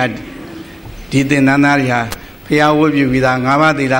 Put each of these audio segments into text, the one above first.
ဟာဒီသင်္นานသားတွေဟာဖျားဝတ်ပြုပြီးသား၅ပါးသီလ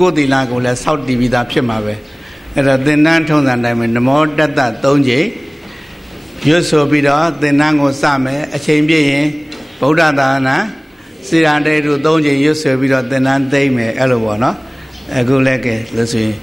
ကိုယ်သီလကိုလည်းစောင့်တည်ပြီးသားဖြစ်မှာပဲအဲ့တော့သင်္นานထုံးစံတိုင်းမှာနမောတတ္တ၃ချိန်ရွတ်ဆိုပြီးတော့သင်္นานကိုစမယ်အချိန်ပြည့်ရင်ဗုဒ္ဓသာနာစေရတေတု၃ချိန်ရွတ်ဆိုပြီးတော့သင်္นานသိမ့်မယ်အဲ့လိုပေါ့နော်အခုလည်းကဲလို့ဆိုရင်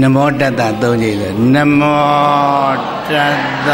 နမောတတ္တ၃ချိန်ဆိုနမောတတ္တ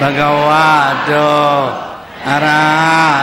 ဘဂဝတော အရ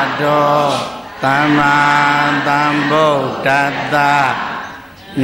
ဟတောသမ္မာသမ္ဗုဒ္ဓတ္တ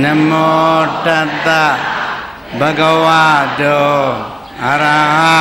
နမောတတ္တဘဂဝတောအရ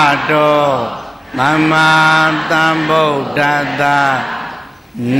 ဟတောသမ္မာသမ္ဗုဒ္ဓတ္တ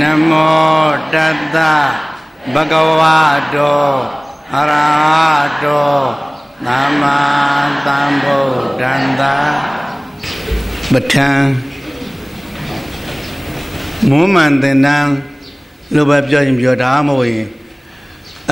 နမောတတ္တဘဂဝတောအရဟတောသမ္မာသမ္ဗုဒ္ဓတ္တပဋ္ဌာန်း မွမ်းမံသင်္นานလို့ပဲပြောရင်ပြောတာမဟုတ်ရင်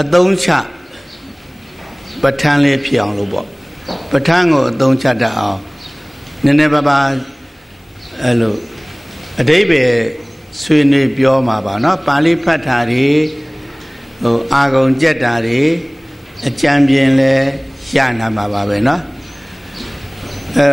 အသုံးချပဋ္ဌာန်းလေးဖြစ်အောင်လို့ပေါ့ပဋ္ဌာန်းကိုအသုံးချတတ်အောင်နည်းနည်းပါးပါးအဲ့လိုအတိဘယ်ဆွေးနွေးပြောမှာပါเนาะပါဠိဖတ်တာတွေဟိုအာဂုံကြက်တာတွေအကြံပြင်းလဲရနာမှာပါပဲเนาะအဲ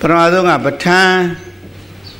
ပထမဆုံးကပဋ္ဌာန်း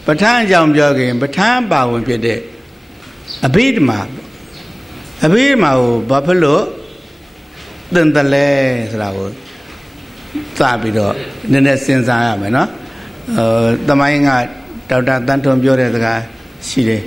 ပဋ္ဌာန်းအကြောင်းပြောခင်ပဋ္ဌာန်းပါဝင်ဖြစ်တဲ့အဘိဓမ္မာအဘိဓမ္မာကိုဘာဖြစ်လို့သင်တယ်လဲဆိုတာကိုစပြီးတော့နည်းနည်းစဉ်းစားရမယ်နော်အဲတမိုင်းကဒေါက်တာတန်းထွန်းပြောတဲ့စကားရှိတယ်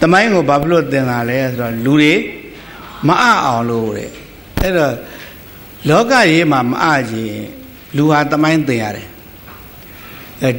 တမိုင်းကိုဘာဖြစ်လို့သင်တာလဲဆိုတော့လူတွေမအအောင်လို့တဲ့အဲ့တော့လောကရေးမှာမအကြီးလူဟာတမိုင်းသင်ရတယ်အဲ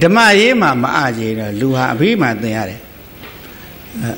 ဓမ္မရေးမှာမအကြီးတော့လူဟာအဘိဓမ္မာသင်ရတယ်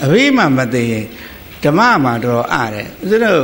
အဘိဓမ္မာမသိရင်ဓမ္မမှာတော့အားတယ်ဦးဇင်းတို့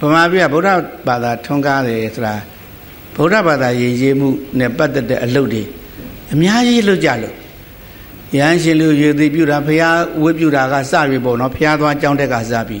ဗမာပြည်ကဗုဒ္ဓဘာသာထွန်းကားတယ်ဆိုတာဗုဒ္ဓဘာသာရည်ရည်မှုနဲ့ပတ်သက်တဲ့အလုပ်တွေအများကြီးလုပ်ကြလို့ရဟန်းရှင်လူရေသိပြုတာဘုရားဝိပြုတာကစပြီပေါ့နော်ဘုရားသွားကြောင်းတက်ကစပြီ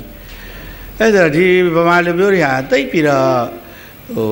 အဲ့ဒါဒီဗမာလူမျိုးတွေဟာတိတ်ပြီးတော့ဟို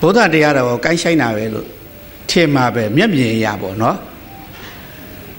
ဗုဒ္ဓတရားတော်ကိုကိုင်းဆိုင်တာပဲလို့ ထင်မှာပဲမျက်မြင်ရပေါ့နော်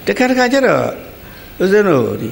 တခါတခါကျတော့ဦးဇင်းတို့ဒီ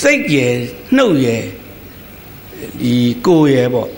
စိတ်ရယ်နှုတ်ရယ်ဒီကိုယ်ရယ်ပေါ့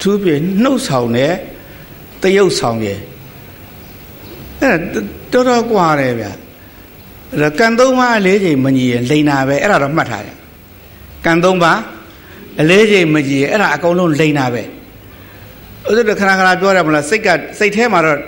သူပြနှုတ်ဆောင်တယ်တရုပ်ဆောင်ရယ်အဲ့ဒါတော်တော်กว่าတယ်ဗျအဲ့ဒါကံသုံးပါအလေးချိန်မညီရင်လိန်တာပဲအဲ့ဒါတော့မှတ်ထားတယ်ကံသုံးပါအလေးချိန်မညီရင်အဲ့ဒါအကုန်လုံးလိန်တာပဲဥစ္စာခဏခဏပြောရမလားစိတ်ကစိတ်ထဲမှာတော့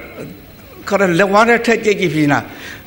ခေါ်တယ်လက်ဝါးတဲ့ထက်ကြိတ်ကြည့်ဖြစ်နေ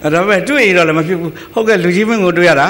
တာဒါပေမဲ့တွေ့ရတော့လည်းမဖြစ်ဘူးဟုတ်ကဲ့လူကြီးမင်းကိုတွေ့ရတာ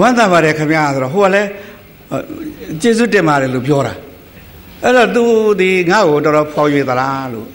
ဝမ်းသာပါတယ်ခင်ဗျာဆိုတော့ဟိုကလည်းကျေးဇူးတင်ပါတယ်လို့ပြောတာအဲ့တော့ तू ဒီငါ့ကိုတော်တော်ဖော်ရွေသလားလို့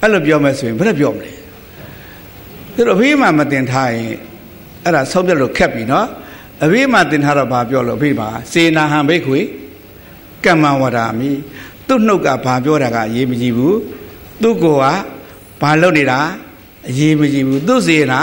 အဲ့လိုပြောမယ်ဆိုရင်ဘယ်လိုပြောမလဲဒါတော့အဖေးမှမတင်ထားရင်အဲ့ဒါဆုံးပြလို့ခက်ပြီနော်အဖေးမှတင်ထားတော့ဘာပြောလို့အဖေးမှစေနာဟံဘိခွေကမ္မဝဒာမိသူ့နှုတ်ကဘာပြောတာကအရေးမကြီးဘူးသူ့ကိုက ဘာလုပ်နေတာအရေးမကြီးဘူးသူ့စေနာ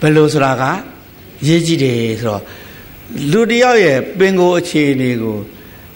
ဘယ်လိုဆိုတာကရေးကြည့်တယ်ဆိုတော့လူတယောက်ရဲ့ပင်ကိုအခြေအနေကို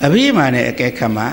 အဘိဓမ္မာနဲ့အကဲခတ်မှ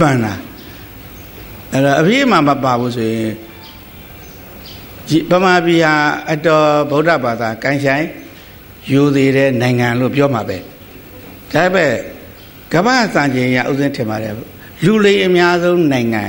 ပန်းတာအဲ့တော့အဘိဓမ္မာမပါဘူးဆိုရင်ဗမာပြည်ဟာအတော်ဗုဒ္ဓဘာသာကိုင်းဆိုင်ယူသေးတဲ့နိုင်ငံလို့ပြောမှာပဲဒါပေမဲ့ကမ္ဘာစံချိန်ရဥစဉ်ထင်ပါတယ်လူလိမ်အများဆုံးနိုင်ငံ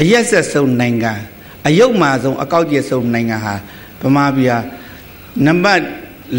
အရက်ဆက်ဆုံးနိုင်ငံအယုတ်မာဆုံးအကောက်ကျစ်ဆုံးနိုင်ငံဟာဗမာပြည်ဟာနံပါတ်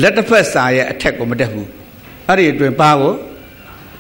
လက်တစ်ဖက်စာရဲ့အထက်ကိုမတက်ဘူးအဲ့ဒီအတွင်ပါကို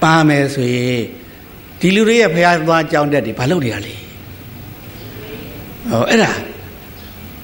ပါမယ်ဆိုရင်ဒီလူတွေရဲ့ဖះသွားကြောင်းတက်တွေဘာလုပ်နေရလဲဟောအဲ့ဒါ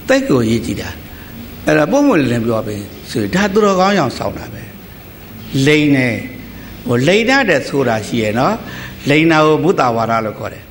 တိုက်ကိုရေးကြည့်တာအဲ့ဒါပုံမလင်းပြောပဲဆိုဒါသူတော်ကောင်းအောင်ဆောင်းတာပဲလိန်နေဟိုလိန်တဲ့ဆိုတာရှိရနော်လိန်နာကိုဘုဒ္ဓဝါဒလို့ခေါ်တယ်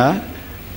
နော်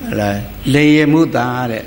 အဲ့ဒါလိန်ရမှုတာတဲ့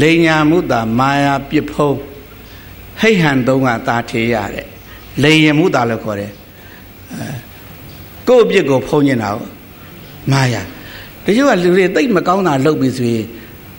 လိန်ညာမှုတာမာယာပြစ်ဖုံးဟိတ်ဟန်သုံးကတာထေရတဲ့လိန်ရမှုတာလို့ခေါ်တယ်အဲကိုယ့်အပြစ်ကိုဖုံးနေတာကိုမာယာတချို့ကလူတွေတိတ်မကောင်းတာလုပ်ပြီးဆိုရင်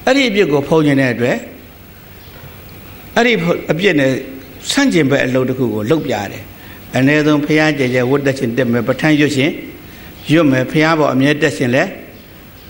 အဲ့ဒီအပြစ်ကိုဖုံးနေတဲ့အတွက်အဲ့ဒီအပြစ်နဲ့ဆန့်ကျင်ဘက်အလုပ်တစ်ခုကိုလုပ်ပြတယ်အ ਨੇ ဆုံးဖះကြဲကြဲဝတ်တက်ရှင်တက်မယ်ပဋ္ဌာန်းရွတ်ရှင် ရွတ်မယ်ဖះပေါ်အမြဲတက်ရှင်လဲ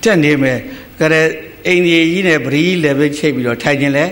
တက်နေမယ်ကြတဲ့အိမ်ကြီးကြီးနဲ့ပရိကြီးလည်းပဲချိတ်ပြီးတော့ထိုင်ခြင်းလဲ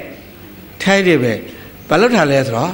ထိုက်တယ်ပဲဘာလို့ထားလဲဆိုတော့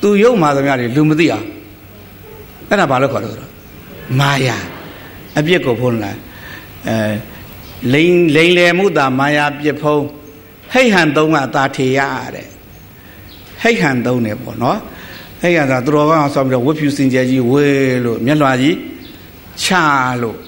သူရုပ်မာသမျှတွေလူမသိအောင်အဲ့ဒါဘာလို့ခေါ်လို့ဆိုတော့မာယာအပြစ်ကိုဖုံးလာအဲလိန်လိန်လေမှုတာမာယာပြစ်ဖုံးဟိတ်ဟန်သုံးကသာထေရတဲ့ဟိတ်ဟန်သုံးတယ်ပေါ့နော်ဟိတ်ဟန်သာသူတော်ကောင်းအောင်ဆောက်ပြီးတော့ဝတ်ဖြူစင်ကြယ်ကြီးဝေးလို့မျက်လွှာကြီး ချလို့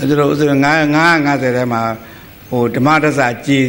အဲဒါတို့9 950ထဲမှာဟိုဓမ္မတစ္ဆာကြည်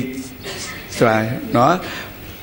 ဆိုတာနော်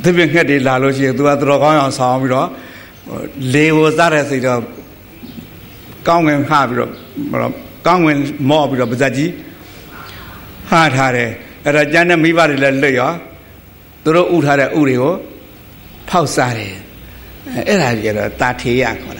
သဖြင့်ငှက်တွေလာလို့ရှိရင် तू ကတော်ကောင်းအောင်ဆောင်းပြီးတော့လေကိုစားတဲ့စိတ်တော့ကောင်းငင်ခပြီးတော့ကောင်းငင်မော့ပြီးတော့ပါဇက်ကြီးဟာထားတယ်အဲ့တော့ကျန်တဲ့မိဘတွေလည်းလွတ်ရောသူတို့ဥထားတဲ့ဥတွေကိုဖောက်စားတယ်အဲ့ဒါကြတော့တာထေရခေါ်တာပေါ့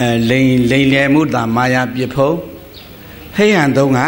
အဲလိန်လိန်လေမှုတာမာယာပြဖုံဟိယံသုံးက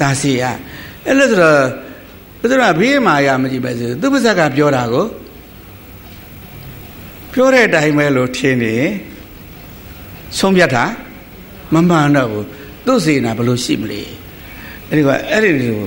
တာစီယအဲ့လို့ဆိုတော့ဘုရားဘေးမာယာမကြည့်ပဲဆိုသူပါဇက်ကပြောတာကိုပြောတဲ့အတိုင်းပဲလို့ထင်နေဆုံးဖြတ်တာမမှန်တော့ဘူးသူ့စေနာဘယ်လိုရှိမလဲအဲ့ဒီကအဲ့ဒီလို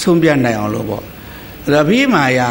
ဆုံးဖြတ်နိုင်အောင်လို့ပေါ့ဒါဘေးမာယာ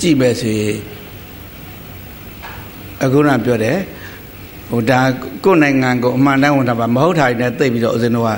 ကြည့်ပဲဆိုရင်အခုနပြောတယ် ဟိုဒါကိုယ်နိုင်ငံကိုအမှန်တမ်းဝန်တာပါမဟုတ်တာတွေနဲ့သိပြီးတော့ဦးဇင်းတို့က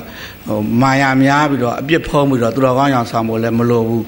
ဟိုမာယာများပြီးတော့အပြစ်ဖုံးပြီးတော့သူတော်ကောင်းအောင်ဆောင်ဖို့လည်းမလိုဘူး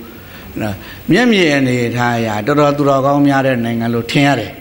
နော်မျက်မြင်အနေထားအရာတော်တော်သူတော်ကောင်းများတဲ့နိုင်ငံလို့ထင်ရတယ်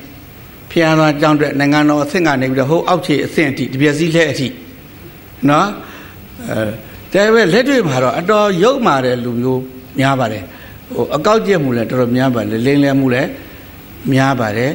ဖျားသွားကြောင်းတဲ့နိုင်ငံတော်အဆင့်ကနေပြီးတော့ဟိုအောက်ခြေအဆင့်အထိတပြည့်စည်းလက်အထိနော်အဲဒါပဲလက်တွေ့မှာတော့အတော်ရုပ်မာတဲ့လူမျိုးများပါတယ်ဟိုအကောက်ကျက်မှုလည်းတော်တော်များပါတယ်လိမ့်လဲမှုလည်းများပါတယ်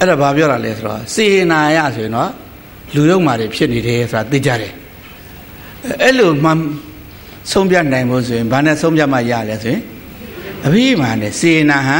အဲ့ဒါဘာပြောတာလဲဆိုတော့စေနာယဆိုရင်တော့လူယုံမာတွေဖြစ်နေတယ်ဆိုတာသိကြတယ်အဲ့လိုမှဆုံးဖြတ်နိုင်ဖို့ဆိုရင်ဘာနဲ့ဆုံးဖြတ်မှရလဲဆိုရင်အဘိမာနဲ့စေနာဟံ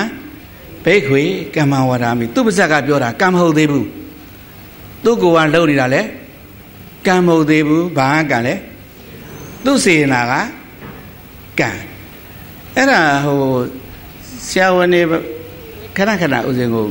ဘိခွေကမ္မဝရမိသူပါဇက်ကပြောတာကံမဟုတ်သေးဘူးသူကလုံနေတာလဲကံမဟုတ်သေးဘူးဘာကံလဲသူစေနာကကံအဲ့ဒါဟိုဆရာဝန်တွေခဏခဏဥစဉ်ကို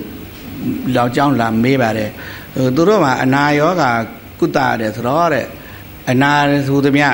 လောင်ကြောင်းလာမေးပါတယ်ဟိုသူတို့ကအနာယောဂါကုသရတယ်ဆိုတော့တဲ့အနာဆိုသမျှ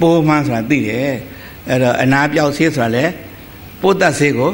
ပိုးမှန်းဆိုတာသိတယ်အဲ့တော့အနာပြောက်ဆေးဆိုတာလေပိုးသက်ဆေးကို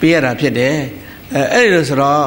ပေးရတာဖြစ်တယ်အဲအဲ့ဒီလိုဆိုတော့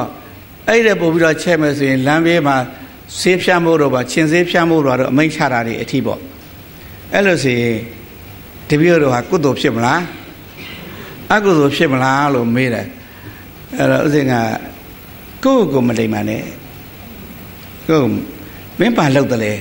အဲ့ဒီပို့ပြီးတော့ချက်မယ်ဆိုရင်လမ်းဘေးမှာဆေးဖြန်းဖို့တော့ပါချင်းဆေးဖြန်းဖို့တော့အမိန့်ချတာတွေအထီးပေါ့အဲ့လိုဆိုရင်တပည့်တော်ဟာကုသိုလ်ဖြစ်မလားအကုသိုလ်ဖြစ်မလားလို့မေးတယ်အဲ့တော့ဥစဉ်က ကိုယ့်ကိုမလိမ္မာနဲ့ကိုယ်မင်းပါလောက်တယ်လေ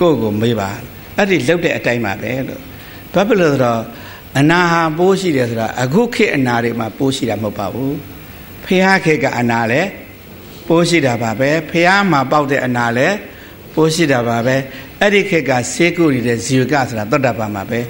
ကိုယ့်ကိုမေးပါအဲ့ဒီလောက်တဲ့အတိုင်းပါပဲလို့ဘာဖြစ်လို့ဆိုတော့အနာဟာပိုးရှိတယ်ဆိုတာအခုခေတ်အနာတွေမှာပိုးရှိတာမဟုတ်ပါဘူးဖះခေတ်ကအနာလည်းပိုးရှိတာပါပဲဖះမှာပေါက်တဲ့အနာလည်းပိုးရှိတာပါပဲအဲ့ဒီခေတ်ကဆေးကုနေတဲ့ဇီဝကဆိုတာသောတာပန်မှာပဲ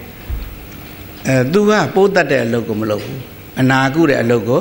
အဲသူကပိုးတတ်တဲ့အလုပ်ကိုမလုပ်ဘူးအနာကုတဲ့အလုပ်ကို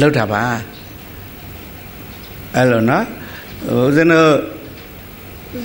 လုပ်တာပါ အဲ့လိုနော်ဦးဇင်းတို့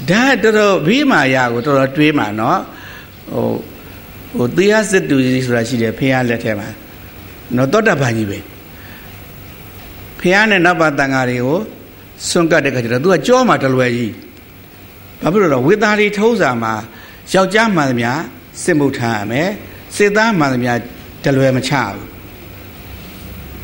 ဒါတော်တော်ဘေးမာရကိုတော်တော်တွေးမှာနော်ဟိုဟိုတရားစစ်တူကြီးဆိုတာရှိတယ်ဖះလက်ထဲမှာနော်တောတပန်ကြီးပဲဖះနဲ့နတ်ပါတန်ဃာတွေကိုစွန့်ကတ်တဲ့ခါကျတော့သူကကြောမှာတလွယ်ကြီးဘာဖြစ်လို့လဲဝေသားလေးထုံးစာမှာယောက်ျားမှန်သမျှစစ်မှုထမ်းရမယ်စစ်သားမှန်သမျှတလွယ်မချဘူး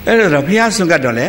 အဲ့တော့ဖះစွန့်ကတ်တော့လေ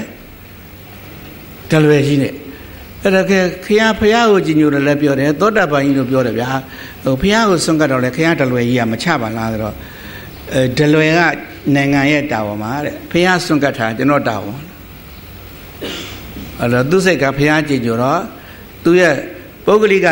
တလွယ်ကြီးနဲ့အဲ့ဒါကခရဖះကိုကြည်ညိုတယ်လည်းပြောတယ်သောတာပန်ကြီးလို့ပြောတယ်ဗျာဟိုဖះကိုဆွန့်ကတ်တော့လည်းခရတလွယ်ကြီးကမချပါလားဆိုတော့အဲဒလွယ်ကနိုင်ငံရဲ့တာဝန်မှာတဲ့ဖះဆွန့်ကတ်တာကျွန်တော်တာဝန်အဲ့တော့သူစိတ်ကဖះကြည်ညိုတော့သူရဲ့ပုဂ္ဂလိက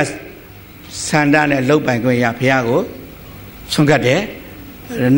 ဆန္ဒနဲ့လှုပ်ပိုင်ခွင့်ရဖះကိုဆွန့်ကတ်တယ်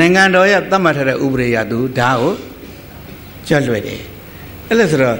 နိုင်ငံတော်ရဲ့သတ်မှတ်ထားတဲ့ဥပဒေရသူဓာတ်ကိုကြွလွယ်တယ်အဲ့လိုဆိုတော့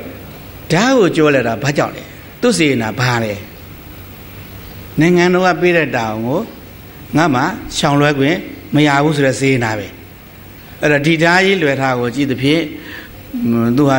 ဓာတ်ကိုကြွလဲတာဘာကြောင့်လဲသူစေနာဘာလဲနိုင်ငံတော်ကပေးတဲ့တာဝန်ကိုငါမှရှောင်လွဲခွင့်မရဘူးဆိုတဲ့စေနာပဲအဲ့တော့ဒီဓာကြီးလွယ်ထားကိုကြည့်သဖြင့်သူဟာ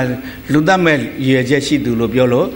လူတတ်မဲ့ရည်ချက်ရှိသူလို့ပြောလို့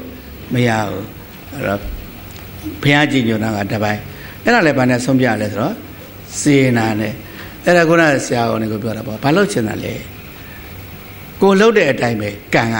မရဘူးအဲ့တော့ဘုရားကြည်ညိုတာကတပိုင်းအဲ့ဒါလည်းဘာနဲ့ဆုံးပြလဲဆိုတော့စေနာနဲ့အဲ့ဒါကဆရာတော်ကိုပြောတာပေါ့ဘာလို့ချင်တာလဲကိုလှုပ်တဲ့အတိုင်းပဲကံက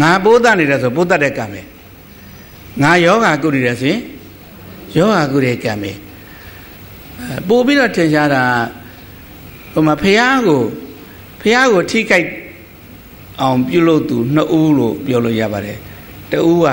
ငါပိုးတတ်နေတယ်ဆိုပိုးတတ်တဲ့ကံပဲငါယောဂကုရည်တယ်ဆိုရင်ယောဂကုရည်ကံပဲပို့ပြီးတော့ထင်ရှားတာဟိုမှာဖះကိုဖះကိုထိကြိုက်အောင်ပြုလုပ်သူနှစ်ဦးလို့ပြောလို့ရပါတယ်တဦးက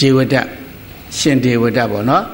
ဂျေဝဒတ်ရှင်ဒေဝဒတ်ပေါ့နော်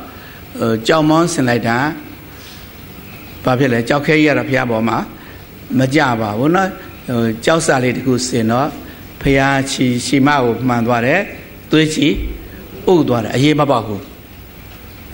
ဟိုကြောင်မောင်းဆင်လိုက်တာဘာဖြစ်လဲကြောက်ခဲရတာဖះပေါ်မှာမကြပါဘူးနော်ဟိုကြောက်စာလေးတခုဆင်တော့ ဖះချီရှီမကိုမှန်သွားတယ်သွေးချီဥသွားတယ်အရေးမပေါက်ဘူး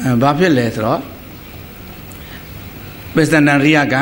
အဲဘာဖြစ်လဲဆိုတော့ပစ္စန္ဒရိယက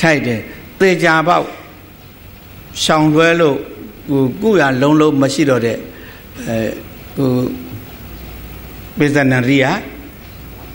ထိုက်တယ်သေချာပေါက်ရှောင်လွဲလို့ဟိုကုရလုံးလုံးမရှိတော့တဲ့အဲဟိုပစ္စန္ဒရိယ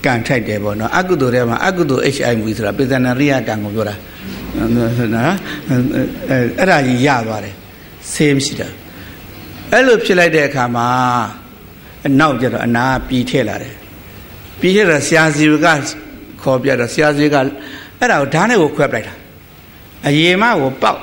ကံထိုက်တယ်ပေါ့နော်အကုသိုလ်ထဲမှာအကုသိုလ် HIV ဆိုတာပစ္စန္ဒရိယကံကိုပြောတာနော်အဲ့ဒါကြီးရသွားတယ် ဆေးမရှိတာအဲ့လိုဖြစ်လိုက်တဲ့အခါမှာနောက်ကျတော့အနာပြီးထည့်လာတယ်ပြီးထည့်တော့ဆရာစီကခေါ်ပြတော့ဆရာစီကအဲ့ဒါကိုဓာတ်နဲ့ကိုခွဲပလိုက်တာအရေမကိုပေါက်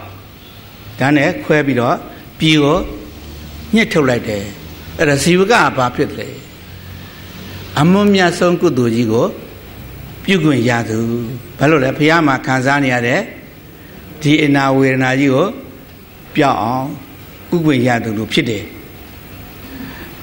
ဓာတ်နဲ့ခွဲပြီးတော့ပြီးကိုညှစ်ထုတ်လိုက်တယ်အဲ့ဒါဇီဝကဘာဖြစ်လဲအမွန်မြတ်ဆုံးကုသိုလ်ကြီးကို ပြုခွင့်ရသူဘာလို့လဲဘုရားမှာခံစားနေရတဲ့ဒီအနာဝေဒနာကြီးကို ပြောင်းအောင်ကုခွင့်ရသူလို့ဖြစ်တယ်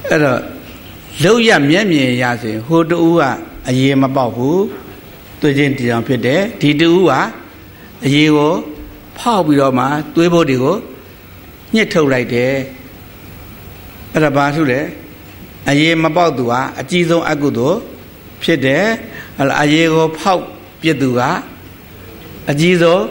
အဲ့တော့လောက်ရမျက်မြင်ရဆိုရင်ဟိုတူကအရေးမပေါက်ဘူးတွေ့ချင်းတရားဖြစ်တယ်ဒီတူကအရေးကိုဖောက်ပြီးတော့မှသွေးဘုတ်တွေကိုညှစ်ထုတ်လိုက်တယ်အဲ့ဒါဘာထုလဲအရေးမပေါက်သူကအကြီးဆုံးအကုသိုလ်ဖြစ်တယ်ဟလာအရေးကိုဖောက်ပြစ်သူကအကြီးဆုံး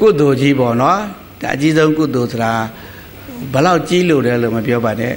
ကုသိုလ်ကြီးပေါ့နော် ဒါအကြီးဆုံးကုသိုလ်ဆိုတာဘလောက်ကြီးလို့တယ်လို့မပြောပါနဲ့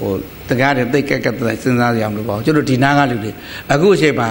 ဟိုတကားတဲ့သိကက်ကက်တဲ့စဉ်းစားကြရမလို့ပေါ့ကျွန်တော်ဒီနားကလူတွေအခုအချိန်မှာ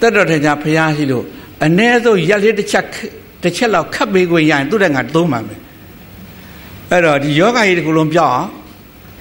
တက်တော်ထင်ကြဖျားရှိလို့အ ਨੇ ဆုံးရက်လေးတစ်ချက်တစ်ချက်လောက်ခတ်ပေးခွင့်ရရင်သူ့တဲ့ငါသုံးပါမယ်အဲ့တော့ဒီယောဂကြီးတစ်ခုလုံးပြောင်းအောင်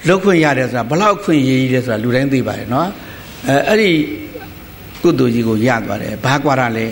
လုတ်ခွင့်ရတယ်ဆိုတာဘလောက်ခွင့်ရည်လဲဆိုတာလူတိုင်းသိပါတယ်နော်အဲအဲ့ဒီကုသိုလ်ကြီးကိုရသွားတယ်ဘာကွာရလဲ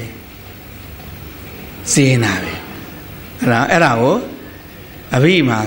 စေနာပဲ အဲ့ဒါအဲ့ဒါကိုအဘိမာ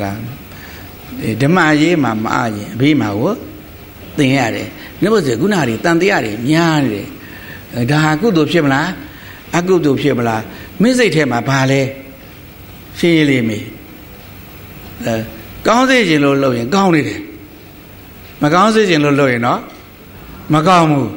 ဒါဓမ္မရေးမှာမအားရင်အဘိမာကိုသင်ရတယ်မြတ်ဘုရားခုနကတန်တရားတွေများနေတယ်ဒါဟာကုသိုလ်ဖြစ်မလားအကုသိုလ်ဖြစ်မလားမင်းစိတ်ထဲမှာဘာလဲရှင်းရလေးမေးအဲကောင်းစေခြင်းလို့လုပ်ရင်ကောင်းနေတယ်မကောင်းစေခြင်းလို့လုပ်ရင်တော့မကောင်းဘူး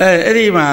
အဲအဲ့ဒီမှာ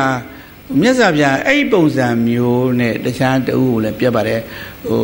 မြတ်စွာဘုရားအဲ့ဒီပုံစံမျိုးနဲ့တခြားတဦးကိုလည်းပြတ်ပါတယ်ဟို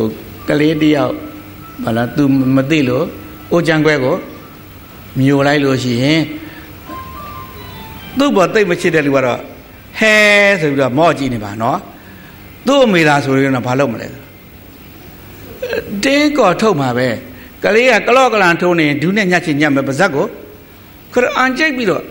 ကလေးတယောက်ဘာလား तू မသိလို့အိုကြံခွဲကိုမျိုးလိုက်လို့ရှိရင်သူ့ဘောတိတ်မချစ်တဲ့လူကတော့ဟဲဆိုပြီးတော့မော့ကြည့်နေပါနော်သူ့အမေသာဆိုရင်တော့ဘာလုပ်မလဲတင်းကော်ထုတ်မှာပဲကလေးကကလော့ကလန်ထုံးနေဒူးနဲ့ညှက်ချင်ညှက်မယ်ပါဇက်ကိုခရအန်ကြိတ်ပြီးတော့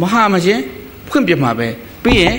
မဟာမရှင်ဖွင့်ပြမှာပဲပြီးရင်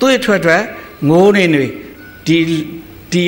သွေးထွက်ထွက်ငိုးနေနေဒီဒီ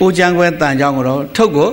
အိုချမ်းခွဲတန်ကြောင်းကိုတော့ထုတ်ကို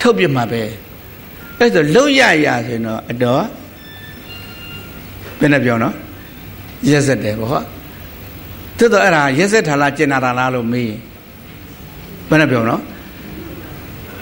ထုတ်ပြမှာပဲအဲ့ဆိုလုံရရဆိုရင်တော့အတော်ဘယ်နဲ့ပြောနော်ရက်ဆက်တယ်ပေါ့တွတ်တော့အဲ့ဒါရက်ဆက်ထားလားကျင်နာတာလားလို့မေးရင်ဘယ်နဲ့ပြောနော်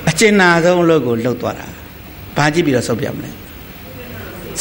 အကျင်နာဆုံးအလုပ်ကိုလှုပ်သွားတာဘာကြည့်ပြီးတော့ဆုတ်ပြမလဲ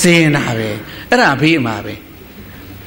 စင်နာပဲအဲ့ဒါအဖေးမှာပဲ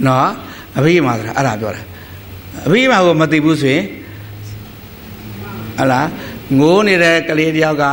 နော် အဖေးမှာဆိုတာအဲ့ဒါပြောတာအဖေးမှာကိုမသိဘူးဆိုရင်ဟလာငိုးနေတဲ့ကလေးတယောက်က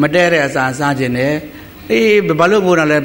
မတဲတဲ့အစာစားခြင်းနဲ့အေးဘာလို့ငိုးတာလဲ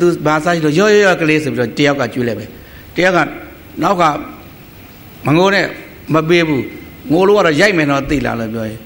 သူဘာစားချင်လို့ရောရောရောကလေးဆိုပြီးတော့တယောက်ကကျွေးလိုက်ပဲတယောက်ကနောက်ကမငိုးနဲ့မပေးဘူးငိုလို့ကတော့ရိုက်မယ်တော့သိလားလို့ပြောရင်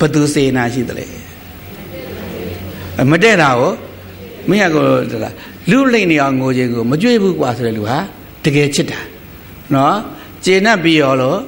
ဘသူစေနာရှိတယ်လေမတဲ့တာကိုမင်းကကိုလူလိမ့်နေအောင်ငိုခြင်းကိုမကြွေးဘူးကွာဆိုတဲ့လူဟာ တကယ်ချစ်တာနော်ကျေနပ်ပြီးရောလို့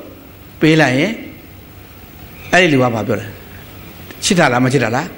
ပေးလိုက်ရင်အဲ့ဒီလူကဘာပြောလဲချစ်တာလားမချစ်တာလား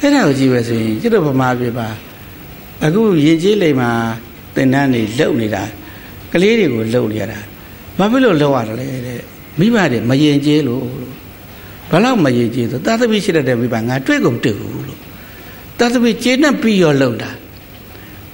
အဲ့ဒါကိုကြည့်ပဲဆိုရင်ကျွတ်တို့ဗမာပြည်ပါအခုရင်ကျေးလိမ်မှာတင်တန်းနေလှုပ်နေတာကလေးတွေကိုလှုပ်နေရတာဘာဖြစ်လို့လှုပ်ရတာလဲတဲ့မိဘတွေမရင်ကျေးလို့လို့ဘလောက်မရင်ကျေးဆိုသာသမီရှိတဲ့မိဘငါတွေ့ကုန်တွေ့ဘူးလို့သာသမီကျေနပ်ပြီးရောလှုပ်တာ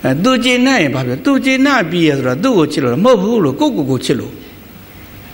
အဲသူကျေနပ်ရင်ဘာဖြစ်သူကျေနပ်ပြီးရဆိုတော့သူ့ကိုချစ်လို့မဟုတ်ဘူးလို့ကိုယ့်ကိုယ်ကိုချစ်လို့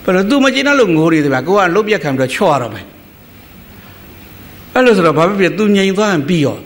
ဘယ်လိုသူမကျေနပ်လို့ငိုနေတယ်ဗျကိုကလုတ်ပြက်ခံပြီးတော့ချော့ရတော့မယ်အဲ့လိုဆိုတော့ဘာဖြစ်ဖြစ်သူငြိမ်သွားရင်ပြီးရော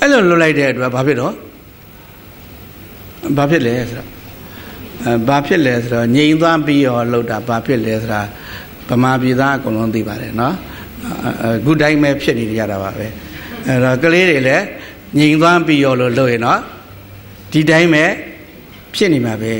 အဲ့လိုလွတ်လိုက်တဲ့အတွက်ဘာဖြစ်တော့ဘာဖြစ်လဲဆိုတော့အဲဘာဖြစ်လဲဆိုတော့ငြိမ်သွားပြီးရောလှုပ်တာဘာဖြစ်လဲဆိုတာဗမာပြည်သားအကုန်လုံးသိပါတယ်နော်အခုတိုင်းပဲဖြစ်နေကြတာပါပဲအဲတော့ကလေးတွေလည်းငြိမ်သွားပြီးရောလို့လှုပ်ရင်နော် ဒီတိုင်းပဲဖြစ်နေမှာပဲ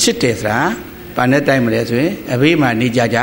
ချစ်တယ်ဆိုတာဘာနဲ့တိုင်းမလဲဆိုရင်အဘေးမှာနေကြကြ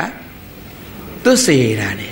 သူစေတာလေ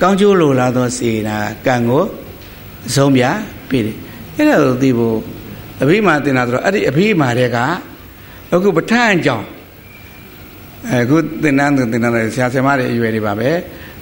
ကောင်းကျိုးလိုလားသောစေတာကံကိုအဆုံးပြပြီအဲ့ဒါကိုသိဖို့အဘိမာတင်တာဆိုတော့အဲ့ဒီအဘိမာတွေကအခုပဋ္ဌာန်းကြောင့်အခုသင်္นานသင်္นานဆရာဆရာမတွေအရွယ်တွေပါပဲ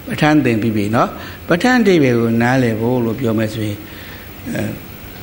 ပဋ္ဌာန်းသင်ပြီးပြီเนาะပဋ္ဌာန်းအိဗေကိုနားလည်ဖို့လို့ပြောမယ်ဆိုရင်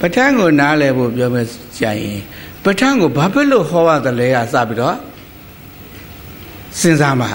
ပဋ္ဌာန်းကိုနားလည်ဖို့ပြောမယ်ကြရင်ပဋ္ဌာန်းကိုဘာဖြစ်လို့ဟောရသလဲကစပြီးတော့စဉ်းစားမှ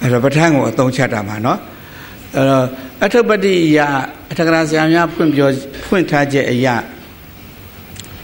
အဲ့တော့ပဋ္ဌာန်းကိုအသုံးချတာမှာနော်အဲ့တော့အထုပ္ပတိအရာအထကရာဆရာများဖွင့်ပြောဖွင့်ထားချက်အရာ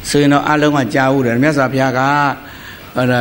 ဆိုရင်တော့အလုံးကကြားဦးတယ်မြတ်စွာဘုရားကအဲ့ဒါ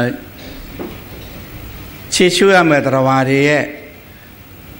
ခြေချွေးရမယ့်တရားဝါတွေရဲ့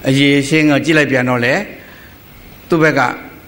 အရေးရှင်းကိုကြည့်လိုက်ပြန်တော့လေသူ့ဘက်က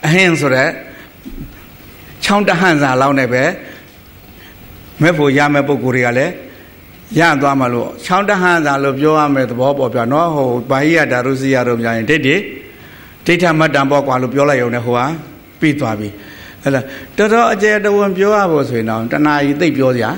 အဟင်းဆိုတဲ့ ချောင်းတဟန်စာလောက်နဲ့ပဲမဲ့ဖို့ရမယ့်ပုံကိုယ်တွေကလည်းရသွားမှလို့ချောင်းတဟန်စာလို့ပြောရမယ်သဘောပေါ်ပြနော်ဟိုဘာဟိယဒါရုစီယတို့များရင်ဒိဋ္ဌိဒိဋ္ဌမတ္တံပေါ့ကွာလို့ပြောလိုက်ရုံနဲ့ဟိုဟာပြီးသွားပြီအဲ့ဒါတော်တော်အကျယ်တဝံပြောရဖို့ဆိုရင်တော့တဏှာကြီးသိပ်ပြောစရာ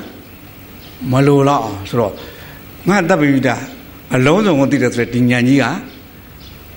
မလိုတော့အောင်ဆိုတော့ငါတပ်ပိတာအလုံးစုံကိုသိတယ်ဆိုတဲ့ဒီဉာဏ်ကြီးက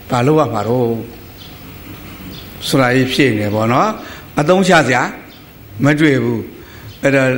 ဘာလို့ရမှာတော့ဆိုတာကြီးဖြစ်နေပေါ့နော်အသုံးချစရာ မတွေ့ဘူးအဲ့တော့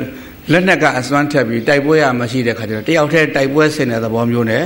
လက်နက်ကအစွမ်းထက်ပြီးတိုက်ပွဲရမရှိတဲ့ခါကျတော့တယောက်တည်းတိုက်ပွဲဆင်တဲ့သဘောမျိုးနဲ့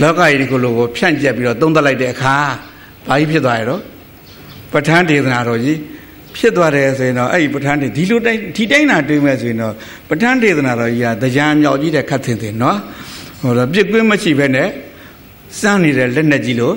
လောကကြီးဒီကိုလိုကိုဖြန့်ကျက်ပြီးတော့သုံးသပ်လိုက်တဲ့အခါဘာကြီးဖြစ်သွားရတော့ပဋ္ဌာန်းဒေသနာတော်ကြီးဖြစ်သွားတယ်ဆိုရင်တော့အဲ့ဒီပဋ္ဌာန်းဒေဒီလိုတိုင်းဒီတိုင်းတာတွေးမဲ့ဆိုရင်တော့ပဋ္ဌာန်းဒေသနာတော်ကြီးကတရားမြောက်ကြီးတဲ့ခတ်သင်တယ်နော်ဟိုတော့ပြစ်ကွင်းမရှိဘဲနဲ့စမ်းနေတဲ့လက်နဲ့ကြီးလို့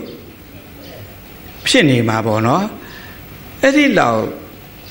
ဖြစ်နေမှာပေါ့နော်အဲ့ဒီလောက်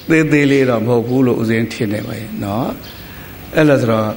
သေးသေးလေးတော့မဟုတ်ဘူးလို့ဦးဇင်းထင်တယ်ပဲเนาะအဲ့လိုဆိုတော့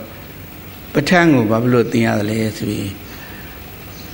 ပဋ္ဌာန်းကိုဘာဖြစ်လို့သင်ရတယ်လဲဆိုပြီး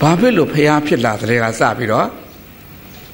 ဘာဖြစ်လို့ဖျားဖြစ်လာတဲ့ကစပြီးတော့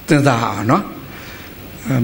သင်စားအောင်เนาะ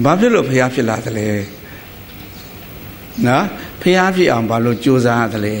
ဘာဖြစ်လို့ဖျားဖြစ်လာသလဲနော်ဖျားဖြစ်အောင်ဘာလို့ကြိုးစားရသလဲ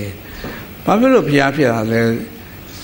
ဘာဖြစ်လို့ဖျားဖြစ်လာလဲ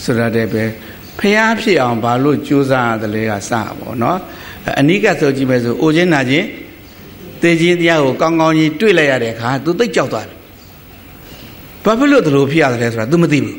ဆိုရတဲ့ပဲဖျားဖြစ်အောင်ဘာလို့ကြိုးစားရသလဲကစပါဘောเนาะအနိကဆိုကြည့်မယ်ဆိုအိုခြင်းနာခြင်း သေခြင်းတရားကိုကောင်းကောင်းကြီးတွေ့လိုက်ရတဲ့အခါ तू သိကြောက်သွားတယ်ဘာဖြစ်လို့ဒီလိုဖြစ်ရသလဲဆိုတာ तू မသိဘူး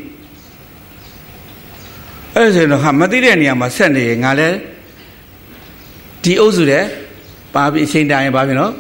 အဲ့ဒါဆိုတော့ဟာမသိတဲ့နေရာမှာဆက်နေရင်ငါလည်းဒီအုပ်စုတဲ့ပါပြီးအချိန်တိုင်းပါပြီနော်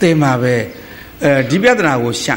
သိမှာပဲအဲဒီပြဿနာကိုရှာ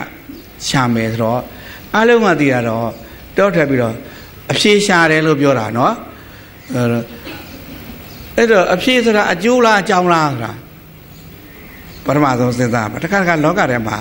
ရှာမယ်ဆိုတော့အားလုံးကသိရတော့တောထပ်ပြီးတော့အဖြေရှာတယ်လို့ပြောတာနော်အဲ့တော့အဖြေဆိုတာအကျိုးလားအကြောင်းလားဆိုတာ ပထမဆုံးစဉ်းစားပါတခါတခါလောကထဲမှာ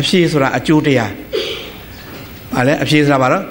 အဖြေဆိုတာအကျိုးတရားဘာလဲအဖြေဆိုတာဘာလို့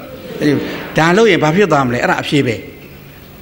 ဒါလို့ရင်ဘာဖြစ်သွားမလဲအဲ့ဒါအဖြေပဲ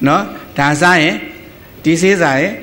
နော်ဒါစားရင်ဒီစေးစားရင်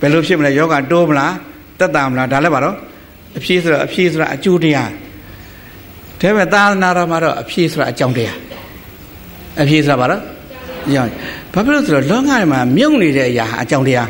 ဘယ်လိုဖြစ်မလဲယောဂတိုးမလားတက်တာမလားဒါလည်းပါတော့အဖြေဆိုတာအဖြေဆိုတာအကျိုးတရားဒါပေမဲ့သာသနာတော်မှာတော့အဖြေဆိုတာအကြောင်းတရားအဖြေဆိုတာဘာလို့ရောဘာဖြစ်လို့ဆိုတော့လောကထဲမှာမြုပ်နေတဲ့အရာအကြောင်းတရား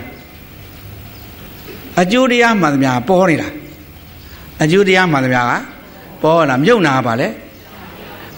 အကျိုးတရားမှန်သမျှပေါ်နေတာအကျိုးတရားမှန်သမျှကပေါ်လာမြုပ်နာပါလေ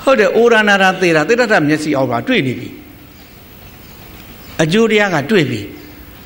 ဟုတ်တယ်အိုရနာရာသေတာသေတ္တမျက်စိအောက်ပါတွေ့နေပြီအကျိုးတရားကတွေ့ပြီ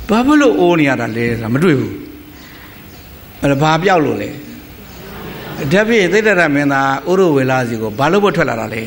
ဘာဖြစ်လို့အိုးနေရတာလဲဆိုတာမတွေ့ဘူးအဲ့ဒါဘာပြောက်လို့လဲတပည့်သိတ္တရမင်းသားဥရဝေလာစီကိုဘာလို့ဖို့ထွက်လာတာလဲ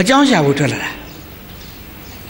အကြောင်းရှာဖို့ထွက်လာတာ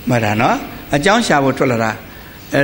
မှန်တာနော်အကြောင်းရှာဖို့ထွက်လာတာအဲ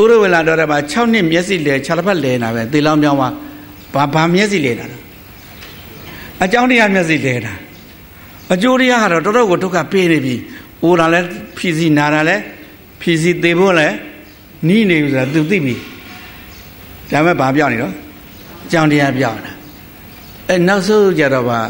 ဥရဝေလာတော့မှာ6နှစ်မျက်စိလဲ6တစ်ဖက်လဲနေတာပဲသေလောင်းပြောင်းပါဘာဘာမျက်စိလဲတာအကြောင်းတရားမျက်စိလဲတာအကျိုးတရားကတော့တော်တော်ကိုဒုက္ခပေးနေပြီ။အိုတာလဲဖြီစီနာတာလဲဖြီစီသေဖို့လဲနီးနေပြီဆိုတာ तू သိပြီ။ဒါမဲ့ဘာပြောနေတော့အကြောင်းတရားပြောတာ။အဲနောက်ဆုံးကြတော့ပါ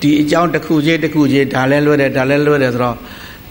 ဒီအကြောင်းတစ်ခုချင်းတစ်ခုချင်းဒါလဲလွဲတယ်ဒါလဲလွဲတယ်ဆိုတော့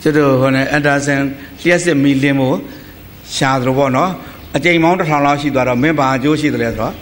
ကျွတ်တို့ဟိုနဲ့အန်တာဆန်လျှက်စစ်မီလင်းမို့ ရှားသလိုပေါ့နော်အကြိမ်မောင်းတစ်ထောင်လောက်ရှိသွားတော့မင်းဘာအကျိုးရှိတယ်လဲဆိုတော့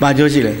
ဘာအကျိုးရှိလဲ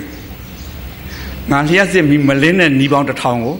ငါလျှက်စစ်မီမလင်းတဲ့ညီပေါင်းတစ်ထောင်ကို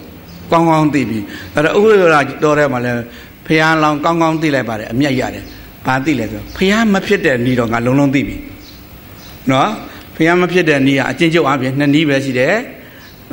ကောင်းကောင်းသိပြီအဲ့တော့ဥပ္ပရာတော်ထဲမှာလဲဖះလောင်ကောင်းကောင်းသိလိုက်ပါတယ်အမျက်ရတယ်ဘာသိလဲဆိုဖះမဖြစ်တဲ့ညီတော်ငါလုံးလုံးသိပြီနော်ဘုရားမဖြစ်တဲ့နည်းကအကျဉ်းချုပ်အပြင်နှစ်နည်းပဲရှိတယ်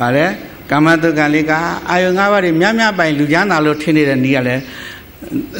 ဗါလဲကာမတုကလေးကအာယု၅ပါးတွေများများပိုင်လူချမ်းသာလို့ထင်နေတဲ့နည်းကလည်း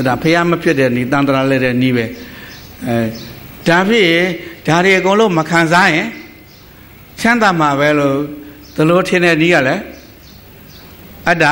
ဒါဘုရားမဖြစ်တဲ့နည်းတန်တရာလဲတဲ့နည်းပဲအဲဒါဖြစ်ရင်ဒါတွေအကုန်လုံးမခံစားရင်ချမ်းသာမှာပဲလို့ဒီလိုထင်တဲ့နည်းကလည်းအတ္တ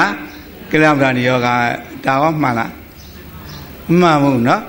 ကိလမ္မာနိယောဂဒါရောမှန်လားမှန်ဘူးเนาะ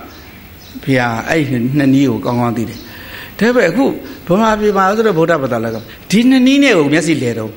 ဘုရားအဲ့နှစ်နည်းကိုကောင်းကောင်းသိတယ်ဒါပေမဲ့အခုဘုရားပြပါဆိုတော့ဗုဒ္ဓဘာသာလည်းဒီနှစ်နည်းနဲ့ကိုမျက်စိလဲတော့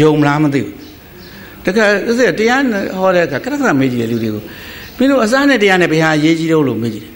ယုံမလားမသိဘူးတခါအဲ့တရားဟောတဲ့အခါကရကရမေးကြည့်တဲ့လူတွေကို မင်းတို့အစားနဲ့တရားနဲ့ဘုရားရေးကြည့်တော့လို့မေးကြည့်တယ်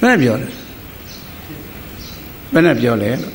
ဘယ်နဲ့ပြောလဲဘယ်နဲ့ပြောလဲလို့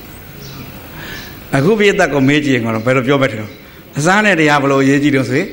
အခုပြည့်သက်ကိုမေးကြည့်ရင်ကတော့ဘယ်လိုပြောမလဲတော့အစားနဲ့တရားဘယ်လိုရေးကြည့်တော့ဆိုရင်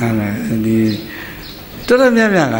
အဲ့ဒီတော်တော်များများက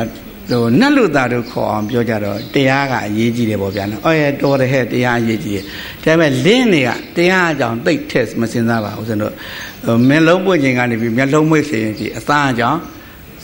ဟိုနတ်လူသားတို့ခေါ်အောင်ပြောကြတော့တရားကအရေးကြီးတယ်ပေါ့ဗျာနော်။အော်ရတော်တယ်ဟဲ့တရားအရေးကြီးတယ်။ဒါပေမဲ့လင်းတွေကတရားအကြောင်းသိထက်မစင်စားပါဘူးဆိုတော့မင်းလုံးပွင့်ခြင်းကနေပြီးမျက်လုံးမွေ့စေရင်ဒီအသားအကြောင်း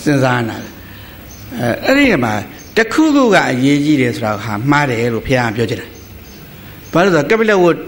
စဉ်းစားနေတာ။အဲအဲ့ဒီမှာတခုခုကအရေးကြီးတယ်ဆိုတာဟာမှားတယ်လို့ဘုရားပြောချင်တယ်။ဘာလို့ဆိုတော့ကပိလဝတ်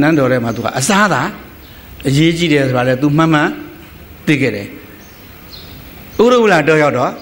နန်းတော်ထဲမှာသူကအစားသာအရေးကြီးတယ်ဆိုတာလေ तू မှန်မှန်သိခဲ့တယ်ဥရဝလာတော့ရောက်တော့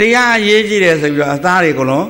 တရားအရေးကြီးတယ်ဆိုပြီးတော့အသားတွေအကုန်လုံး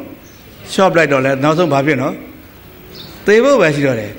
ရှော့ပလိုက်တော့လဲနောက်ဆုံးဘာဖြစ်နော်သေဖို့ပဲရှိတော့တယ်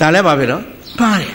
ဒါလည်းဘာဖြစ်တော့ပါတယ်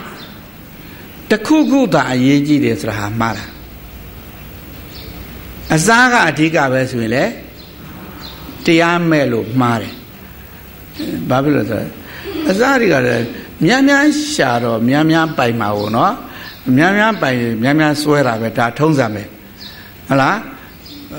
တခုခုသာအရေးကြီးတယ်ဆိုတာဟာမှားတာအစားကအဓိကပဲဆိုရင်လေတရားမဲ့လို့မှားတယ်ဘာဖြစ်လို့ဆိုတော့အစားတွေကလည်းများများရှာတော့များများပိုင်မှာကိုနော်များများပိုင်များများစွဲတာပဲဒါထုံးစံပဲဟုတ်လား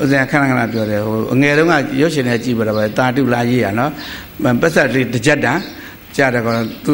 ဥစဉ်ခဏခဏပြောတယ်ဟိုအငယ်တုန်းကရုပ်ရှင်နဲ့ကြည့်ပါတော့ပဲတာတုလာရေးရနော်ပတ်သက်လေးတစ်ချက်တန်ကြားတယ်ကောသူ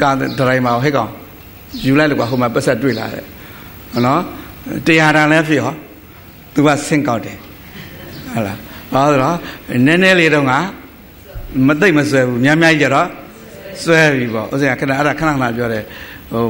ကားဒရိုင်မာဟဲ့ကောင်ယူလိုက်လို့ကဟိုမှာပတ်သက်တွေ့လာတယ်နော်တရားတန်လည်းဖြစ်ဟောသူကဆင့်ကောက်တယ်ဟုတ်လားဘာလို့လဲနည်းနည်းလေးတုန်းကမသိမဆွဲဘူးများများကြီးကြတော့ဆွဲပြီပေါ့ဥစဉ်ခဏအဲ့ဒါခဏခဏပြောတယ်ဟို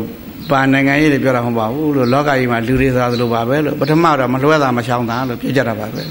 ပါနိုင်ငံရေးတွေပြောတာမဟုတ်ပါဘူးလို့လောကကြီးမှာလူတွေဆိုတာလိုပါပဲလို့ပထမတော့မလွှဲတာမရှောင်တာလို့ပြောကြတာပါပဲ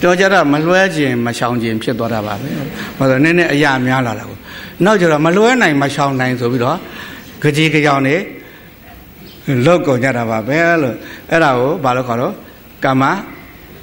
ပြောကြတာမလွှဲခြင်းမရှောင်ခြင်းဖြစ်သွားတာပါပဲဘာလို့နည်းနည်းအရာများလာတာကိုနောက်ကျတော့မလွှဲနိုင်မရှောင်နိုင်ဆိုပြီးတော့ကြည်ကြောင်နေလောက်ကုန်ကြတာပါပဲလို့အဲ့ဒါကိုဘာလို့ခေါ်တော့ကာမ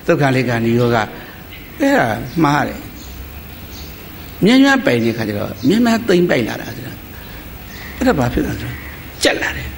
ဒုက္ခလေးကနိယောကအဲ့ဒါမှားတယ်မြင်းမြပိုင်တဲ့ခါကျတော့မြင်းမြသိမ့်ပိုက်လာတာဆိုတာအဲ့ဒါဘာဖြစ်လဲဆို ကြက်လာတယ်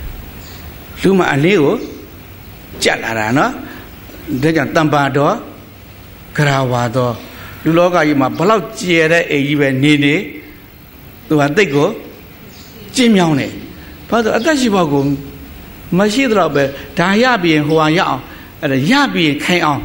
လူမအလေးကိုကြက်လာတာနော်ဒါကြောင့်တမ္ပါတော်ဂရဝါတော်လူလောကကြီးမှာဘလောက်ကျယ်တဲ့အိမ်ကြီးပဲနေနေသူကတိတ်ကိုကျင်းမြောင်းတယ်ဘာလို့အသက်ရှိဖို့ကိုမရှိတော့ပဲဒါရပြီးရင်ဟိုဟာရအောင်အဲ့ဒါရပြီးရင်ခိုင်အောင်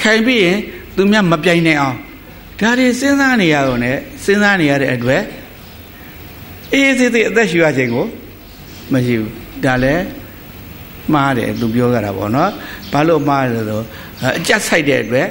ခိုင်ပြီးရင်သူများမပြိုင်နိုင်အောင်ဒါတွေစဉ်းစားနေရတော့ ਨੇ စဉ်းစားနေရတဲ့အတွက်အေးစေးသေးအသက်ရှူရခြင်းကို မရှိဘူးဒါလည်းမှားတယ်သူပြောကြတာပေါ့နော်ဘာလို့မှားလဲဆိုအကြက်ဆိုင်တဲ့အတွက်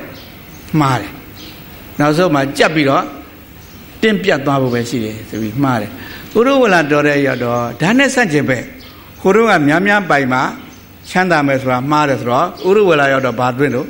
မှားတယ်နောက်ဆုံးမှကြက်ပြီးတော့တင့်ပြတ်သွားဖို့ပဲရှိတယ်ဆိုပြီးမှားတယ်ဥရဝလာတော်တဲ့ရောက်တော့ဒါနဲ့ဆန့်ကျင်ပဲကိုတို့ကများများပိုင်မှာချမ်းသာမယ်ဆိုတာမှားတယ်ဆိုတော့ဥရဝလာရောက်တော့ဘာသွင်းလို့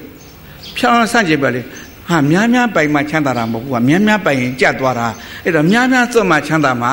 ဖြောင်းဆန့်ကျင်ပဲလေဟာများများပိုင်မှချမ်းသာတာမဟုတ်ဘူးကများများပိုင်ရင်ကြက်သွားတာအဲ့တော့များများစွတ်မှချမ်းသာမှာ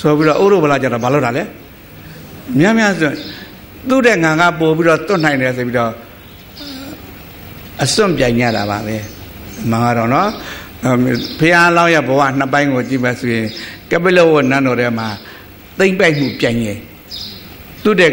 ဆိုပြီးတော့ဥရဝလာကြတော့ဘာလို့တာလဲ များများစွတ်သူ့တဲ့ငံကပို့ပြီးတော့တွတ်နိုင်တယ်ဆိုပြီးတော့အစွန့်ပြိုင်ရတာပါပဲမှန်တော့နော်ဖះလောင်းရဘဝနှစ်ပိုင်းကိုကြည့်ပါဆိုရင်ကပိလဝနန်းတော်ထဲမှာသိမ့်ပိုက်မှုပြိုင်ရင်သူ့တဲ့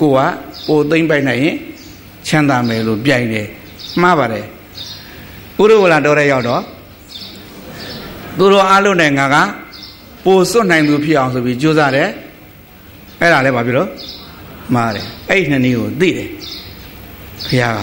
ကိုကပိုသိမ့်ပိုက်နိုင်ရင်ချမ်းသာမယ်လို့ပြိုင်တယ်မှားပါတယ်ဥရဝလာတော်ရဲရောက်တော့သူတို့အားလုံးနဲ့ငါကပိုစွတ်နိုင်သူဖြစ်အောင်ဆိုပြီးကြိုးစားတယ် အဲ့ဒါလည်းဘာဖြစ်လို့မှားတယ်အဲ့ဒီနှစ်နည်းကိုသိတယ်ဘုရားက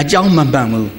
အကြောင်းမပန့်ဘူး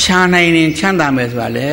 ရှားနိုင်ရင်ချမ်းသာမယ်ဆိုတာလေ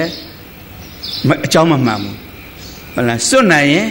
အကြောင်းမမှန်ဘူးဟုတ်လားစွတ်နိုင်ရင်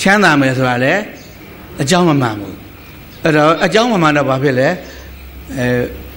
ချမ်းသာမယ်ဆိုတာလေအကြောင်းမမှန်ဘူးအဲ့တော့အကြောင်းမမှန်တော့ဘာဖြစ်လဲအဲ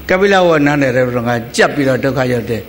ကပိလဝနန်းတဲ့ဘုရားကကြက်ပြီးတော့ဒုက္ခရောက်တယ်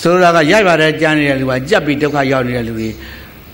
ဆိုလိုတာကရိုက်ပါတဲ့ကြမ်းနေတဲ့လူကကြက်ပြီးဒုက္ခရောက်နေတဲ့လူတွေ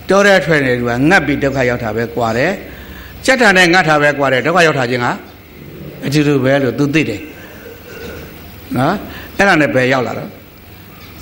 တောတဲ့ထွက်နေတဲ့လူကငတ်ပြီးဒုက္ခရောက်တာပဲကွာတယ်ကြက်ထာနဲ့ငတ်တာပဲကွာတယ်ဒုက္ခရောက်တာချင်းကအတူတူပဲလို့သူသိတယ်နော်အဲ့ဒါနဲ့ပဲရောက်လာတော့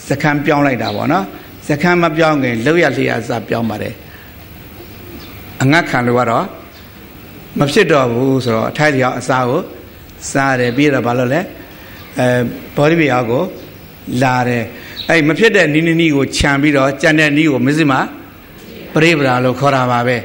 စခန်းပြောင်းလိုက်တာပေါ့နော်စခန်းမပြောင်းခင်လောက်ရလျက်စပြောင်းပါတယ်အငတ်ခံလို့ကတော့မဖြစ်တော့ဘူးဆိုတော့အထိုက်တရားအစာကိုစားတယ်ပြီးတော့ဘာလို့လဲအဲဘောဓိပိယကိုလာတယ်အဲ့မဖြစ်တဲ့နီးနီးကိုခြံပြီးတော့ကြံတဲ့နီးကိုမစ္စည်းမ ပရိပရာလို့ခေါ်တာပါပဲ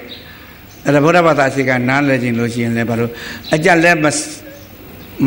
အဲ့ဒါဗုဒ္ဓဘာသာရှိကနားလည်ခြင်းလို့ရှိရင်လည်းဘာလို့အကြက်လည်း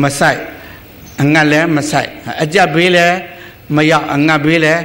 မဆိုင်အငတ်လည်းမဆိုင်အကြက်ဘေးလည်းမရောက်အငတ်ဘေးလည်း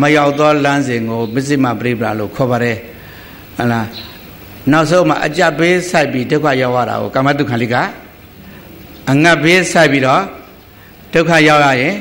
မရောက်သောလမ်းစဉ်ကိုမစ္စည်းမပရိပရာလို့ခေါ်ပါတယ်ဟလားနောက်ဆုံးမှာအကြက်ဘေးဆိုင်ပြီးဒုက္ခရောက်ရတာကိုကာမတုခံလိကအငတ်ဘေးဆိုင်ပြီးတော့ဒုက္ခရောက်ရရင်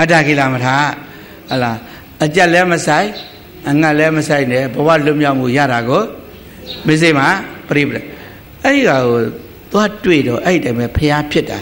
အတ္တကိလမထာဟလားအကြက်လည်းမဆိုင် အငတ်လည်းမဆိုင်နဲ့ဘဝလွတ်မြောက်မှုရတာကိုမစ္စည်းမပရိပရာအဲ့ဒီကောင်ကိုသွားတွေ့တော့အဲ့ဒီတည်းပဲဖျားဖြစ်တာ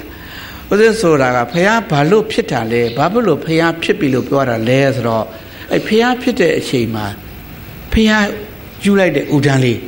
ဥစ္စာဆိုတာကဖះဘာလို့ဖြစ်တာလဲဘာဖြစ်လို့ဖះဖြစ်ပြီလို့ပြောတာလဲဆိုတော့အဲဖះဖြစ်တဲ့အချိန်မှာဖះယူလိုက်တဲ့ဥဒန်းလေး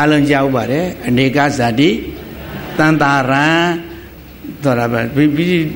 အလုံးကြောက်ပါတယ်အနေကဇာတိတန်တာရံတော်တာပဲပြီး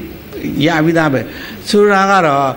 ရပြီးသားပဲဆိုတာကတော့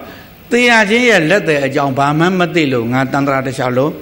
တရားချင်းရဲ့လက်တဲ့အကြောင်းဘာမှမသိလို့ငါတန်ត្រာတစ်လျှောက်လုံး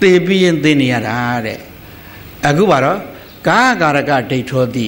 သိပြီးရင်သိနေရတာတဲ့အခုပါတော့ကာကာရကဒိဋ္ဌောတိ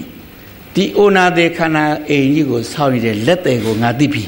ဒီအိုနာသေးခန္ဓာအိမ်ကြီးကိုဆောက်ရတဲ့လက်တယ်ကိုငါသိပြီ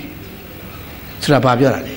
ဆိုတာဘာပြောတာလဲ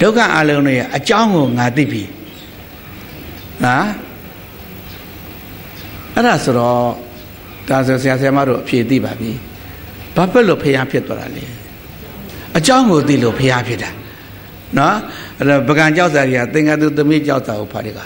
ဒုက္ခအလုံးတွေအကြောင်းကိုငါသိပြီဟာအဲ့ဒါဆိုတော့ဒါဆိုဆရာဆရာမတို့အဖြေသိပါပြီဘာဖြစ်လို့ဖျားဖြစ်သွားတာလဲ အကြောင်းကိုသိလို့ဖျားဖြစ်တာနော်အဲ့တော့ပကံကြောက်စာကြီးကသင်္ကသူသမီးကြောက်စာကိုဖားတယ်က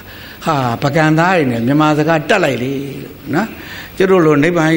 ဟာပကံသားတွေနဲ့မြန်မာစကားတက်လိုက်လေလို့နော်ကျတို့လိုနိဗ္ဗာန်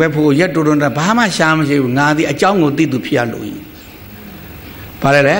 မဲ့ဖို့ရက်တူတူတာဘာမှရှားမရှိဘူးငါဒီအကြောင်းကိုသိသူဖြစ်ရလို့ဤဘာလဲလဲ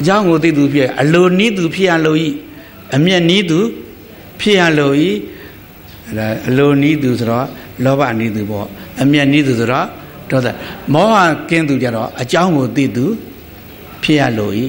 အကြောင်းကိုသိသူဖြစ်အလိုနီးသူဖြစ်ရလို့ဤအမျက်နီးသူဖြစ်ရလို့ဤအလိုနီးသူဆိုတော့လောဘနီးသူပေါ့အမျက်နီးသူဆိုတော့ ဒေါသမောဟကင်းသူကြတော့အကြောင်းကိုသိသူဖြစ်ရလို့ဤ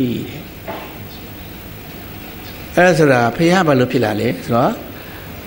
အဲ့ဒါဆိုတာဖះဘာလို့ဖြစ်လာလဲဆိုတော့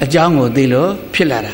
အကြောင်းကိုသိလို့ဖြစ်လာတာ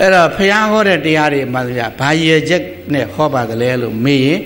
အဲ့တော့ဖះဟောတဲ့တရားတွေမှဆိုရဘာရည်ချက်နဲ့ဟောပါသလဲလို့မေးရင်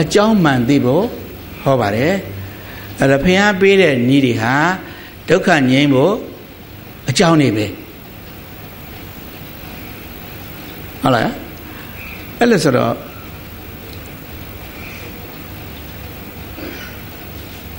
အကြောင်းမှန်သိဖို့ဟောပါတယ်အဲ့တော့ဖះပေးတဲ့ညီတွေဟာဒုက္ခငြိမ်းဖို့အကြောင်းနေပဲဟုတ်လား အဲ့လိုဆိုတော့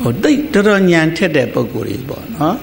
ဟိုတိတ်တော်တော်ညံထက်တဲ့ပုံကိုယ်ကြီးပေါ့နော်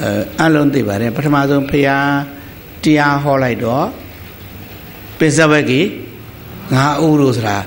အဲအလုံးသိပါတယ်ပထမဆုံးဖရာတရားဟောလိုက်တော့ပိစဝက်ကြီးငါဥလို့ဆိုတာ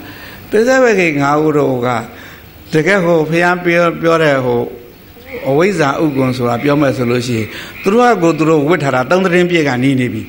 ပိစဝက်ကြီးငါဥတော့ကတကယ်ဟိုဖရာပြောပြောတဲ့ဟိုအဝိဇ္ဇာဥက္ကုံဆိုတာပြောမယ်ဆိုလို့ရှိရင်သူတို့ကကိုသူတို့ဝစ်ထားတာသုံးသတင်းပြည့်ကနေနေပြီ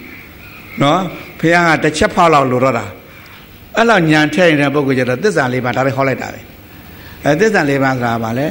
နော်ဖရာကတစ်ချက်ဖောက်လောက်လိုတော့တာ အဲ့လောက်ညံထည့်နေတဲ့ပုံကိုကျတော့သစ္စာလေးပါဒါလည်းဟောလိုက်တာပဲအဲသစ္စာလေးပါးဆိုတာဗာလဲ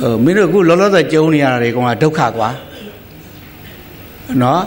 ဟိုမင်းတို့အခုလောလောဆယ်ကြုံနေရတာတွေကဒုက္ခကွာနော်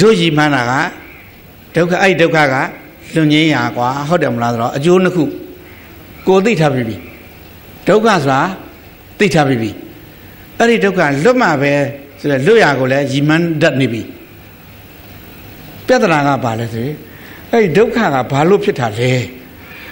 တို့ရည်မှန်းတာကဒုက္ခအဲ့ဒုက္ခကလွန်ငင်းရာကွာဟုတ်တယ်မလားဆိုတော့အကျိုးနှစ်ခုကိုသိထားပြီဒုက္ခဆိုတာသိထားပြီအဲ့ဒီဒုက္ခလွတ်မှပဲဆိုတော့လွတ်ရာကိုလည်းရည်မှန်းတတ်နေပြီပြဿနာကဘာလဲဆိုရင် အဲ့ဒီဒုက္ခကဘာလို့ဖြစ်တာလဲ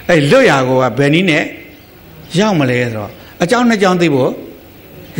အဲ့လွတ်ရာကိုကဘယ်နည်းနဲ့ရောက်မလဲဆိုတော့အကြောင်းနှစ်ကြောင်းသိဖို့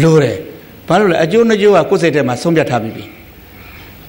လိုတယ်ဘာလို့လဲအကျိုးနှစ်ကျိုးကကိုယ်စိတ်ထဲမှာဆုံးဖြတ်ထားပြီးပြီ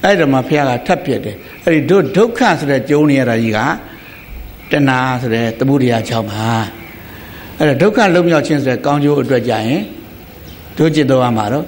အဲ့ဒါမှဘုရားကထပ်ပြတယ်အဲ့ဒီဒုဒုက္ခဆိုတဲ့ကျုံနေရတာကြီးကတဏှာဆိုတဲ့သမှုတရားကြောင့်ပါအဲ့ဒါဒုက္ခလုံးမြောက်ခြင်းဆိုတဲ့ကောင်းကျိုးအတွက်ကြရင်တို့จิตတော်မှာတော့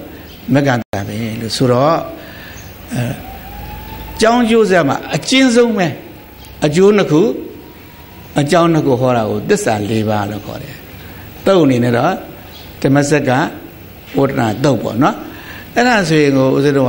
မက္ကတာပဲလို့ဆိုတော့အဲကြောင်းကျိုးဆက်မှာအကျဉ်းဆုံးပဲ အကျိုးနှစ်ခုအကြောင်းနှစ်ခုဟောတာကိုသစ္စာ၄ပါးလို့ခေါ်တယ်တုတ်အနေနဲ့တော့ဓမ္မစက်ကဝတ္တနာတုတ်ပေါ့နော်အဲ့ဒါဆိုရင်ကိုဦးဇင်းတို့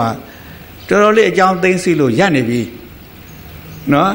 ကတော်တော်လေးအကြောင်းသိသိလို့ရနေပြီနော်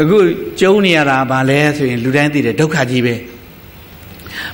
အခုကျုံနေရတာဗာလဲဆိုရင်လူတိုင်းသိတယ်ဒုက္ခကြီးပဲ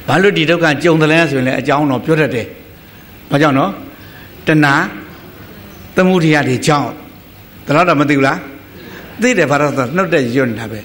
ဘာလို့ဒီဒုက္ခကြုံတယ်လဲဆိုရင်လည်းအကြောင်းတော့ပြောတတ်တယ်ဘာကြောင့်နော်တဏှာသမှုရိယတွေကြောင့်ဒါတော့မသိဘူးလား သိတယ်ဘာလို့ဆိုနှုတ်တဲ့ညွတ်နေတာပဲ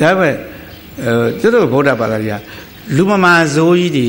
ဒါပဲအဲသူတို့ဗုဒ္ဓဘာသာကြီးလူမမာဇိုးကြီးတွေ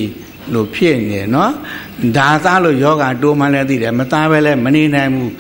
လို့ဖြစ်နေနော်ဒါသားလို့ယောဂတိုးမှလည်းသိတယ်မသားပဲလည်းမနေနိုင်ဘူး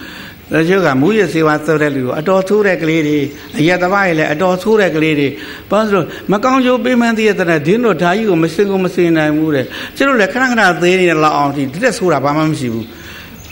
တချို့ကမူရစေဝါသောတဲ့လူကိုအတော်ဆိုးတဲ့ကလေးတွေအယက်တပားတွေလည်းအတော်ဆိုးတဲ့ကလေးတွေဘာလို့ဆိုမကောင်းကျိုးပေးမှန်းသိရတဲ့ဒင်းတို့ဓာကြီးကိုမစင်ကိုမစင်နိုင်ဘူးတဲ့ကျတို့လည်းခဏခဏသေးနေလောက်အောင်ဒီတက်ဆိုတာဘာမှမရှိဘူး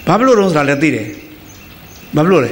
ဘာဖြစ်လို့တော့ဆိုတာလည်းသိတယ်ဘာဖြစ်လို့လဲ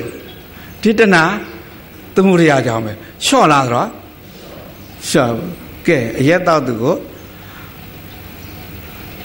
ဒီတနာ သမှုရရကြောင်းပဲလျှော့လားဆိုတော့လျှော့ကဲအရက်တော့သူကို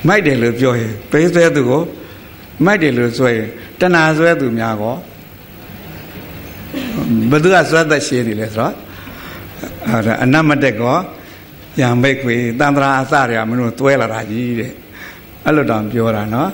မိုက်တယ်လို့ပြောရင်ပေးဆွဲသူကိုမိုက်တယ်လို့ဆွဲရင်တဏှာဆွဲသူများကောဘယ်သူကဆွဲသက်ရှည်နေလဲဆိုတော့အဲ့ဒါအနတ်မတက်ကောရံမိတ်ခွေတန္တရာအစတွေကမင်းတို့တွဲလာတာကြီးတဲ့အဲ့လိုတောင်ပြောတာနော်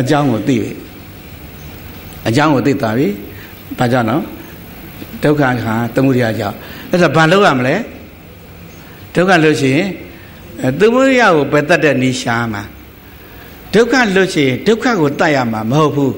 အကြောင်းကိုသိပြီအကြောင်းကိုသိတာပြီဘာကြောင့်နော် ဒုက္ခခါသမှုရိယကြောင့်အဲ့ဒါဘာလုပ်ရမလဲဒုက္ခလို့ရှိရင်သမှုရိယကိုပယ်တတ်တဲ့နေရှာမှာဒုက္ခလွတ်ချင်ဒုက္ခကိုတတ်ရမှာမဟုတ်ဘူး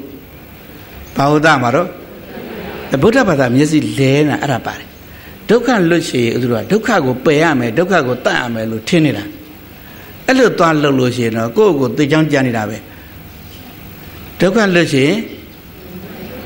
ဘာဟုတ်တာမှာတော့ဗုဒ္ဓဘာသာမျက်စိလဲနေတာအဲ့ဒါပါတယ်ဒုက္ခလွတ်ချင်သူတို့ကဒုက္ခကိုပယ်ရမယ်ဒုက္ခကိုတတ်ရမယ်လို့ထင်နေတာအဲ့လိုသွားလှုပ်လို့ရှိရင်တော့ကိုယ့်ကိုသိချောင်းကြနေတာပဲဒုက္ခလွတ်ချင်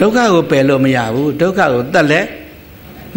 ဒုက္ခကိုပယ်လို့မရဘူးဒုက္ခကိုတတ်လဲ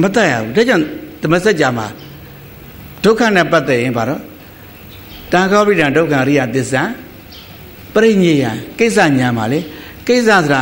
မတတ်ရဘူးဒါကြောင့်ဓမ္မစကြာမှာဒုက္ခနဲ့ပတ်သက်ရင်ဘာတော့တာခောပိဒံဒုက္ခရိယသစ္စာပရိညေယကိစ္စညာမှာလေကိစ္စဆိုတာ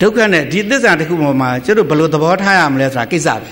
ဒုက္ခနဲ့ဒီသစ္စာတစ်ခုပေါ်မှာကျတို့ဘယ်လိုသဘောထားရမလဲဆိုတာကိစ္စပဲ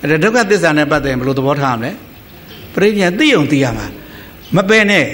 အဲ့ဒါဒုက္ခသစ္စာနဲ့ပတ်သက်ရင်ဘယ်လိုသဘောထားရမလဲပရိညေသိုံသိရမှာမပယ်နဲ့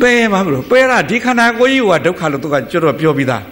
ပယ်မှာမလို့ပယ်တာဒီခန္ဓာကိုယ်ကြီးကဒုက္ခလို့သူကကျွတ်တော့ပြောပြီးသား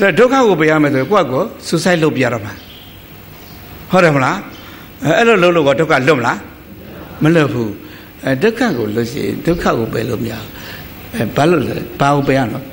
ဒါဒုက္ခကိုပယ်ရမယ်ဆိုရင်ကိုယ့်ကိုဆူဆိုက်လုပ်ပြရတော့မှာဟုတ်တယ်မလားအဲ့လိုလုပ်လို့ကဒုက္ခလွတ်မလားမလွတ်ဘူးအဲဒုက္ခကိုလွတ်ရှိဒုက္ခကိုပယ်လို့မရအဲဘာလို့လဲဘာကိုပယ်ရနော်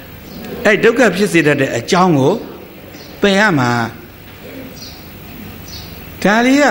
အဲဒုက္ခဖြစ်စေတတ်တဲ့အကြောင်းကိုပယ်ရမှာဒါလေးက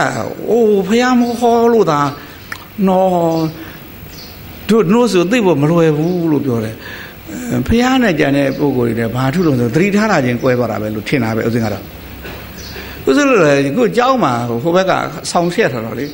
အိုးဖះမဟောလို့သာနော်တို့နှိုးဆိုသိဖို့မလွယ်ဘူးလို့ပြောတယ် ဖះနဲ့ကြံတဲ့ပုံကိုယ်တွေဘာထုလို့ဆိုသတိထားတာချင်းကွဲသွားတာပဲလို့ထင်တာပဲဥစဉ်ကတော့ဥစဉ်လို့လေကိုเจ้าမှာဟိုဘက်ကဆောင်းဆက်ထားတော့လေ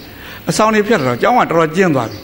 အဆောင်နေဖြတ်တော့เจ้าကတော်တော်ကျင်းသွားပြီ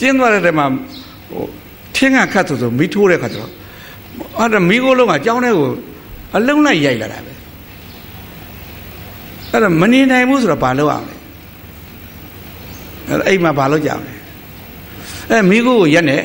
ကျင်းသွားတဲ့တည်းမှာဟိုထင်းကခတ်ဆိုဆိုမိထိုးတဲ့ခါကျတော့အဲ့ဒါမိကိုလုံးကကြောင်းထဲကိုအလုံးလိုက်ရိုက်လာတာပဲအဲ့ဒါမနေနိုင်ဘူးဆိုတော့ဘာလုပ်အောင်လဲအဲ့အိမ်မှာဘာလုပ်ကြအောင်လဲအဲ့မိကိုကိုရက်နဲ့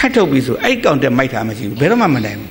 ခတ်ထုတ်ပြီးဆိုအဲ့ကောင်တက်မိုက်တာမရှိဘူးဘယ်တော့မှမနိုင်ဘူး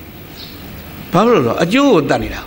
ဘာလို့လဲတော့အကျိုးကိုတတ်နေတာ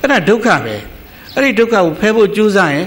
အဲ့ဒါဒုက္ခပဲအဲ့ဒီဒုက္ခကိုဖယ်ဖို့ကြိုးစားရင်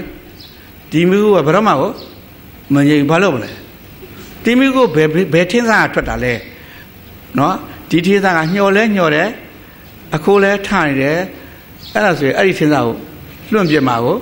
ဒီမိကိုကဘယ်တော့မှကိုမငြိမ်ဘာလို့မလဲတိမိကိုဘယ်ဘယ်ထင်းစားထွက်တာလဲနော်ဒီထင်းစားကညှော်လဲညှော်တယ်အခိုးလဲထနေတယ်အဲ့ဒါဆိုရင်အဲ့ဒီထင်းစားကိုလွန့်ပြစ်မှာကို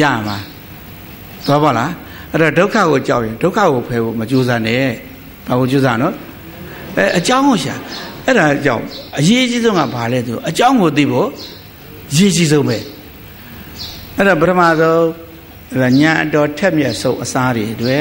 ရမှာသွားပါလားအဲ့တော့ဒုက္ခကိုကြောက်ရင်ဒုက္ခကိုဖယ်ဖို့မကြိုးစားနဲ့ ဘာကိုကြိုးစားနော်အဲအကြောင်းကိုရှာအဲ့ဒါကြောင့်အရေးကြီးဆုံးကဘာလဲဆိုအကြောင်းကိုသိဖို့ရည်ကြီးဆုံးပဲအဲ့ဒါပထမဆုံးညာအတော်ထက်မြက်ဆုံးအစားတွေတွေ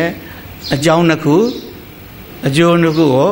အကြောင်းတစ်ခုအကျိုးတစ်ခုကို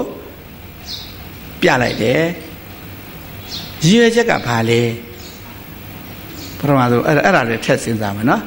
ပြလိုက်တယ်ရည်ရွယ်ချက်ကဘာလဲပထမဆုံးအဲ့အဲ့ဒါလည်းထက်စဉ်းစားမယ်နော်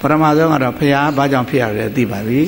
ပထမဆုံးကတော့ဖះဘာကြောင့်ဖြစ်ရတယ်သိပါပြီ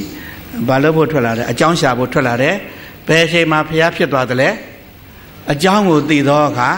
ဘာလို့ဖို့ထွက်လာတယ်အကြောင်းရှာဖို့ထွက်လာတယ်ဘယ်အချိန်မှာဖះဖြစ်သွားတယ်လဲအကြောင်းကိုသိသောအခါ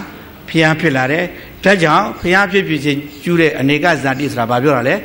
ဖះဖြစ်လာတယ်ဒါကြောင့်ဖះဖြစ်ဖြစ်ချင်းကျူးတဲ့အနေကဇာတိဆိုတာဘာပြောတာလဲ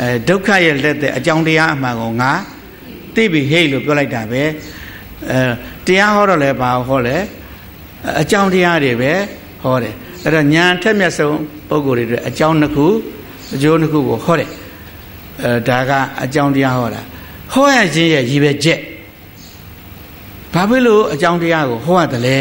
အဲဒုက္ခရဲ့လက်တဲ့အကြောင်းတရားအမှန်ကိုငါသိပြီဟေ့လို့ပြောလိုက်တာပဲအဲတရားဟောတော့လဲဘာဟောလဲအကြောင်းတရားတွေပဲဟောတယ်အဲ့တော့ညာထက်မြတ်ဆုံးပုံကိုယ်တွေအတွက်အကြောင်းတစ်ခုအကျိုးတစ်ခုကိုဟောတယ်အဲဒါကအကြောင်းတရားဟောတာ ဟောရခြင်းရဲ့ရည်ပဲချက်ဘာဖြစ်လို့အကြောင်းတရားကိုဟောရတယ်လဲ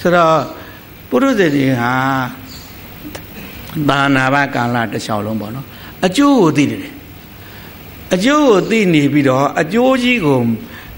ဆိုတော့ပုရုသေတိဟာဘာနာဘကာလတစ်လျှောက်လုံးပေါ့နော်အကျိုးကိုသိတယ်အကျိုးကိုသိနေပြီးတော့အကျိုးကြီးကို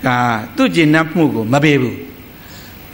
ကသူ့ကျင့်နှပ်မှုကိုမပေးဘူး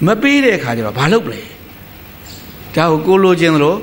မပေးတဲ့အခါကျတော့ဘာလုပ်လဲဒါကိုကိုလိုချင်သလို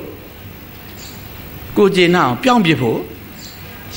ကိုကျင့်နှပ်အောင်ပြောင်းပြဖို့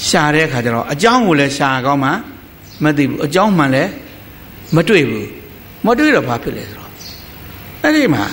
ရှာတဲ့အခါကျတော့အကြောင်းကိုလည်းရှာကောင်းမှ မသိဘူးအကြောင်းမှလည်းမတွေ့ဘူးမတွေ့တော့ဘာဖြစ်လဲဆိုတော့အဲ့ဒီမှာ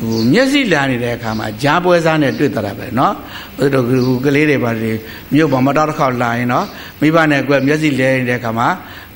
ဟိုမျက်စိလာနေတဲ့အခါမှာဂျားပွဲစားနဲ့တွေ့တာပဲเนาะဘုရားတို့ကလေးတွေပါလေမြို့ပေါ်မတော်တစ်ခေါက်လာရင်เนาะမိဘနဲ့ကွက်မျက်စိလဲနေတဲ့အခါမှာ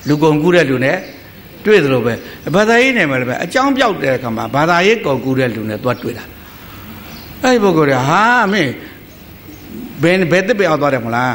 လူကုန်ကူးတဲ့လူနဲ့ တွေ့သလိုပဲဘာသာရေးနယ်မှာလည်းပဲအကြောင်းပြောက်တဲ့အခါမှာဘာသာရေးကော်ကူတဲ့လူနဲ့သွားတွေ့တာအဲ့ဒီပုဂ္ဂိုလ်ကဟာမင်းဘယ်ဘယ်တစ်ပေအောင်သွားတယ်မလား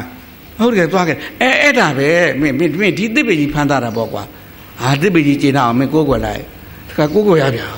ဟုတ်တယ်သွားခဲ့အဲအဲ့ဒါပဲမင်းမင်းဒီတစ်ပေကြီးဖမ်းတာတာပေါ့ကွာဟာတစ်ပေကြီးကျင်းအောင်မင်းကိုးကွယ်လိုက်တခါကိုးကွယ်ရပြန်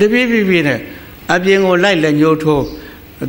တပြေးပြေးပြေးနဲ့အပြင်ကိုလိုက်လက်ညှိုးထိုး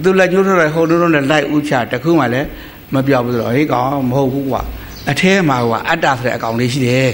သူလက်ညှိုးထိုးတယ်ဟိုလိုလိုနဲ့လိုက်ဥချတခုမှလည်းမပြောဘူးဆိုတော့ဟေးကောင်မဟုတ်ဘူးကွာအထဲမှာကအတ္တဆိုတဲ့အကောင်လေးရှိတယ်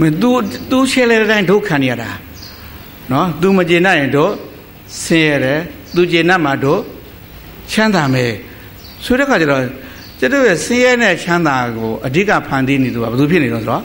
မင်း तू तू ရှဲလဲတဲ့တိုင်းဒုက္ခံရတာနော် तू မကျေနပ်ရင်တို့ဆင်းရဲတယ် तू ကျေနပ်မှတို့ချမ်းသာမယ်ဆိုတဲ့ခါကျတော့ ကျတော့ဆင်းရဲနဲ့ချမ်းသာကိုအဓိကဖန်တီးနေသူကဘာလို့ဖြစ်နေတော့ဆိုတော့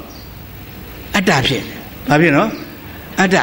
အတ္တဖြစ်နေဘာဖြစ်နော်အတ္တ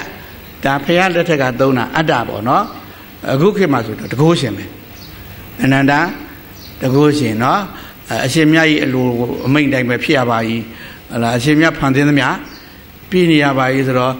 ဒါဖရာလက်ထက်ကသုံးတာအတ္တပေါ့နော်အခုခေတ်မှာဆိုတော့တကိုးရှင်ပဲအနန္တတကိုးရှင်နော်အရှင်မြတ်ကြီးအလိုအမိန့်တိုင်းပဲဖြစ်ရပါ ਈ ဟလာအရှင်မြတ်ဖန်သင်းသမျှပြည်နေရပါ ਈ ဆိုတော့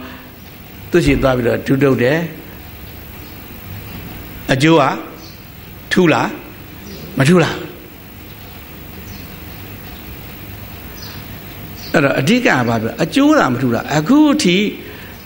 သူရှိသွားပြီးတော့ဒုတုတ်တယ်အကျိုးကထူလားမထူလား အဲ့တော့အဓိကဘာပြောအကျိုးလားမထူလားအခုထိ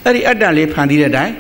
အဲ့ဒီအတ္တလေးဖန်တီးတဲ့အတိုင်း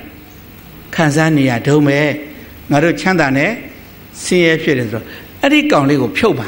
ခံစားနေရဒုံမဲ့ငါတို့ချမ်းသာနဲ့ဆင်းရဲဖြစ်တယ်ဆိုတော့အဲ့ဒီကောင်လေးကိုဖြုတ်ပါ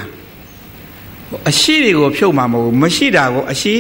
အရှိတွေကိုဖြုတ်မှာမဟုတ်ဘူးမရှိတာကိုအရှိ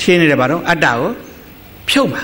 ထင်းနေတယ်ဘာလို့အတ္တကိုဖြုတ်မှာ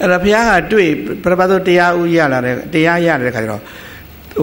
အဲ့တော့ဘုရားကတွေ့ပရပတ်တရားဥရလာတဲ့တရားရတဲ့ခါကျတော့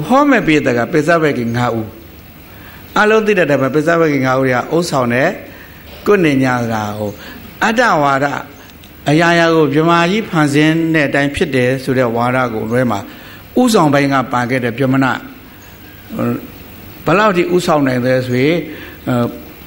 ဟောမဲ့ပိတကပိဿဘက်က9ဦးအလုံးသိတဲ့တည်းမှာပိဿဘက်က9ဦးတွေကဥဆောင်တဲ့ ကုဏ္ဏညာတာဟိုအတ္တဝါဒအရာရာကိုမြမာကြီးဖန်ဆင်းတဲ့အတိုင်းဖြစ်တယ်ဆိုတဲ့ဝါဒကိုလွဲမှာဥဆောင်ပိုင်းကပါခဲ့တဲ့ပြမနာဘလောက်ထိဥဆောင်နိုင်တယ်ဆိုရင်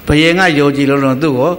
ဘယင်ကယုံကြည်လို့လို့သူ့ကို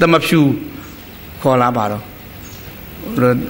တမဖြူခေါ်လာပါတော့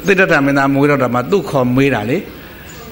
တိတ္တမင်းသားမွေးတော့တာမှသူ့ခေါ်မေးတာလေ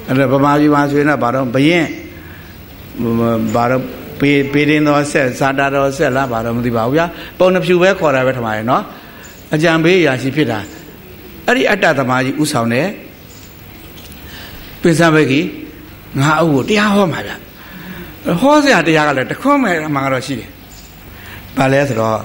အဲ့ဒါဗမာပြည်မှာဆိုရင်တော့ဘာတော့ဘယင်ဘာတော့ ပေပေရင်တော်ဆက်ဇာတာတော်ဆက်လားဘာတော့မသိပါဘူးဗျာပုံနှဖြူပဲခေါ်တာပဲထမရယ်နော်အကြံပေးရာရှိဖြစ်တာအဲ့ဒီအတ္တသမားကြီးဥဆောင်တယ်ပိဿဘက်ကြီးငါအုပ်ကိုတရားဟောမှာဗျဟောစရာတရားကလည်းတခွန်းမဲ့မှာတော့ရှိတယ်။ဘာလဲဆိုတော့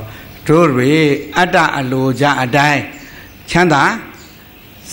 တို့တွေအတ္တအလိုကြအတိုင်းချမ်းသာ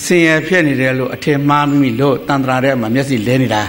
ဆင်းရဲဖြစ်နေတယ်လို့အထင်မှားမိလို့တန်ត្រာထဲမှာမျက်စိလဲနေတာ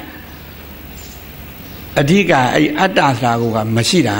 အဓိကအဲ့အတ္တဆိုတာကမရှိတာ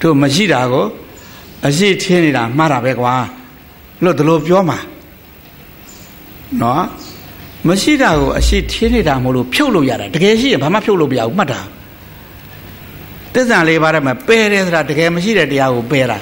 တို့မရှိတာကိုအရှိထင်းနေတာမှားတာပဲကွာလို့ဒီလိုပြောမှာနော်မရှိတာကိုအရှိထင်းနေတာမဟုတ်လို့ဖြုတ်လို့ရတာတကယ်ရှိရင်ဘာမှဖြုတ်လို့မရဘူးမှတ်တာတစ္ဆာလေးပါးထဲမှာပယ်တယ်ဆိုတာတကယ်မရှိတဲ့တရားကိုပယ်တာ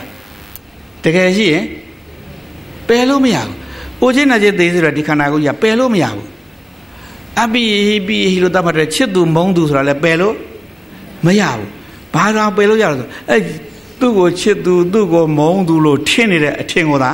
တကယ်ရှိရင်ပယ်လို့မရဘူးအိုချင်းနာချင်းသေးဆိုတော့ဒီခန္ဓာကိုကြီးပယ်လို့မရဘူးအပိဟိပိဟိလို့တတ်မှတ်တဲ့ချစ်သူမုန်းသူဆိုတာလည်းပယ်လို့ မရဘူးဘာသာပယ်လို့ရလို့ဆိုအဲသူ့ကိုချစ်သူသူ့ကိုမုန်းသူလို့ထင်နေတဲ့အထင်ကိုသာ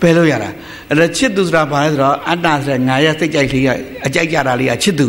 ပယ်လို့ရတာအဲ့ဒါချစ်သူဆိုတာဘာလဲဆိုတော့အတ္တဆိုတဲ့ငါရဲ့စိတ်ကြိုက်လေးကအကြိုက်ကြတာလေးကချစ်သူ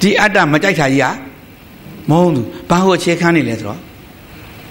ဒီအတ္တမကြိုက်တာကြီးကမုန်းသူဘာကိုအခြေခံနေလဲဆိုတော့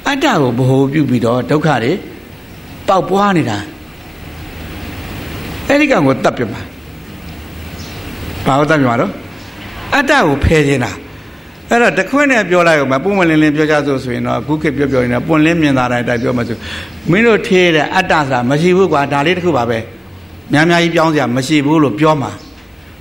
အတ္တကိုဗဟိုပြုပြီးတော့ဒုက္ခတွေပေါက်ပွားနေတာအဲ့ဒီကောင်ကိုတတ်ပြမှာဘာကိုတတ်ပြမှာတော့အတ္တကိုဖယ်ခြင်းတာ အဲ့တော့တခွန်းနဲ့ပြောလိုက်အောင်မပုံမလင်းလင်းပြောကြဆိုဆိုရင်တော့အခုခေတ်ပြောပြောရင်တော့ပွန်လင်းမြင်သာတိုင်းတိုက်ပြောမှဆိုမင်းတို့ထေးတဲ့အတ္တဆိုတာမရှိဘူးကွာဒါလေးတစ်ခုပါပဲများများကြီးပြောင်းစရာမရှိဘူးလို့ပြောမှာ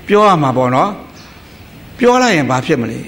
ပြောရမှာပေါ့နော်ပြောလိုက်ရင်ဘာဖြစ်မလဲ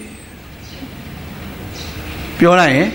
ပြောလိုက်ရင်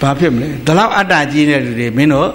ဘာဖြစ်မလဲဒီလောက်အတ္တကြီးတဲ့လူတွေမင်းတို့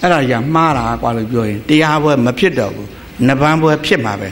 အဲ့ဒါကြီးမှားတာကွာလို့ပြောရင်တရားပွဲမဖြစ်တော့ဘူးနဗန်းပွဲဖြစ်မှာပဲ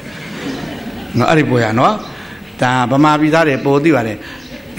နော်အဲ့ဒီပွဲရနော် ဒါဗမာပြည်သားတွေပိုသိပါတယ်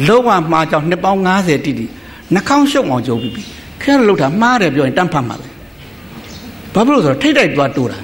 လုံးဝမှားကြောင်နှစ်ပေါင်း90တိတိနှာခေါင်းရှုပ်အောင်ကြုံပြီးပြီခဲလို့တာမှားတယ်ပြောရင်တန့်ဖတ်မှာပဲဘာဖြစ်လို့ဆိုတော့ထိတ်တိုက်သွားတိုးတာ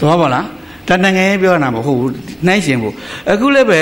သွားပါလားဒါနိုင်ငံရေးပြောတာမဟုတ်ဘူးနှိုင်းရှင်ဖို့အခုလည်းပဲ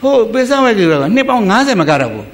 ဟိုပိဿဝဲကြီးကနှစ်ပေါင်း90မကတော့ဘူး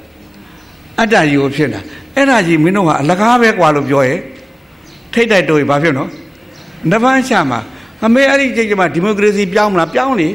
အတ္တကြီးကိုဖြစ်တာအဲ့ဒါကြီးမင်းတို့ကအလကားပဲกว่าလို့ပြောရဲ့ထိတ်တိုက်တိုးရင်ဘာဖြစ်နော်နဗန်းချမှာအမေအဲ့ဒီကြိတ်ကမှဒီမိုကရေစီပြောင်းမလားပြောင်းလေ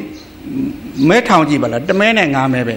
မဲထောင်ကြည့်ပါလားတမဲနဲ့ငါမဲပဲ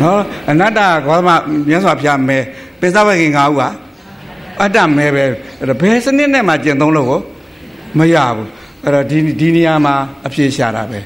နော်အနတ္တကောသမမြတ်စွာဘုရားမဲပိဿဝေခင်ငါဦးကအတ္တမဲပဲအဲ့တော့ဘယ်စနစ်နဲ့မှကျင့်သုံးလို့ကိုမရဘူးအဲ့တော့ဒီဒီနေရာမှာအဖြေရှာတာပဲ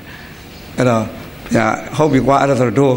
အဲ့တော့ဘုရားဟုတ်ပြီကွာအဲ့ဒါဆိုတော့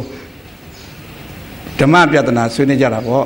ဓမ္မပြဒနာဆွေးနွေးကြတာပေါ့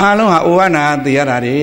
အားလုံးဟာအိုဝနာသိရတာတွေ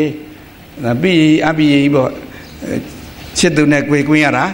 ပြီးအပိယပေါ့ချစ်သူနဲ့ကြွေကွင်းရတာ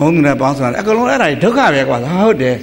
မုန်းသူနဲ့ပေါင်းဆိုတာအကုန်လုံးအဲ့ဒါဒုက္ခပဲကွာဟုတ်တယ်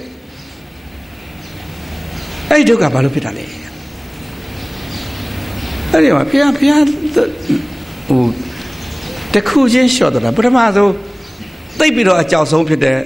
အဲ့ဒီဒုက္ခဘာလို့ဖြစ်တာလဲအဲ့ဒီမှာဖះဖះဟိုတခုချင်းလျှော့တော့ပထမဆုံးသိပ်ပြီးတော့အကြောက်ဆုံးဖြစ်တဲ့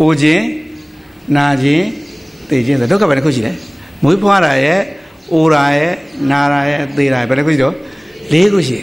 အိုခြင်းနာခြင်းသိခြင်းဆိုဒုက္ခပဲတစ်ခုရှိတယ်မွေးဖွားတာရဲ့အိုတာရဲ့နာတာရဲ့သေတာရဲ့ဘယ်တစ်ခုရှိတော့လေးခုရှိ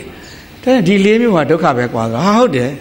တယ်ဒီလေးမျိုးဟာဒုက္ခပဲကွာဆိုဟာဟုတ်တယ်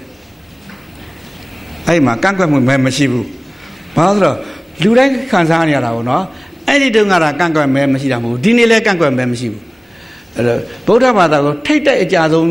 အဲ့မှာကန့်ကွက်မှုမဲမရှိဘူးဘာလို့ဆိုတော့လူတိုင်းခံစားနေရတာပေါ့နော်အဲ့ဒီတုန်းကတော့ကန့်ကွက်မဲမရှိတာမဟုတ်ဘူးဒီနေ့လည်းကန့်ကွက်မဲမရှိဘူးအဲ့တော့ဗုဒ္ဓဘာသာကိုထိတ်တဲ့အကြဆုံး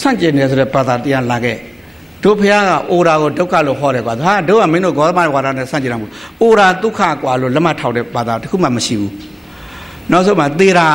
ဆန့်ကျင်နေဆိုတဲ့ဘာသာတရားလာခဲ့တို့ဖះကအိုရာကိုဒုက္ခလို့ဟောတယ်ကွာဒါတို့ကမင်းတို့ဂေါသမဝါဒနဲ့ဆန့်ကျင်တာမဟုတ်အိုရာဒုက္ခကွာလို့လက်မထောက်တဲ့ဘာသာတခုမှမရှိဘူးနောက်ဆုံးမှသေတာ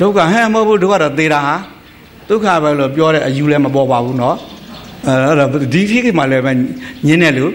ဒုက္ခဟဲ့မဟုတ်ဘူးဒုက္ခတော့သေတာဟာဒုက္ခပဲလို့ပြောတဲ့အယူလည်းမပေါ်ပါဘူးเนาะ အဲ့တော့ဒီဖြစ်ကမှလည်းပဲညင်းတယ်လို့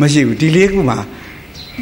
မရှိဘူးဒီလေးခုမှာ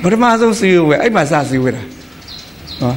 ပထမဆုံးစီဝဲအဲ့မှာစစီဝဲတာဟော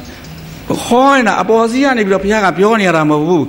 ဟောနေတာအပေါ်စီးကနေပြီးတော့ဘုရားကပြောနေရတာမဟုတ်ဘူး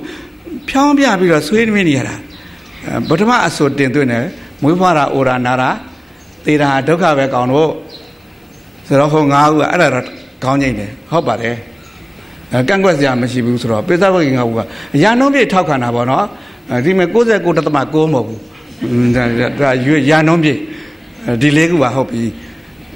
ဖြောင်းပြပြီးတော့ဆွေးနွေးနေရတာပထမအဆိုတင်သွင်းတယ်မွေးဖွားတာအိုရာနာတာသေတာဒုက္ခပဲကောင်းတော့ဆိုတော့ဟိုငါးခုကအဲ့ဒါတော့ကောင်းခြင်းတယ်ဟုတ်ပါတယ်ကန့်ကွက်စရာမရှိဘူးဆိုတော့ပိဿဝဂိငါးခုကအရာနှုံးပြထောက်ခံတာပေါ့နော်ဒီမဲ့69တသမ6မဟုတ်ဘူး ဒါရွေရာနှုံးပြဒီလေးခုပါဟုတ်ပြီ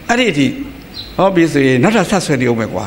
အဲ့ဒီအထိဟောပြီဆိုရင်နောက်ထပ်ဆက်ဆွဲနေအောင်ပဲကွာ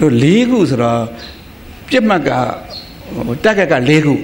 တို့၄ခုဆိုတော့ပြစ်မှတ်ကတက်ကက်က၄ခု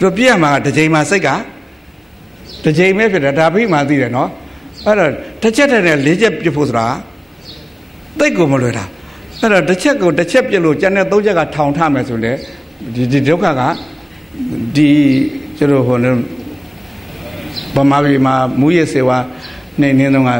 တို့ပြည့်ရမှာတစ်ချိန်မှာစိတ်ကတစ်ချိန်ပဲဖြစ်တယ်ဒါပြီးမှသိတယ်နော်အဲ့တော့တစ်ချက်တည်းနဲ့၄ချက်ပြစ်ဖို့ဆိုတာသိတ်ကိုမလွယ်တာအဲ့တော့တစ်ချက်ကိုတစ်ချက်ပြစ်လို့ကျန်တဲ့၃ချက်ကထောင်ထမယ်ဆိုလေဒီဒီဒုက္ခကဒီကျတော့ဟို ဗမာပြည်မှာမူရစေဝါနေနေတော့က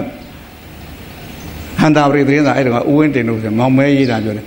ဟန်တာပရိသတင်းစာအဲ့တော့ဦးဝင်းတင်လို့ဆိုမောင်မဲရေးတာပြောတယ်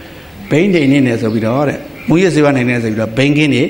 ဘိန်းတိန်နေနေဆိုပြီးတော့တဲ့မူရစေဝါနေနေဆိုပြီးတော့ဘိန်းကင်းနေ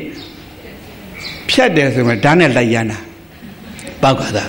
ဖြတ်တယ်ဆိုရင်ဓာတ်နဲ့လိုက်ရမ်းတာပောက်ကသာ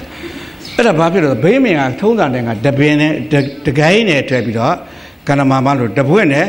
အဲ့ဒါဘာဖြစ်လို့ဘိန်းမင်ကထုံးစံတဲ့ကတပင်နဲ့တကိုင်းနဲ့ထွက်ပြီးတော့ကန္နမာမလို့တပွင့်နဲ့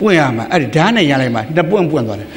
ပွင့်ရမှာအဲ့ဒီဓာတ်နဲ့ရလိုက်မှာတပွင့်ပွင့်သွားတယ်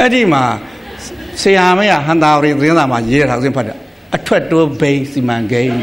အဲ့ဒီမှာ ဆရာမရဟန်တာရီသတင်းစာမှာရေးထားစဉ်ဖတ်တယ်အထွက်တိုးဘိန်းစီမံကိန်း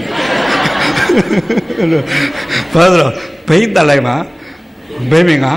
ဘာလို့ဘိန်းတက်လိုက်မှာဘိန်းမင်က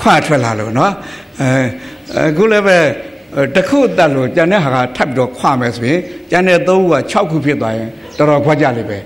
ခွထွက်လာလို့နော်အဲအခုလည်းပဲတခုတက်လို့ကျန်တဲ့ဟာကထပ်ပြီးတော့ခွမယ်ဆိုရင်ကျန်တဲ့သုံးခုက6ခုဖြစ်သွားရင်တော်တော်ခွကြလိမ့်ပဲ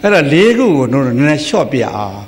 အဲ့တော့၄ခုကိုတို့နည်းနည်းလျှော့ပြအောင်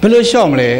ဘယ်လိုလျှော့မလဲ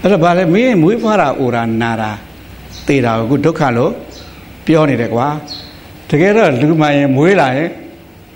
အဲ့တော့ဗာလဲမင်းမွေးဖွားတာအိုတာနာတာ သေတာကိုဒုက္ခလို့ပြောနေတယ်ကွာတကယ်တော့လူမှရင်မွေးလာရင်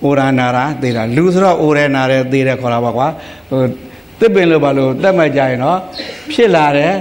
အိုရာနာတာသေတာလူဆိုတော့အိုရဲနာတယ်သေတယ်ခေါ်တာပါကွာဟိုတစ်ပင်လို့ဘာလို့တက်မှတ်ကြရင်တော့ဖြစ်လာတယ်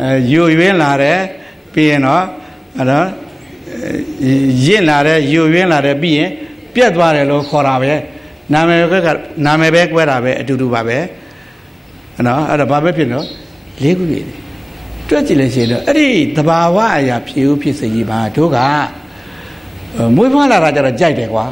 အဲယိုယွင်းလာတယ်ပြီးရင်တော့အဲ့တော့ရင့်လာတယ်ယိုယွင်းလာတယ်ပြီးရင်ပြက်သွားတယ်လို့ခေါ်တာပဲနာမည်ပဲကနာမည်ပဲကွဲတာပဲအတူတူပါပဲနော်အဲ့တော့ဘာပဲဖြစ်နော်လေးခုပြည့် တွက်ကြည့်လို့ရှိရင်တော့အဲ့ဒီတဘာဝအရာဖြည့်ဦးဖြစ်စေကြီးပါတို့ကမွေးဖွားလာတာကြတော့ကြိုက်တယ်ကွာ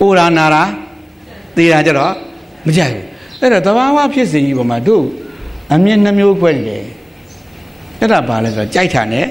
အိုရာနာရာသေတာကြတော့မကြိုက်ဘူးအဲ့တော့တဘာဝဖြစ်စေကြီးပေါ်မှာတို့အမြင်နှမျိုးခွဲနေတယ်အဲ့ဒါဘာလဲဆိုတော့ကြိုက်တာနဲ့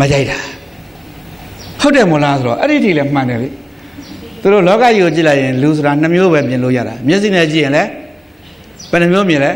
မကြိုက်တာဟုတ်တယ်မလားဆိုတော့အဲ့ဒီထိလည်းမှန်တယ်လေသူတို့လောကကြီးကိုကြည့်လိုက်ရင်လူဆိုတာနှမျိုးပဲမြင်လို့ရတာမျက်စိနဲ့ကြည့်ရင်လည်းဘယ်နှမျိုးမြင်လဲ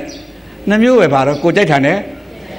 နှမျိုးပဲပါတော့ကိုကြိုက်တာနဲ့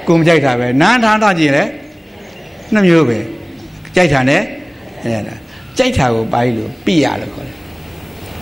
ကိုမကြိုက်တာပဲနားထားတော့ကြည့်ရင်လည်းနှမျိုးပဲကြိုက်တာနဲ့အဲ့ဒါကြိုက်တာကိုပိုင်းလို့ပြရလို့ခေါ်တယ်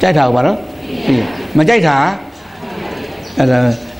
ကြိုက်တာကိုဘာလို့ပြမကြိုက်တာအဲ့ဒါ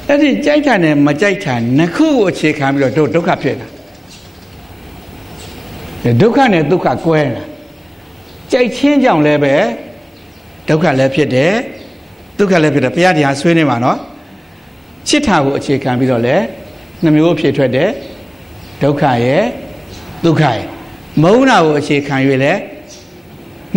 အဲ့ဒီကြိုက်တာနဲ့မကြိုက်တာနှစ်ခုကိုအခြေခံပြီးတော့ဒုက္ခဖြစ်တာဒုက္ခနဲ့ဒုက္ခကွဲတာကြိုက်ချင်းကြောင့်လည်းပဲဒုက္ခလည်းဖြစ်တယ်ဒုက္ခလည်းဖြစ်တယ်ဘုရားတရားဆွေးနေမှာနော်ချစ်တာကိုအခြေခံပြီးတော့လည်း နှမျိုးဖြစ်ထွက်တယ်ဒုက္ခရဲ့ဒုက္ခရဲ့မုန်းတာကိုအခြေခံ၍လည်း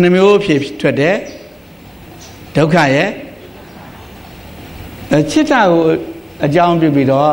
နှမျိုးဖြစ်ထွက်တယ်ဒုက္ခရဲ့ချစ်တာကိုအကြောင်းပြုပြီးတော့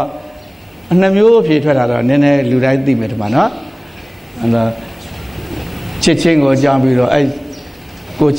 နှမျိုးဖြစ်ထွက်တာတော့နည်းနည်းလူတိုင်းသိမယ်ဒီမှာနော်အဲ့တော့ချစ်ချင်းကိုအကြောင်းပြီးတော့အဲကို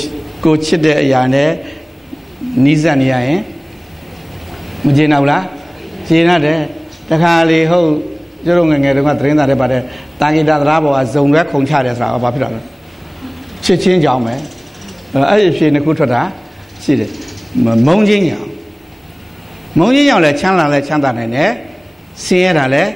ကိုချစ်တဲ့အရာနဲ့နီးစပ်နေရရင်မကျေနပ်ဘူးလားကျေနပ်တယ် တခါလေဟုတ်ကျတို့ငယ်ငယ်တုန်းကသတင်းသားတွေပါတယ်တာဂီတာသရာဘောကဇုံရွဲခုံချတယ်ဆိုတာဘာဖြစ်တာလဲချစ်ချင်းကြောင်းပဲအဲ့ဒီဖြေနှစ်ခုထွက်တာရှိတယ်မုံချင်းကြောင်မုံချင်းကြောင်လည်းချမ်းသာလည်းချမ်းသာနိုင်တယ်ဆင်းရဲတာလည်း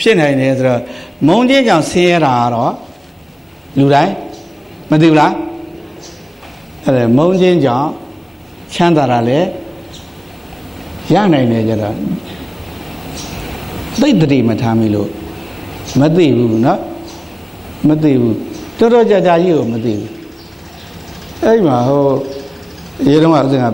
ဖြစ်နိုင်တယ်ဆိုတော့မုံချင်းကြောင်ဆင်းရဲတာကတော့လူတိုင်းမသိဘူးလားအဲ့ဒါမုံချင်းကြောင်ချမ်းသာတာလည်းရနိုင်တယ်ကြတော့ သိတတိမထားမိလို့မသိဘူးเนาะမသိဘူးတော်တော်ကြာကြာကြီးကိုမသိဘူးအဲ့မှာဟိုရေတော့ကဥစဉ်က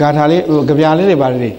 ဂါထာလေးဟိုကြပြလေးတွေပါလေး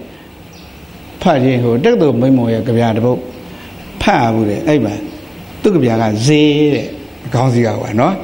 ဖတ်ရင်ဟိုတက်တော်မိမုံရဲ့ကြပြတစ်ပုဒ်ဖတ်ရဘူးတဲ့အဲ့မှာသူ့ကြပြကဇေးတဲ့ခေါင်းစည်းကကွာနော်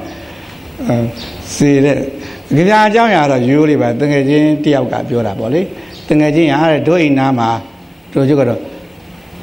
အဲဇေးတဲ့ကြပြအကြောင်းအရာတော့ရိုးလေးပါတငယ်ချင်းတယောက်ကပြောတာပေါ့လေတငယ်ချင်းရတဲ့တို့အိမ်နာမှာတို့ကျကတော့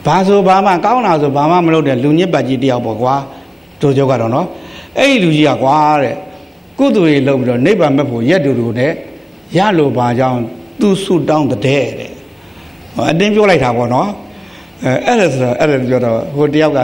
ဘာဆိုဘာမှကောင်းတာဆိုဘာမှမလုပ်တဲ့လူညစ်ပတ်ကြီးတယောက်ပေါ့ကွာတို့ကျကတော့နော်အဲ့ဒီလူကြီးကကွာတဲ့ကုသိုလ်ရေးလုပ်ပြီးတော့နိဗ္ဗာန်မဲ့ဖို့ရက်တူတူနဲ့ရလို့ပါကြောင်းသူဆုတောင်းတဲ့တဲ့အတင်းပြောလိုက်တာပေါ့နော်အဲအဲ့ဒါဆိုတော့အဲ့ဒါပြောတော့ဟိုတယောက်က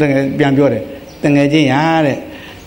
တငယ်ပြန်ပြောတယ်တငယ်ချင်းရတဲ့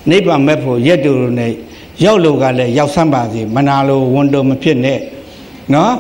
နိဗ္ဗာန်မဲ့ဖို့ရက်တူတူနဲ့ရောက်လို့ကလည်းရောက်ဆန်းပါစေမနာလို့ဝန်တော်မဖြစ်နဲ့နော်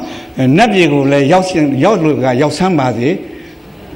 နတ်ပြည်ကိုလည်းရောက်ရှင်ရောက်လို့ကရောက်ဆန်းပါစေ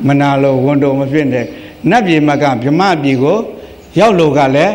မနာလို့ဝန်တော်မဖြစ်နဲ့နတ်ပြည်မှာကဗြမပြည်ကို ရောက်လို့ကလည်း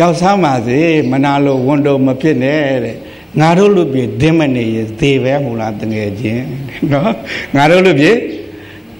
ရောက်ဆမ်းပါစေမနာလို့ဝန်တော်မဖြစ်နဲ့တဲ့ငါတို့လူပြည်ဒင်းမနေရသေပဲမူလားတငယ်ချင်းနော်ငါတို့လူပြည်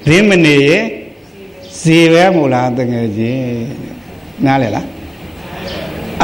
ဒင်းမနေရဇေပဲမူလားတငယ်ချင်းနားလေလား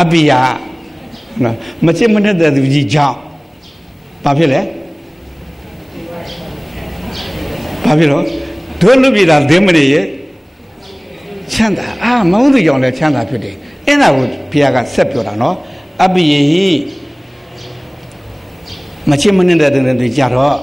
အပိယနော်မချစ်မနဲ့တဲ့သူကြီးကြောင့်ဘာဖြစ်လဲဘာဖြစ်လို့ တို့လူပြည်သားဒင်းမနေရချမ်းသာအာမုန်းသူကြောင့်လည်းချမ်းသာဖြစ်တယ်အဲ့ဒါကိုဘုရားကဆက်ပြောတာနော်အပိယေဟိမချစ်မနှင်းတဲ့တဲ့တွေကြတော့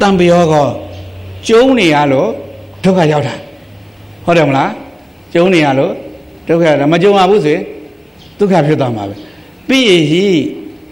တံပယောကကျုံနေရလို့ဒုက္ခရောက်တာဟုတ်တယ်မလားကျုံနေရလို့ဒုက္ခရောက်တာမကြုံရဘူးဆိုဒုက္ခဖြစ်သွားမှာပဲပိယေဟိ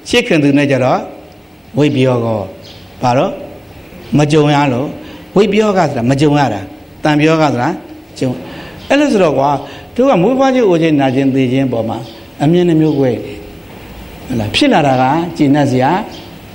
ချစ်ခင်သူနဲ့ကြတော့ဝိပယောကဘာတော့မကြုံရလို့ ဝိပယောကဆိုတာမကြုံရတာတံပယောကဆိုတာကျုံအဲ့လိုဆိုတော့ကွာတို့ကမွေးဖွားခြင်းအိုခြင်းနာခြင်းသိခြင်းပေါ်မှာအမြင်နှမျိုးကွဲတယ်ဟလားဖြစ်လာတာကကျင့်တတ်စရာ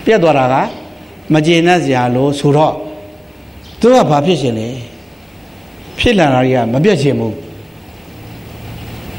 ပြတ်သွားတာကမကျင့်တတ်စရာလို့ဆိုတော့တို့ကဘာဖြစ်ရှင်လဲဖြစ်လာတာကြီးကမပြတ်ချင်ဘူး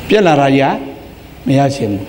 ပြတ်လာတာကြီးကမရချင်ဘူး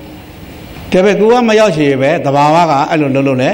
ဒါပေမဲ့ကိုကမရောက်ချင်ပဲတဘာဝကအဲ့လိုလုပ်လို့လဲ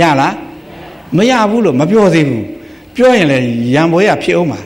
ရလားမရဘူးလို့မပြောသေးဘူး ပြောရင်လေရံပွဲရဖြစ်အောင်ပါ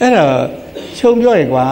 အဲ့တော့ခြုံပြောရကွာ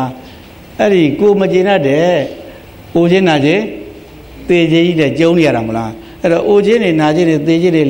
အဲ့ဒီကိုမကျေနပ်တဲ့အိုချင်းနာချင်းသေခြင်းကြီးတဲ့ကျုံနေရတာမလားအဲ့တော့အိုချင်းနေနာချင်းတွေသေချင်းတွေ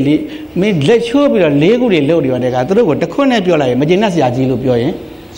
မင်းလက်ချိုးပြီးတော့လေးခုတွေလှုပ်နေတယ်ကသူတို့ကတခွန်းနဲ့ပြောလိုက်ရင်မကျေနပ်စရာကြီးလို့ပြောရင်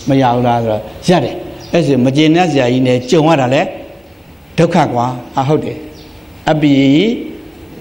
မရဘူးလားဆိုတော့ရတယ်အဲ့ဆိုမကျေနပ်စရာကြီးနဲ့ကြုံရတာလဲဒုက္ခကွာအဟုတ်တယ်အပိ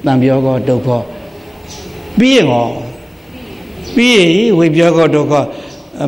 တံပြောကောဒုက္ခပြီးရော ပြီးဝိပြောကောဒုက္ခ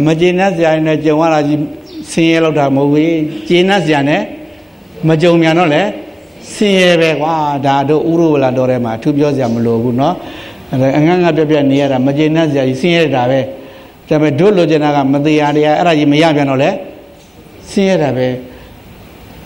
မကျေနပ်စရာနဲ့ကြုံရတာကြီးဆင်းရဲလောက်တာမဟုတ်ဘူးကျေနပ်စရာနဲ့မကြုံမြန်တော့လေဆင်းရဲပဲကွာဒါတို့ဥရောဝလာတော်ထဲမှာအထူးပြောစရာမလိုဘူးเนาะအငန်းငါပြပြနေရတာမကျေနပ်စရာကြီးဆင်းရဲတာပဲဒါပေမဲ့တို့လိုချင်တာကမတရားတရားအဲ့ဒါကြီးမရပြန်တော့လေဆင်းရဲတာပဲ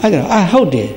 အဲ့ဒါအာဟုတ်တယ်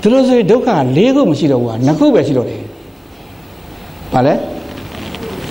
ဒီလိုဆိုရင်ဒုက္ခ၄ခုမရှိတော့ဘူးကနှစ်ခုပဲရှိတော့တယ်ဘာလဲ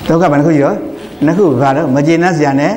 ဒုက္ခဘယ်နှခုရှိတော့ နှစ်ခုဘာတော့မကျေနပ်စရာနဲ့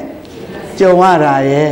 ကြုံရတာရဲ့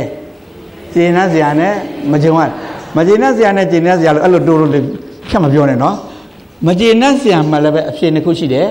ကျေနပ်စရာနဲ့မကြုံရမကျေနပ်စရာနဲ့ကျေနပ်စရာလို့အဲ့လိုတိုးတိုးဖြတ်မပြောနဲ့နော်မကျေနပ်စရာမှလည်းပဲအဖြစ်နှစ်ခုရှိတယ်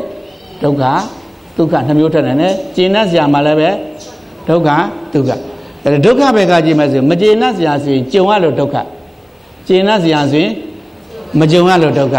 ဒုက္ခဒုက္ခနှမျိုးထက်တယ်နဲ့ကျေနပ်စရာမှလည်းပဲဒုက္ခဒုက္ခအဲ့ဒုက္ခပဲကကြည့်မယ်ဆိုမကျေနပ်စရာဆိုရင်ကြုံရလို့ဒုက္ခကျေနပ်စရာဆိုရင်မကြုံရလို့ဒုက္ခ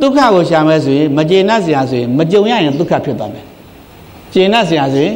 ဒုက္ခကိုရှာမယ်ဆိုရင်မကျေနပ်စရာဆိုရင်မကြုံရရင်ဒုက္ခဖြစ်သွားမယ် ကျေနပ်စရာဆိုရင်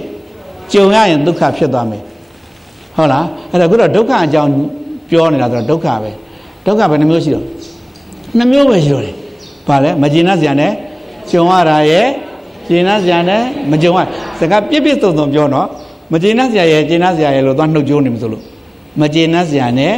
ကြုံရရင်ဒုက္ခဖြစ်သွားမယ်ဟုတ်လားအဲ့တော့ခုတော့ဒုက္ခအကြောင်းပြောနေတာဆိုတော့ဒုက္ခပဲဒုက္ခဘယ်နှမျိုးရှိတော့နှမျိုးပဲရှိတော့တယ်ဘာလဲမကျေနပ်စရာနဲ့ကြုံရတာရဲ့ကျေနပ်စရာနဲ့မကြုံရစကားပြစ်ပြစ်သုံးသုံးပြောတော့မကျေနပ်စရာရဲ့ကျေနပ်စရာရဲ့လို့သွားနှုတ်ကြိုးနေမစို့လို့မကျေနပ်စရာနဲ့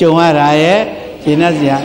ကြုံရတာရဲ့ကျေနပ်စရာ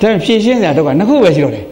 ဒါဖြည့်ရှင်းစရာဒုက္ခနှစ်ခုပဲရှိတော့တယ်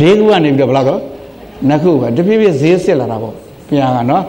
လေးခုကနေပြီးတော့ဘယ်လောက်တော့ နှစ်ခုပဲတဖြည်းဖြည်းဈေးစစ်လာတာပေါ့ဘုရားကနော်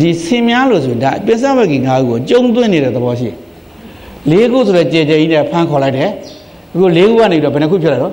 ဒီဆင်များလို့ဆိုဒါပစ္စဝဂီငါးခုကိုကျုံသွင်းနေတဲ့သဘောရှိလေးခုဆိုတော့ကြဲကြဲကြီးနဲ့ဖမ်းခေါ်လိုက်တယ်အခုလေးခုကနေတော့ဘယ်နှခုဖြစ်လာတော့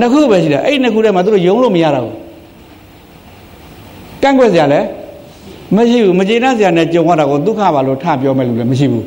နှစ်ခုပဲရှိတယ်အဲ့နှစ်ခုထဲမှာသူတို့ယုံလို့မရတော့ဘူးကန့်ကွက်စရာလည်းမရှိဘူးမကျေနပ်စရာနဲ့ကြုံရတာကိုဒုက္ခပါလို့ထပြောမယ်လို့လည်းမရှိဘူး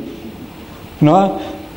နော်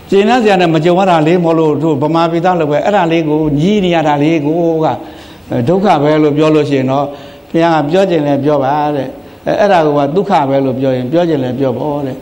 ကျေနပ်စရာနဲ့မကြုံရတာလေးမလို့တို့ဗမာပြည်သားလို့ပဲအဲ့ဒါလေးကိုညီးနေရတာလေးကိုက ဒုက္ခပဲလို့ပြောလို့ရှိရင်တော့ဘုရားကပြောခြင်းလဲပြောပါတဲ့အဲ့ဒါကဒုက္ခပဲလို့ပြောရင်ပြောခြင်းလဲပြောဖို့တဲ့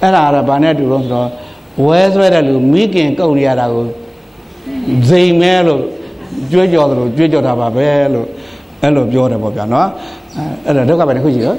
အဲ့ဒါကတော့ဗာနဲ့တူလို့ဆိုတော့ဝဲဆွဲတဲ့လူမိခင်ကုတ်နေရတာကိုဇိမ်မဲလို့ကြွေးကြော်တယ်လို့ကြွေးကြော်တာပါပဲလို့အဲ့လိုပြောတယ်ပေါ့ဗျာနော်အဲ့ဒါဒုက္ခပဲတစ်ခုရှိရော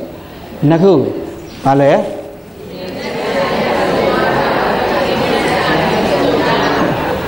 နှစ်ခုဘာလဲ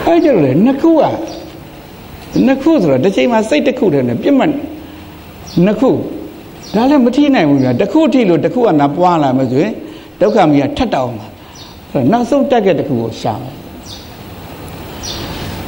အဲ့ကြလို့လေနှစ်ခုอ่ะ နှစ်ခုဆိုတော့တစ်ချိန်မှာစိတ်တစ်ခုတည်းနဲ့ပြစ်မှတ်နှစ်ခုဒါလည်းမထိနိုင်ဘူးဗျာတစ်ခုထိလို့တစ်ခုကနာပွားလာမှဆိုရင်ဒုက္ခမီးကထတ်တောင်းမှာအဲ့တော့နောက်ဆုံးတက်ခဲ့တစ်ခုကိုရှာမယ်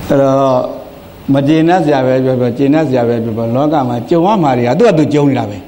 အဲ့တော့မကျေနပ်စရာပဲပြောပြောကျေနပ်စရာပဲပြောပြောလောကမှာကြုံရမှာတွေကသူ့အတူကြုံနေတာပဲ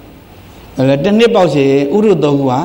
အဲ့ဒါတစ်နှစ်ပေါက်စီဥရုသုံးခုဟာ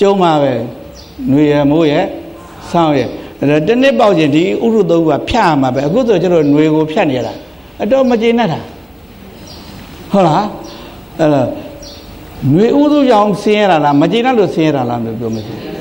ကြုံမှာပဲຫນွေရမိုးရဆောင်းရအဲ့ဒါတစ်နှစ်ပေါက်ချင်းဒီဥရုသုံးခုကဖြတ်ရမှာပဲအခုဆိုကျွန်တော်ຫນွေကိုဖြတ်နေရတာ အတော့မကျေနပ်တာဟုတ်လားအဲ့တော့ຫນွေဥရုကြောင့်ဆင်းရတာလားမကျေနပ်လို့ဆင်းရတာလားလို့ပြောမရှိဘူး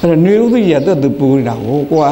အဲ့တော့ຫນွေဥရုကြီးကသူ့သူပူနေတာဟိုကွာ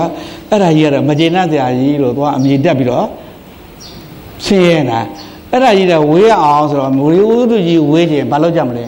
အဲ့ဒါကြီးကတော့မကျေနပ်စရာကြီးလို့သွားအမြင်တက်ပြီးတော့ဆင်းရဲတာအဲ့ဒါကြီးတော့ဝေးအောင်ဆိုတော့မွေဥတုကြီးဝေးခြင်းဘာလို့ကြမလဲ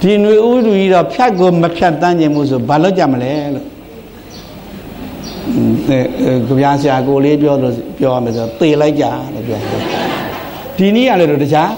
ဒီຫນွေဥတုကြီးတော့ဖြတ်ကိုမဖြတ်တန်းခြင်းမို့ဆိုဘာလို့ကြမလဲလို့အဲ ကြပြဆရာကိုလေးပြောလို့ပြောရမယ်ဆိုသေလိုက်ကြလို့ပြောဒီနည်းရလေတော့တခြား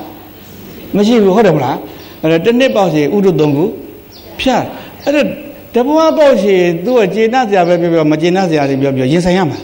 မရှိဘူးဟုတ်တယ်မလားအဲ့တော့တစ်နှစ်ပေါက်စီဥတုသုံးခုဖြတ်အဲ့တော့တဘွားပေါ့ရှင်သူ့ကကျေနပ်စရာပဲပြောပြောမကျေနပ်စရာတွေပြောပြောရင်ဆိုင်ရမှာ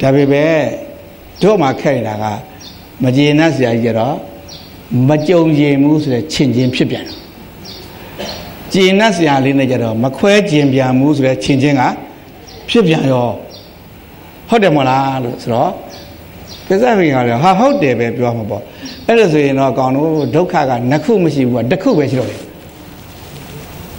ဒါပေမဲ့တို့မှခဲ့နေတာကမကျေနပ်စရာကြီးကြတော့မကြုံရင်ဘူးဆိုတဲ့ချင်ချင်းဖြစ်ပြန်တယ်ကျေနပ်စရာလေးနဲ့ကြတော့မခွဲကျင်ပြန်ဘူးဆိုတဲ့ချင်ချင်းက ဖြစ်ပြန်ရောဟုတ်တယ်မလားလို့ဆိုတော့ပြဿနာကလည်းဟာဟုတ်တယ်ပဲပြောမှာပေါ့အဲ့ဒါဆိုရင်တော့အကောင်တို့ဒုက္ခကနှစ်ခုမရှိဘူးကတစ်ခုပဲရှိတော့တယ်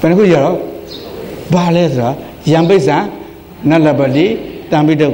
ဘယ်နှခုရတော့ဘာလဲဆိုတာယံပိဿာနလပတိတံပိတု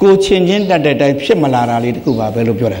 ကိုချင်းချင်းတတ်တဲ့တိုင်ဖြစ်မလာတာလေးတခုပါပဲလို့ပြောတာ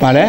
ဘာလဲ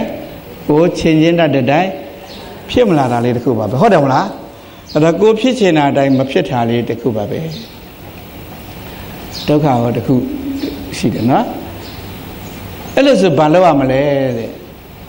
ကိုချင်းချင်းတတ်တဲ့တိုင်ဖြစ်မလာတာလေးတခုပါပဲဟုတ်တယ်မလားအဲ့တော့ကိုဖြစ်ချင်တာအတိုင်းမဖြစ်တာလေးတခုပါပဲ ဒုက္ခဟောတခုရှိတယ်နော်အဲ့လိုဆိုဘာလုပ်ရမလဲတဲ့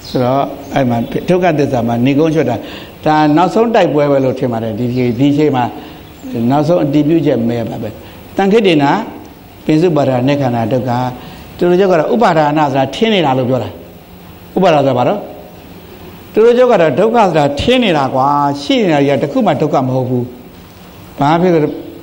ဆိုတော့အဲ့မှာဒုက္ခသစ္စာမှာနေကုန်းချွတ်တာဒါနောက်ဆုံးတိုက်ပွဲပဲလို့ထင်ပါတယ်ဒီဒီချိန်မှာနောက်ဆုံးအတည်ပြုချက်မဲပါပဲတန်ခိတ္တေနာပင်စုပါဒာနေခန္ဓာဒုက္ခသူတို့ကြောက်ကတော့ဥပါဒါနာဆိုတာထင်းနေတာလို့ပြောတာဥပါဒါဆိုတာဘာလို့သူတို့ကြောက်ကတော့ဒုက္ခဆိုတာထင်းနေတာကွာရှိနေတာကြီးကတခုမှဒုက္ခမဟုတ်ဘူးဘာဖြစ်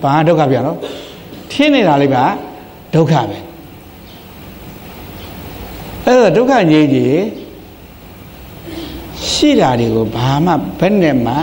ဘာဒုက္ခပြန်တော့ ထင်းနေတာလေးကဒုက္ခပဲအဲ့ဒါဒုက္ခငြိမ်းကြီးရှိတာတွေကိုဘာမှဘယ်နဲ့မှ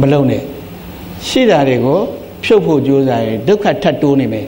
မလုံးနဲ့ရှိတာတွေကိုဖြုတ်ဖို့ကြိုးစားရင်ဒုက္ခထပ်တိုးနေမယ်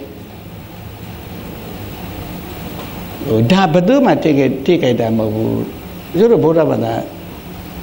ဟိုဒါဘယ်သူမှတိတ်ခဲ့တိတ်ခဲ့တာမဟုတ်ဘူးကျတို့ဗုဒ္ဓဘာသာ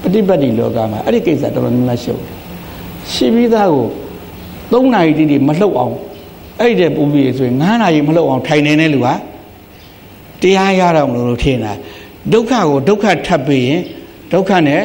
ပฏิပတ်တိလောကမှာအဲ့ဒီကိစ္စတော်တော်များများရှုပ်ရှိပြီးသားကို၃နာရီတိတိမလှုပ်အောင် အဲ့ဒီပူပြီးဆိုရင်9နာရီမလှုပ်အောင်ထိုင်နေတဲ့လူကတရားရတော့မလို့ထင်တာဒုက္ခကိုဒုက္ခထပ်ပြီးရင်ဒုက္ခနဲ့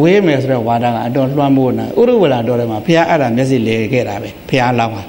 ဝေးမယ်ဆိုတော့ဝါဒကအတော်လွှမ်းမိုးနေတာဥရဝလာတော်ထဲမှာဘုရားအဲ့ဒါမျက်စိလဲခဲ့တာပဲဘုရားလောင်းပါ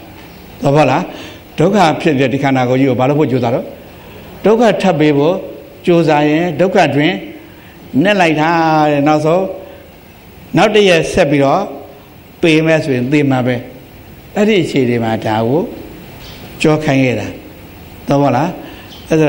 တော့ဟုတ်လားဒုက္ခဖြစ်တဲ့ဒီခန္ဓာကိုယ်ကြီးကိုဘာလို့ဖို့ကြိုးစားတော့ဒုက္ခထပ်ပေးဖို့ကြိုးစားရင်ဒုက္ခတွင်နဲ့လိုက်တာတဲ့နောက်ဆုံးနောက်တရက်ဆက်ပြီးတော့ပေမဲ့ဆိုရင်သေမှာပဲအဲ့ဒီအခြေတွေမှာဒါကို ကြောခိုင်းခဲ့တာတော့ဟုတ်လားအဲ့ဒါ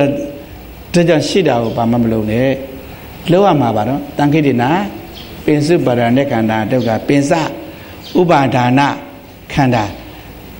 ဒါကြောင့်ရှိတာကိုဘာမှမလုပ်နဲ့လောက်ရမှာပါတော့တန်ခိတ္တနာပင်စုပါဒနဲ့ခန္ဓာဒုက္ခပင်စဥပါဒါနခန္ဓာ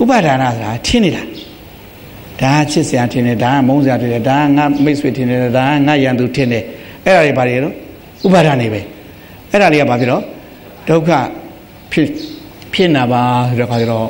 ဥပါဒါနဆိုတာထင်းနေတာဒါချစ်စရာထင်တယ်ဒါကမုန်းစရာထင်တယ်ဒါကငါမိတ်ဆွေထင်တယ်ဒါကငါရန်သူထင်တယ်အဲ့ဒါတွေဘာတွေတော့ဥပါဒါနေပဲအဲ့ဒါလေးကဘာဖြစ်တော့ဒုက္ခဖြစ်ဖြစ်နာပါဆိုတော့ခါကျတော့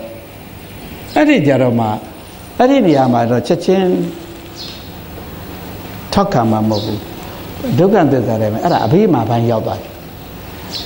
အဲ့ဒီကြတော့မှ အဲ့ဒီနေရာမှာတော့ချက်ချင်းထောက်ခံမှာမဟုတ်ဘူးဒုက္ခသစ္စာတွေမှာအဲ့ဒါအဘိဓမ္မာဘိုင်းရောက်သွားတယ်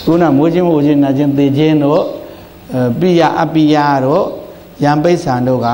ခုနမိုးချင်းမိုးချင်းနာချင်းသေခြင်းတို့ပိယအပိယတို့ယံပိဿံတို့က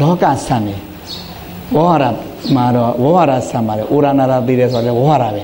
လောကဆန်တယ်ဝဟရမှာတော့ဝဟရဆန်ပါတယ်ဩရနာရသိတယ်ဆိုတော့ဝဟရပဲ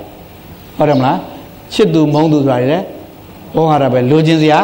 ဟုတ်တယ်မလားချစ်သူမုန်းသူဆိုတာလေဝဟရပဲလိုချင်စရာ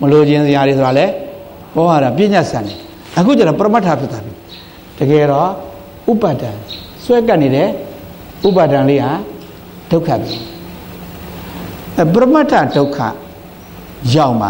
မလိုချင်စရာတွေဆိုတာလေဝဟရပညာဆန်တယ်အခုကျတော့ပရမတ္ထဖြစ်သွားပြီ တကယ်တော့ဥပါဒံဆွဲကပ်နေတဲ့ဥပါဒံလေးဟာဒုက္ခပဲအဲပရမတ္ထဒုက္ခရောက်မှ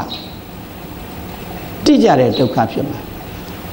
တိကြတဲ့ဒုက္ခဖြစ်မှာ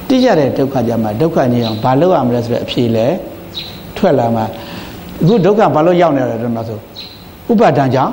တိကြတဲ့ဒုက္ခကြမှာဒုက္ခညင်အောင်ဘာလုပ်ရမလဲဆိုတဲ့အဖြေလဲထွက်လာမှာအခုဒုက္ခဘာလို့ရောက်နေရလဲတော့ဆိုဥပါဒံကြောင့်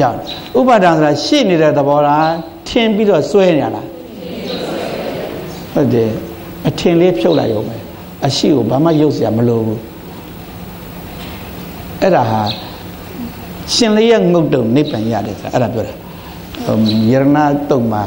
ရောက်ဥပါဒံဆိုတာရှိနေတဲ့သဘောလားထင်ပြီးတော့စွဲနေရလားဟုတ်တယ် အထင်လေးဖြုတ်လိုက်ရုံပဲအရှိကိုဘာမှရုပ်စရာမလိုဘူးအဲ့ဒါဟာရှင်လေးရဲ့ငုတ်တုံနိဗ္ဗာန်ရတယ်ဆိုတာအဲ့ဒါပြောတာယရဏတုံမှာ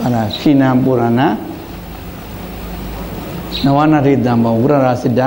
ဟာနာခိနံပုရဏနဝနာရိတံဘဝရရစိတ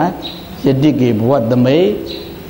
ယတိကေဘဝသမေ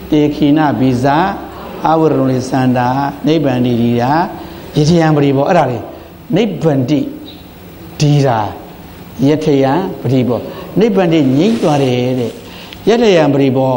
တေခိနဘီဇာအဝရဏိစန္ဒာနိဗ္ဗာန်ဒီဒီရာယတိယံပရိဘောအဲ့ဒါလေနိဗ္ဗာန်တိဒီရာ ယထယံပရိဘောနိဗ္ဗာန်တိငြိမ့်သွားတယ်တဲ့ယထယံပရိဘော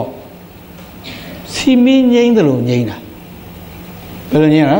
စီမီငြိမ့်တယ်လို့ငြိမ့်တာဘယ်လိုငြိမ့်လဲ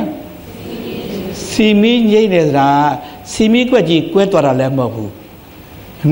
စီမီငြိမ့်တယ်ဆိုတာစီမီကွက်ကြီးကွဲသွားတာလည်းမဟုတ်ဘူး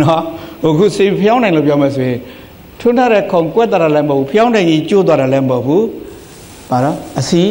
နော်အခုစီဖျောင်းနိုင်လို့ပြောမယ်ဆိုရင်ထွန်းထားတဲ့ခုံကွက်သွားတာလည်းမဟုတ်ဘူးဖျောင်းတဲ့ကြီးကျိုးသွားတာလည်းမဟုတ်ဘူးဘာတော့အစီ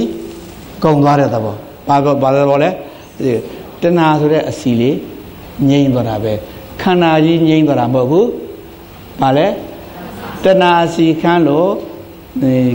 ကုံသွားတဲ့သဘောဘာကဘာလဲဘောလဲတဏှာဆိုတဲ့အစီလေးငြိမ့်သွားတာပဲ ခန္ဓာကြီးငြိမ့်သွားတာမဟုတ်ဘူးဘာလဲတဏှာစီခန်းလို့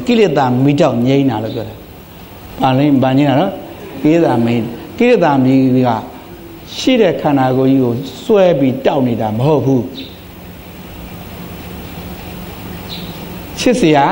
ကိလေသာမိတောက်ငြိမ့်တာလို့ပြောတယ်ဘာလဲဘာငြိမ့်တာတော့ကိလေသာမိကိလေသာမိကရှိတဲ့ခန္ဓာကိုယ်ကြီးကိုစွဲပြီးတောက်နေတာမဟုတ်ဘူးချစ်စရာ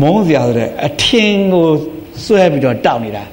မုန်းစရာဆိုတဲ့အထင်ကိုစွဲပြီးတော့တောက်နေတာ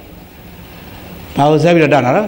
ဘာလို့စွဲပြီးတော့တောက်တာလဲ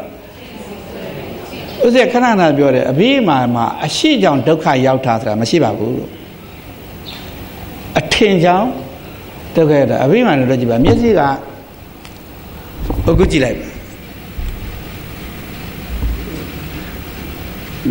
ဥစ္စာခဏခဏပြောတယ်အဘိဓမ္မာမှာအရှိကြောင့်ဒုက္ခရောက်တာဆိုတာမရှိပါဘူးလို့အထင်ကြောင့်ဒုက္ခရောက်တာအဘိဓမ္မာလို့ကြည့်ပါမျက်စိကအခုကြည့်လိုက်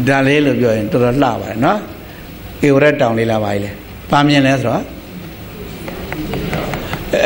ဒါလေးလို့ပြောရင်တော်တော်လှပါတယ်နော်ဧဝရတောင်လေးလာပါလေပါမြင်လဲဆိုတော့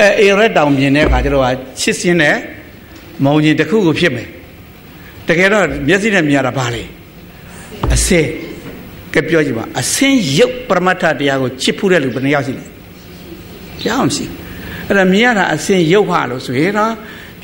အဲဧဝရတောင်မြင်တဲ့အခါကျတော့ချစ်စင်းတဲ့မုံကြီးတစ်ခုခုဖြစ်မယ် တကယ်တော့မျက်စိနဲ့မြင်ရတာဘာလဲအစင်းကပြောကြည့်ပါအစင်းရုပ်ပရမတ္ထတရားကိုချစ်ဖူးတဲ့လူဘယ်နှယောက်ရှိလဲကြောက်မရှိအဲ့ဒါမြင်ရတာအစင်းရုပ်ဟာလို့ဆိုရင်တော့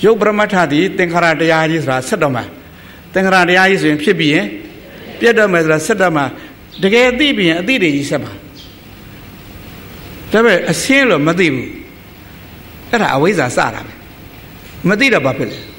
ရုပ်ပရမတ္ထဒီသင်္ခါရတရားကြီးဆိုတာဆက်တော့မှာသင်္ခါရတရားကြီးဆိုရင်ဖြစ်ပြီးရင်ပြတ်တော့မယ်ဆိုတာဆက်တော့မှာတကယ်သိပြီးရင်အသိတွေကြီးဆက်ပါဒါပေမဲ့အစင်းလို့မသိဘူးအဲ့ဒါအဝိဇ္ဇာစတာပဲမသိတော့ဘာဖြစ်လဲ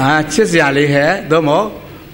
အာချစ်စရာလေးဟဲ့သို့မဟုတ်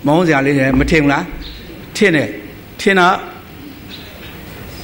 မုန်းစရာလေးဟဲ့မထင်ဘူးလားထင်တယ်ထင်တော့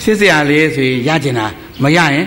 ချစ်စရာလေးဆိုရကျင်တာမရရင်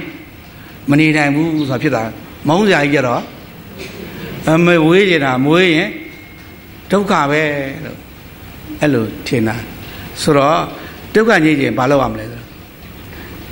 မနေနိုင်ဘူးဆိုတာဖြစ်တာမုန်းစရာကြီးကြတော့အမဝေးကျင်တာမွေးရင်ဒုက္ခပဲလို့အဲ့လိုထင်တာဆိုတော့ဒုက္ခကြီးကျင်ဘာလုပ်ရမလဲဆိုတော့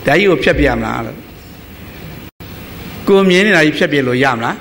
ဓာကြီးကိုဖြတ်ပြရမလားလို့ကိုမြင်နေတာကြီးဖြတ်ပြလို့ရမလား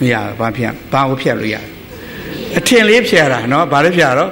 မရဘူးဘာဖြစ်ဘာကိုဖြတ်လို့ရအထင်လေးဖြတ်တာနော်ဘာလို့ဖြတ်တော့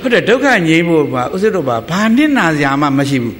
ဟုတ်တယ်ဒုက္ခငြိမ်းဖို့ပါဥစ္စာတို့ပါဘာနစ်နာစရာမှမရှိဘူး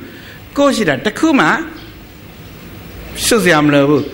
ကိုယ်ရှိတာတခုမှစွတ်စရာမလိုဘူး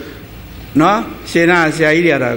နော်ရှင်နာဆရာကြီးတွေကတော့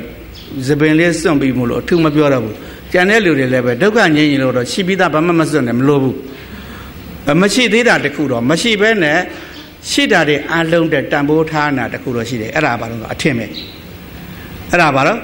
သပင်လေးစွန့်ပြီးမို့လို့အထူးမပြောတော့ဘူးကျန်တဲ့လူတွေလည်းပဲဒုက္ခငြိမ်းရင်လို့တော့ရှိပြီးသားဘာမှမစွန့်နဲ့မလိုဘူးမရှိသေးတာတခုတော့မရှိဘဲနဲ့ရှိတာတွေအလုံးတဲ့တန်ဖိုးထားနာတခုတော့ရှိတယ်အဲ့ဒါဘာလို့ဆိုအထင်ပဲ အဲ့ဒါဘာလို့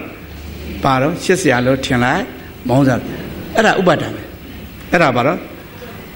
ဘာလို့ရှစ်စရာလို့ထင်လိုက်မောင်းစားအဲ့ဒါဥပါဒံပဲအဲ့ဒါဘာလို့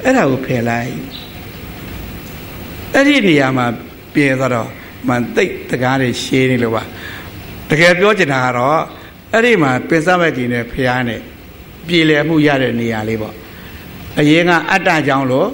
အဲ့ဒါကိုဖယ်လိုက်အဲ့ဒီနေရာမှာပြေသွားတော့မန်သိတကားတွေရှင်းနေလို့ပါတကယ်ပြောချင်တာကတော့အဲ့ဒီမှာပင်စမဲ့ကြီးနဲ့ဖျားနဲ့ပြည်လည်မှုရတဲ့နေရာလေးပေါ့အရင်ကအတ္တကြောင့်လို့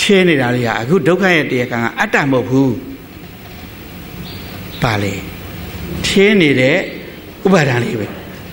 ထင်းနေတာလေးဟာအခုဒုက္ခရဲ့တရားခံကအတ္တမဟုတ်ဘူးပါလေ ထင်းနေတဲ့ဥပါဒံလေးပဲ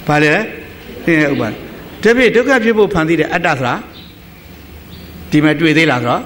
ဘာလဲထင်းတဲ့ဥပါဒံတပြည့်ဒုက္ခဖြစ်ဖို့ဖန်တီးတဲ့အတ္တဆိုတာဒီမှာတွေ့သေးလားဆိုတော့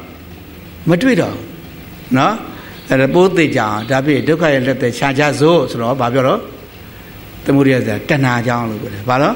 မတွေ့တော့နော်အဲ့ဒါပိုးသိကြအောင်ဒါဖြစ်ဒုက္ခရဲ့လက်သက်ရှားကြစို့ဆိုတော့ဘာပြောတော့သမုဒိယဆိုတာတဏှာကြောင်းလို့ပြောတယ်ဘာလို့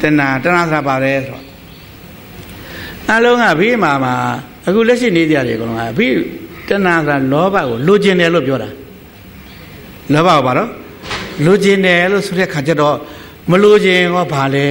တဏှာတဏှာဆိုတာဘာလဲဆိုတော့အလုံးကဘေးမှာမှာအခုလက်ရှိနေကြတယ်ကောင်ကဘေးတဏှာဆိုတာလောဘကိုလိုချင်တယ်လို့ပြောတာလောဘကဘာတော့ လိုချင်တယ်လို့ဆိုတဲ့ခါကျတော့မလိုချင်ရောဘာလဲ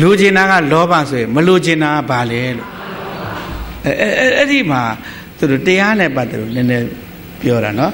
လိုချင်တာကလောဘဆိုရင်မလိုချင်တာကဘာလဲလို့အဲအဲ့ဒီမှာသူတို့တရားနဲ့ပတ်သက်လို့နည်းနည်းပြောတာနော်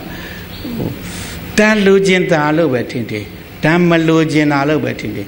တန်လိုချင်တာလို့ပဲထင်တယ်တန်မလိုချင်တာလို့ပဲထင်တယ်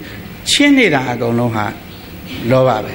ချင်းနေတာအကုန်လုံးဟာလောဘပဲ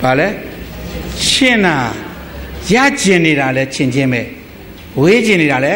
ဘာလဲချင်းတာရကျင်နေတာလဲချင်းချင်းပဲ ဝေးကျင်နေတာလဲ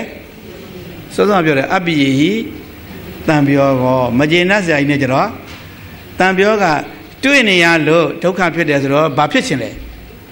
စောစောပြောတယ်အပိယဟိတံပြောကောမကျေနပ်စရာကြီးနဲ့ကြတော့တံပြောကတွေ့နေရလို့ဒုက္ခဖြစ်တယ်ဆိုတော့ဘာဖြစ်ခြင်းလဲ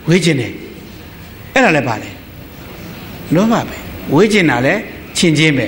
ဝေးခြင်းတယ်အဲ့ဒါလည်းပါလေလောဘပဲဝေးခြင်းတာလည်းချင်းချင်းပဲ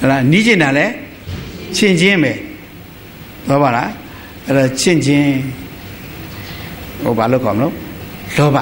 ဟလားနီးခြင်းတာလည်းချင်းချင်းပဲဟုတ်ပါလားအဲ့ဒါချင်းချင်းဟိုဘာလို့ခေါ်မလို့လောဘ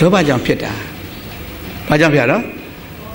လောဘကြောင့်ဖြစ်တာဘာကြောင့်ဖြစ်ရတော့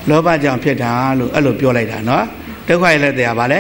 လောဘကြောင့်ဖြစ်တာလို့အဲ့လိုပြောလိုက်တာနော်ဒုက္ခရဲ့လက်တရားဘာလဲ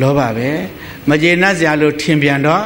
လောဘပဲမကျေနပ်စရာလို့ထင်ပြန်တော့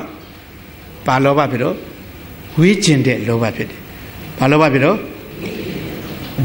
ဘာလောဘဖြစ်တော့ဝေးကျင်တဲ့လောဘဖြစ်တယ်ဘာလောဘဖြစ်တော့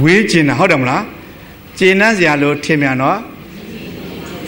ဝေးကျင်တာဟုတ်တယ်မလားကျေနပ်စရာလို့ထင်ပြန်တော့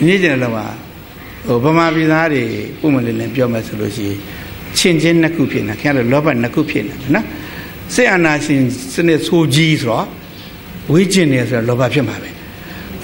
ညစ်ကျင်တဲ့လောဘဟိုဗမာပြည်သားတွေပုံမှန်လေးလည်းပြောမယ်ဆိုလို့ရှိရင်ချင်းချင်းနှစ်ခုဖြစ်နေခင်ဗျားတို့လောဘနှစ်ခုဖြစ်နေတယ်နော် စိတ်အနာရှင်စနစ်ဆိုးကြီးဆိုတော့ဝေးကျင်နေဆိုတော့လောဘဖြစ်မှာပဲ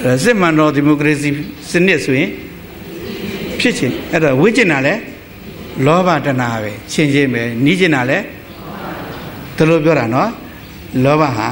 အဲစစ်မှန်တော်ဒီမိုကရေစီစနစ်ဆိုရင်ဖြစ်ချင်းအဲ့တော့ဝေးကျင်တာလဲလောဘတဏှာပဲချင်းချင်းပဲနီးကျင်တာလဲဒီလိုပြောတာနော်လောဘဟာ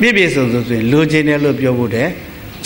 ပြည့်ပြည့်စုံစုံဆိုရင်လိုချင်တယ်လို့ပြောဖို့တည်း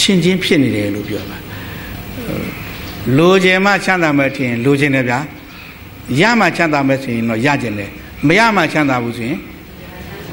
ချင်းချင်းဖြစ်နေတယ်လို့ပြောပါလိုချင်မှချမ်းသာမယ်ထင်လိုချင်တယ်ဗျာ ရမှချမ်းသာမယ်ဆိုရင်တော့ရကျင်တယ်မရမှချမ်းသာဘူးဆိုရင်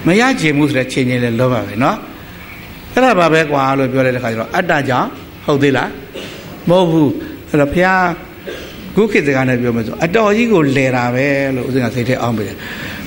မရချင်ဘူးဆိုတဲ့ချင်းချင်းလဲလောဘပဲเนาะအဲ့ဒါပါပဲကွာလို့ပြောတဲ့ခါကျတော့အတ္တကြောင့်ဟုတ်သေးလားမဟုတ်ဘူးအဲ့တော့ဘုရားခုခေတ်စကားနဲ့ပြောမယ်ဆိုအတော်ကြီးကိုလဲတာပဲလို့ဦးဇင်းကစိတ်ထဲအောင်းပေးတယ်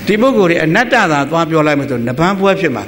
ဒီပုဂ္ဂိုလ်တွေအနတ္တသာသွားပြောလိုက်မယ်ဆိုနဗန်းပွဲဖြစ်မှာ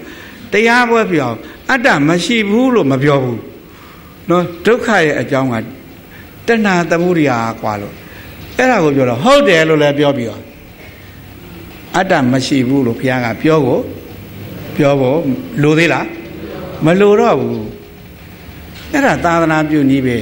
တရားပွဲဖြစ်အောင်အတ္တမရှိဘူးလို့မပြောဘူးနော်ဒုက္ခရဲ့အကြောင်းကတဏှာသမှုရိယာကွာလို့ အဲ့ဒါကိုပြောတော့ဟုတ်တယ်လို့လည်းပြောပြီးတော့အတ္တမရှိဘူးလို့ဘုရားကပြောကိုပြောဖို့လိုသေးလားမလိုတော့ဘူးအဲ့ဒါသာသနာပြုနည်းပဲ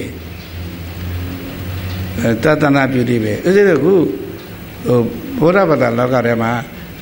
အဲသာသနာပြုနည်းပဲဥစ္စာကခုဟိုဘုရားဘာသာလောကထဲမှာ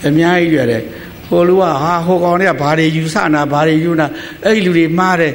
အများကြီးရတယ်ဟိုလူကဟာဟိုကောင်တွေကဘာတွေယူဆနာဘာတွေယူနာအဲ့ဒီလူတွေမှားတယ်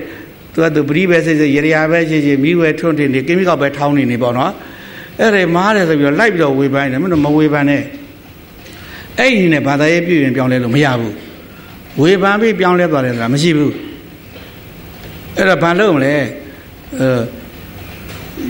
သူကသူပရိပဲစိတ်စိတ်ရရပဲရှိရှိမိဝဲထွန်းတင်နေကိမိကောက်ပဲထောင်းနေနေပေါ့နော် အဲ့ဒါမားတယ်ဆိုပြီးတော့လိုက်ပြီးတော့ဝေပန်းတယ်မင်းတို့မဝေပန်းနဲ့အဲ့ဒီနဲ့ဘာသာရေးပြုရင်ပြောင်းလဲလို့မရဘူးဝေပန်းပြီးပြောင်းလဲသွားတယ်ဆိုတာမရှိဘူးအဲ့ဒါဘာလုပ်မလဲအဲ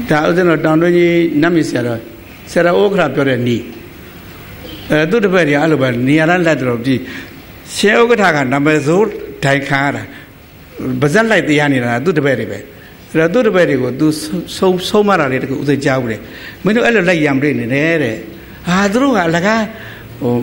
ဒါဥစဉ်တော့တောင်တွင်းကြီးနတ်မီဆရာတော်ဆရာတော်ဥက္ခရာပြောတဲ့နီးအဲသူ့တပည့်တွေကအဲ့လိုပဲနေရာလက်တော်ပြီးရှေဥက္ကဋ္ဌကနံပါတ်ဆိုးဒိုင်ခါရတာဗဇက်လိုက်တရားနေတာသူ့တပည့်တွေပဲ အဲ့တော့သူ့တပည့်တွေကို तू ဆုံးဆုံးမတာတွေတခုဥသိကြားဘူးလေမင်းတို့အဲ့လိုလိုက်ရံပြနေတယ်တဲ့ဟာသူတို့ကအလကားဟို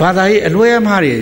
ဘာသာရေးအလွဲအမှားတွေ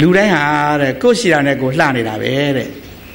လူတိုင်းဟာတဲ့ကိုယ်ရှိတာနဲ့ကိုလှနေတာပဲတဲ့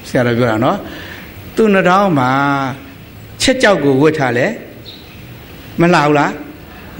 ဆရာတော်ပြောတာနော်သူ့နှထောင်းမှာချက်ကြောက်ကိုဝတ်ထားလဲမလှဘူးလား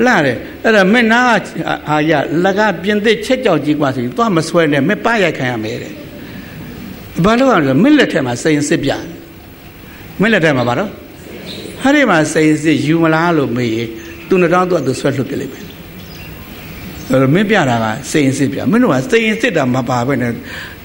လှတယ်အဲ့ဒါမင်းနာကအာရလကပြင်သစ်ချက်ကြောက်ကြီးกว่าဆိုရင်သွားမဆွဲနဲ့မပရိုက်ခံရမယ်တဲ့ ဘာလို့လဲမင်းလက်ထက်မှာစိန်စစ်ပြမင်းလက်ထက်မှာဘာလို့ဟာဒီမှာစိန်စစ်ယူမလားလို့မေးရင်သူနှတောင်းသူ့သူဆွဲလွတ်ပြလိုက်ပဲအဲ့တော့မင်းပြတာကစိန်စစ်ပြမင်းတို့ကစိန်စစ်တာမပါပဲနဲ့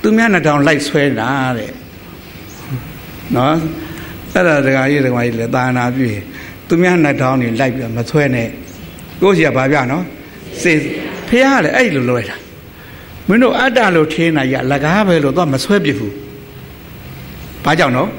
သူများနှတောင်းလိုက်ဆွဲတာတဲ့နော်အဲ့ဒါဒကာကြီးဒကာကြီးလည်းသာနာပြည့်သူများနှတောင်းနေလိုက်ပြမဆွဲနဲ့ကိုယ့်စီကဘာပြနော်စေဖះကလည်းအဲ့လိုလုပ်လိုက်တာ မင်းတို့အတ္တလို့ထင်းတာရလကားပဲလို့တော့မဆွဲပြဘူးဘာကြောင့်နော်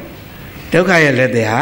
ဒုက္ခရဲ့လက်သေးဟာ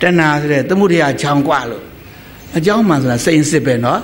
တဏှာဆိုတဲ့သမှုတရားချောင်กว่าလို့အကြောင်းမှန်ဆိုတာစိတ်စစ်ပဲနော်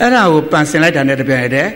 အဲ့ဒါကိုပန်ဆင်လိုက်တာနဲ့တပြိုင်တည်း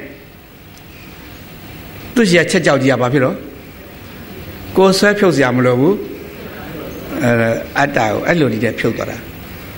သူစီကချက်ကြောက်ကြီးကဘာဖြစ်လို့ကိုဆွဲဖြုတ်စရာမလိုဘူးအဲအတ္တကိုအဲ့လိုဒီတဲ့ဖြုတ်သွားတာ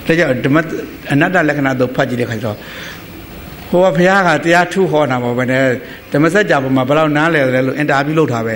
ဒါကြောင့်ဓမ္မအနတ္တလက္ခဏာတို့ဖတ်ကြည့်တဲ့ခါကျတော့ ဟိုကဘုရားကတရားထူဟောတာပေါ့ပဲနဲ့ဓမ္မစကြာပုံမှာဘယ်လောက်နားလဲလဲလို့အင်တာဗျူးလုပ်တာပဲ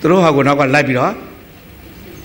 သူတို့ဟာကိုနောက်ကလိုက်ပြီးတော့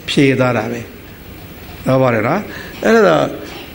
ဖြေသွားတာပဲတော့ပါတယ်နော်အဲ့တော့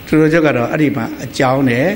သူတို့ချက်ကတော့အဲ့ဒီမှာအကြောင်းနဲ့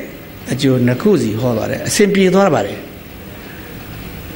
အကျိုးနှစ်ခုစီဟောသွားတယ်အစဉ်ပြေသွားပါတယ်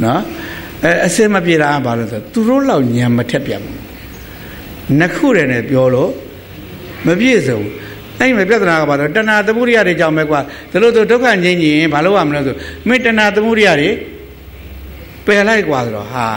နော်အဲအစဉ်မပြေတာကဘာလို့ဆိုသူတို့လောက်ညံမထက်ပြတ်ဘူးနှစ်ခုတည်းနဲ့ပြောလို့မပြည့်စုံ အဲ့ဒီမှာပြဿနာကဘာလို့တဏှာသမုဒိယတွေကြောင့်ပဲကွာဒါလို့ဆိုဒုက္ခငြိမ်းရင်ဘာလို့ရမလဲဆိုမင်းတဏှာသမုဒိယတွေပယ်လိုက်ကွာဆိုတော့ဟာ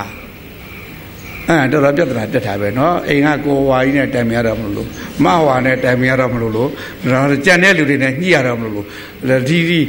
အဲ့တော်တော်ပြဿနာတက်တာပဲเนาะအိမ်ကကိုဝါကြီးနဲ့တိုင်မရတော့မလို့မဟွာနဲ့တိုင်မရတော့မလို့လို့ဒါကြံတဲ့လူတွေနဲ့ညှိရတော့မလို့လို့ဒီဒီ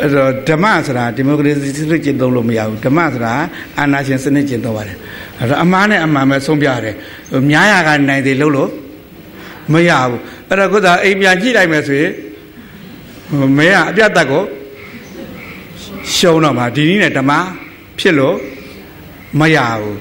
အဲ့တော့ဓမ္မဆိုတာဒီမိုကရေစီစနစ်ကျင့်သုံးလို့မရဘူးဓမ္မဆိုတာအာဏာရှင်စနစ်ကျင့်သုံးပါတယ်အဲ့တော့အမှားနဲ့အမှန်ပဲဆုံးပြရတယ်များရကနိုင်သေးလို့လို့မရဘူး အဲ့တော့ကိုယ်သာအိမ်ပြန်ကြည့်လိုက်မယ်ဆိုရင်မင်းကအပြတ်တက်ကိုရှုံတော့မှာဒီနည်းနဲ့ဓမ္မဖြစ်လို့မရဘူး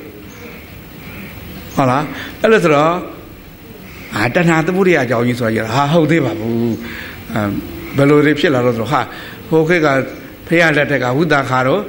ဟုတ်လားအဲ့လိုဆိုတော့အာတဏှာသမုဒိယအကြောင်းကြီးဆိုရဟာဟုတ်သေးပါဘူးအဲဘယ်လိုတွေဖြစ်လာလို့ဆိုတော့ဟာဟိုခေတ်ကဖះလက်ထက်ကဝိသခါတို့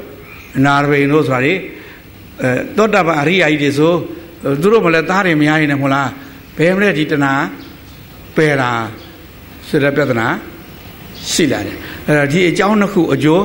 အနာရဘိန်တို့ဆိုတာလေအဲသောတာပန်အရိယာကြီးတွေဆိုသူတို့မလဲသားတွေမရရင်လည်းမဟုတ်လားဘယ်မလဲဒီတဏှာ ပယ်တာဆိုတဲ့ပြဿနာရှိလာတယ်အဲ့တော့ဒီအကြောင်းတစ်ခုအကျိုး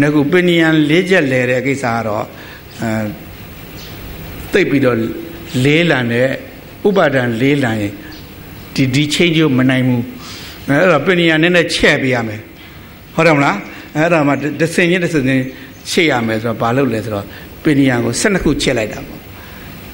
နှစ်ခုပင်ညံလေးချက်လဲတဲ့ကိစ္စကတော့အဲသိပ်ပြီးတော့လေးလံတဲ့ဥပါဒံလေးလံရင်ဒီဒီချိန်ကျိုးမနိုင်ဘူးအဲ့တော့ပင်ညံနဲ့နဲ့ချက်ပေးရမယ်ဟုတ်တယ်မလားအဲ့ဒါမှတစ်စင်ချင်းတစ်စင်ချင်းချက်ရမယ်ဆိုတော့ဘာလုပ်လဲဆိုတော့ပင်ညံကို12ခုချက်လိုက်တာပေါ့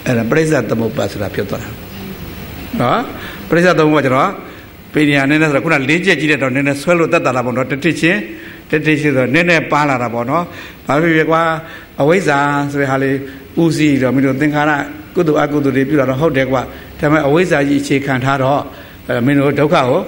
အဲ့ဒါပရိစ္ဆသမုပ္ပါဆိုတာဖြစ်သွားတာ နော်ပရိစ္ဆသမုပ္ပါကျတော့ပေညာနည်းနည်းဆိုတော့ခုနလေးချက်ကြီးတဲ့တော့နည်းနည်းဆွဲလို့တက်တာပေါ့နော်တတိချင်းတတိချင်းဆိုတော့နည်းနည်းပါလာတာပေါ့နော်ဘာဖြစ်ဖြစ်ကွာအဝိဇ္ဇာဆိုတဲ့ဟာလေးဥစည်းတော့မင်းတို့သင်္ခါရကုသိုလ်အကုသိုလ်တွေပြုတာတော့ဟုတ်တယ်ကွာဒါပေမဲ့အဝိဇ္ဇာကြီးအခြေခံထားတော့မင်းတို့ဒုက္ခကို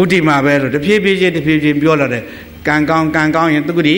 ဥတ္တိမှာပဲလို့တဖြည်းဖြည်းချင်းတဖြည်းဖြည်းပြောလာတယ်ကံကောင်းကံကောင်းရင်သူကတိ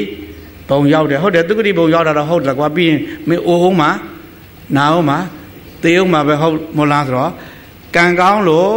ဘုံရောက်တယ်ဟုတ်တယ်သူကတိဘုံရောက်တာတော့ဟုတ်တယ်ကွာပြီးရင်မင်းအိုးအောင်မှာနာအောင်မှာသေအောင်မှာပဲဟုတ်မလားဆိုတော့ ကံကောင်းလို့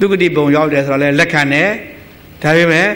ဒုက္ခတိဘုံရောက်တယ်ဆိုတော့လဲလက်ခံတယ်ဒါပေမဲ့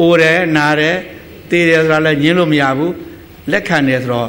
အိုးတယ်နားတယ်သေတယ်ဆိုတော့လဲညင်းလို့မရဘူးလက်ခံတယ်ဆိုတော့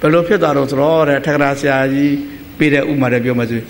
ဘယ်လိုဖြစ်သွားတော့ဆိုတော့တဲ့ထက္ကရာဆရာကြီးပြတဲ့ဥမာတွေပြောမှဆို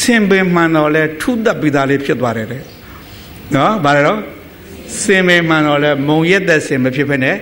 စင်ပင်မှန်တော့လဲထုသက်ပြီးသားလေးဖြစ်သွားတယ်တဲ့နော်ဗါတယ်တော့စင်ပင်မှန်တော့လဲမုံရက်သက်စင်မဖြစ်ဖ ೇನೆ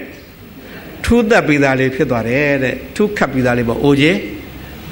ထူးသက်ပြီးသားလေးဖြစ်သွားတယ်တဲ့ထူးခတ်ပြီးသားလေးပေါ့အိုခြင်း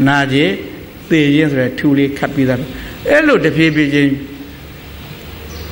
နာခြင်းသေခြင်းဆိုရယ်ထူလေးခတ်ပြီးသား အဲ့လိုတဖြည်းဖြည်းချင်း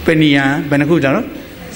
ပဏိယဘယ်နှခုကြတော့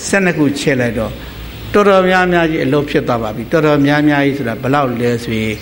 12ခုချဲ့လိုက်တော့တော်တော်များများကြီးအလုပ်ဖြစ်သွားပါပြီတော်တော်များများကြီးဆိုတာဘယ်လောက်လဲဆိုရင်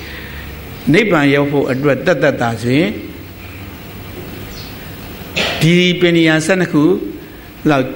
နိဗ္ဗာန်ရောက်ဖို့အတွက်တက်တက်တာဆိုရင်ဒီပဏိယ12ခုလောက်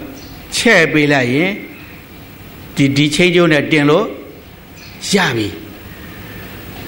ချဲ့ပေးလိုက်ရင်ဒီဒီချင်းကျုံနဲ့တင်လို့ရပြီ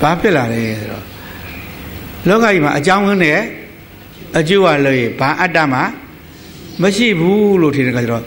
ဘာဖြစ်လာလဲဆိုတော့လောကကြီးမှာအကြောင်းနဲ့ အကျိုးကလို့ဘာအတ္တမှာမရှိဘူးလို့ထင်တဲ့ခါကျတော့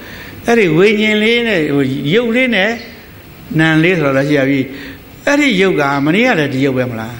အဲ့ဒီဝိညာဉ်လေးနဲ့ဟိုရုပ်လေးနဲ့နာမ်လေးဆိုတော့ရှိရပြီအဲ့ဒီရုပ်ကမနေ့ကလည်းဒီရုပ်ပဲမလား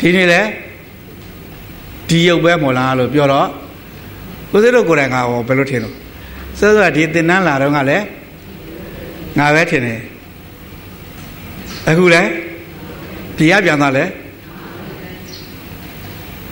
ဒီနေ့လည်းဒီရုပ်ပဲမလားလို့ပြောတော့ကိုစိတို့ကိုယ်တိုင်ကဟောဘယ်လိုထင်လို့စောစောဒီသင်္นานလာတော့ကလည်းငါပဲထင်တယ်အခုလည်းဒီရပြန်သွားလဲ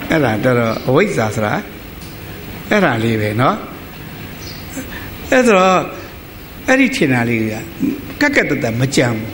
အဲ့ဒါတော့အဝိဇ္ဇာဆိုတာအဲ့ဒါလေးပဲเนาะအဲ့တော့အဲ့ဒီထင်တာလေးကကက်ကက်တတ်မကြံဘူး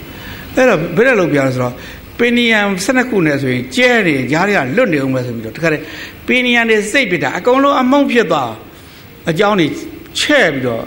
အဲ့တော့ဘယ်လိုလုပ်ပြလဲဆိုတော့ပင်နီယံ12ခုနဲ့ဆိုရင်ကျဲတယ်ကြားတွေကလွတ်နေအောင်ပဲဆိုပြီးတော့တခါတည်းပင်နီယံတွေစိတ်ပြတာအကုန်လုံးအမုန်းဖြစ်သွားအကြောင်းတွေချဲ့ပြီးတော့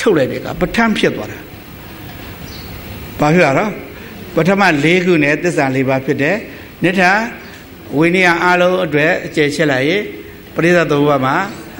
ထုတ်လိုက်တဲ့ကပဋ္ဌာန်းဖြစ်သွားတာဘာဖြစ်ရတော့ပထမ၄ခုနဲ့သစ္စာ၄ပါးဖြစ်တယ်နိဋ္ဌာ ဝိနည်းအလုံးအတွက်အကျယ်ချက်လိုက်ရင်ပရိသတ်သုံးပါးမှာ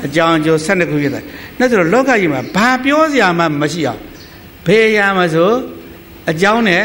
အကြောင်းအကျိုး12ခုဖြစ်တယ်။နောက်ဆိုတော့လောကကြီးမှာဘာပြောစရာမှမရှိအောင်ဘယ်ရာမှာဆိုအကြောင်းနဲ့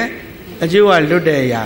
အကျိုးကလွတ်တဲ့အရာ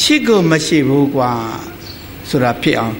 ရှိကိုမရှိဘူးကွာဆိုတာဖြစ်အောင်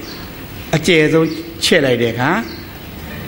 အကျယ်ဆုံးချက်လိုက်တဲ့အခါ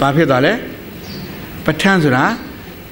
ဘာဖြစ်သွားလဲပဋ္ဌာန်းဆိုတာ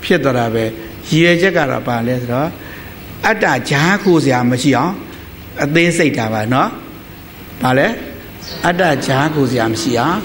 ဖြစ်သွားတာပဲရည်ရချက်ကတော့ပါလဲဆိုတော့အတ္တဂျားကိုစရာမရှိအောင်အသေးစိတ်တာပါเนาะ ဘာလဲအတ္တဈာကိုစရာမရှိအောင်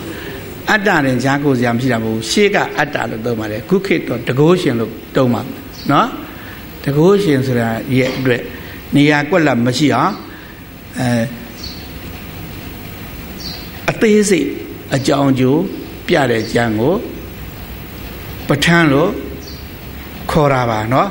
အတ္တနဲ့ဈာကိုစရာမရှိတာမဟုတ်ရှေ့ကအတ္တလို့သုံးပါတယ်ခုခေတ်တော့တကိုးရှင်လို့သုံးပါနော်တကိုးရှင်ဆိုတာရဲ့အတွက်နေရာကွက်လက်မရှိအောင်အဲအသေးစိတ်အကြောင်းကျိုးပြတဲ့ကျမ်းကိုပဋ္ဌာန်းလို့ခေါ်တာပါနော်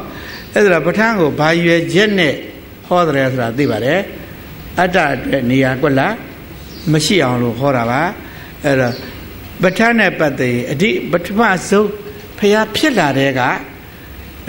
အဲ့ဒါပဋ္ဌာန်းကိုဘာရွယ်ချက်နဲ့ဟောတယ်ဆိုတာသိပါတယ် အတ္တအတွက်နေရာကွက်လာမရှိအောင်လို့ဟောတာပါအဲ့တော့ပဋ္ဌာန်းနဲ့ပတ်သက်အဓိပထမဆုံးဖျားဖြစ်လာတဲ့က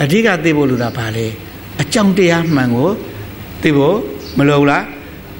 အဓိကသိဖို့လိုတာဘာလဲအကြောင်းတရားမှန်ကိုသိဖို့မလိုလား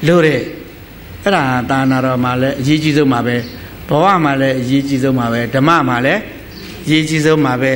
လိုတယ်အဲ့ဒါသာနာတော်မှာလည်းအရေးကြီးဆုံးပါပဲဘဝမှာလည်းအရေးကြီးဆုံးပါပဲဓမ္မမှာလည်းအရေးကြီးဆုံးပါပဲ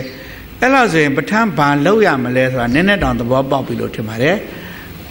အဲ့လောက်ဆိုရင်ပဋ္ဌာန်းဘာလောက်ရမလဲဆိုတာနည်းနည်းတောင်သဘောပေါက်ပြီလို့ထင်ပါတယ်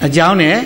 အကြောင်းနဲ့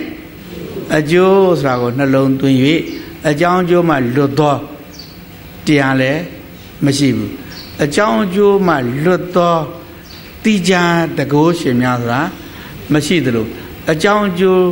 အကျိုးဆိုတာကိုနှလုံးသွင်း၍အကြောင်းအကျိုးမှလွတ်သောတရားလည်းမရှိဘူးအကြောင်းအကျိုးမှလွတ်သောတိကြတကိုးရှင်များဆိုတာမရှိသလိုအကြောင်းအကျိုး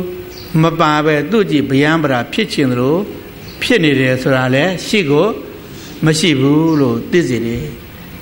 မပါပဲသူ့ကြည့်ဗျံပရာဖြစ်ခြင်းသလိုဖြစ်နေတယ်ဆိုတာလည်းရှိကိုမရှိဘူးလို့သိစေတယ်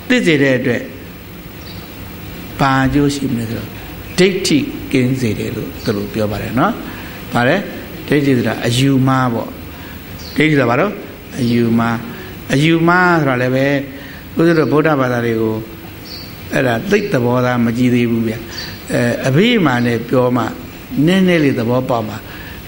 သိစေတဲ့အတွက်ဘာအကျိုးရှိမလဲဆိုတော့ဒိဋ္ဌိကင်းစေတယ်လို့သူတို့ပြောပါတယ်နော်။ပါတယ် ဒိဋ္ဌိဆိုတာအယူမှားပေါ့ဒိဋ္ဌိဆိုတာဘာလို့အယူမှားအယူမှားဆိုတာလည်းပဲဘုရားတို့ဗုဒ္ဓဘာသာတွေကိုအဲ့ဒါသိသဘောသားမကြည့်သေးဘူးဗျအဲအဘိဓမ္မာနဲ့ပြောမှနည်းနည်းလေးသဘောပေါက်မှာ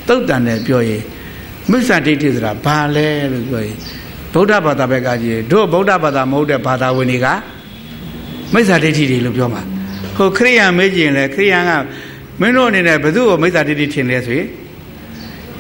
တုတ်တန်နဲ့ပြောရင်မိစ္ဆာဒိဋ္ဌိဆိုတာဘာလဲလို့ပြောရင်ဗုဒ္ဓဘာသာဘက်ကကြည့်တို့ဗုဒ္ဓဘာသာမဟုတ်တဲ့ဘာသာဝင်တွေကမိစ္ဆာဒိဋ္ဌိတွေလို့ပြောမှာဟိုခရိယံမေးကြည့်ရင်လေခရိယံကမင်းတို့အနေနဲ့ဘယ်သူ့ကိုမိစ္ဆာဒိဋ္ဌိထင်လဲဆိုရင်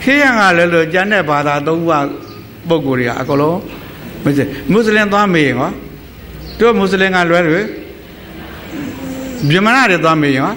ခရိယံကလည်းလို့ကျန်တဲ့ဘာသာသုံးပါးပုဂ္ဂိုလ်တွေကအကုန်လုံးမစ္စမွတ်စလင်သွားမေးရင်ဟောတို့မွတ်စလင်ကလွဲတယ်ဗြဟ္မဏတွေသွားမေးရင်ဟော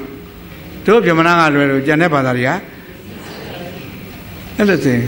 တို့ဗြဟ္မဏကလွဲလို့ကျန်တဲ့ဘာသာတွေကအဲ့လိုစင်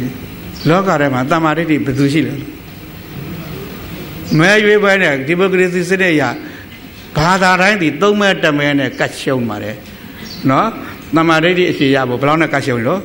လောကထဲမှာတမာဒိဋ္ဌိဘယ်သူရှိလဲမဲရွေးပွဲနဲ့ဒီမိုကရေစီစနစ်ရဘာသာတိုင်းဒီသုံးမဲတမဲနဲ့ကတ်ရှုံပါတယ်နော်တမာဒိဋ္ဌိအဖြေရဖို့ဘယ်လောက်နဲ့ကတ်ရှုံလို့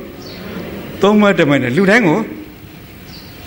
သုံးမဲတမဲနဲ့လူတိုင်းကို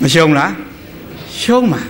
မရှုံလားရှုံးမှာ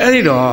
အဲ့ဒီတော့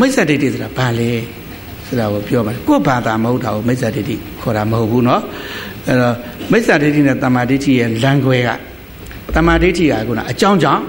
မိစ္ဆာဒိဋ္ဌိဆိုတာဘာလဲဆိုတာကိုပြောပါတယ်ကိုယ်ဘာသာမဟုတ်တာကိုမိစ္ဆာဒိဋ္ဌိခေါ်တာမဟုတ်ဘူးเนาะအဲ့တော့မိစ္ဆာဒိဋ္ဌိနဲ့တမာဒိဋ္ဌိရဲ့လမ်းခွဲကတမာဒိဋ္ဌိကကုနာအကြောင်းကြောင့်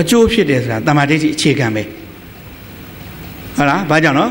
အကျိုးဖြစ်တယ်ဆိုတာတမာဒိဋ္ဌိအခြေခံပဲဟုတ်လားဘာကြောင့်နော်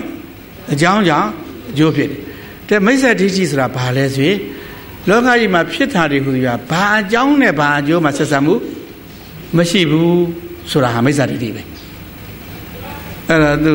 အကြောင်းကြောင့်အကျိုးဖြစ်တယ်တဲ့မိစ္ဆာဒိဋ္ဌိဆိုတာဘာလဲဆိုရင် လောကကြီးမှာဖြစ်တာတွေဟူရဘာအကြောင်းနဲ့ဘာအကျိုးမှဆက်ဆံမှုမရှိဘူးဆိုတာဟာမိစ္ဆာဒိဋ္ဌိပဲအဲ့တော့သူ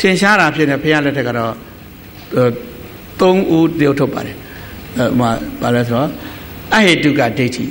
ထင်ရှားတာဖြစ်နေဘုရားလက်ထက်ကတော့သုံးဦးတယောက်ထုတ်ပါတယ်အဲမှာဘာလဲဆိုတော့အဟေတုကဒိဋ္ဌိ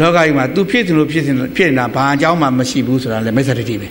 လောကကြီးမှာ तू ဖြစ်တယ်လို့ဖြစ်တယ်ဖြစ်နေတာဘာအကြောင်းမှမရှိဘူးဆိုတာလည်းမိစ္ဆာဒိဋ္ဌိပဲ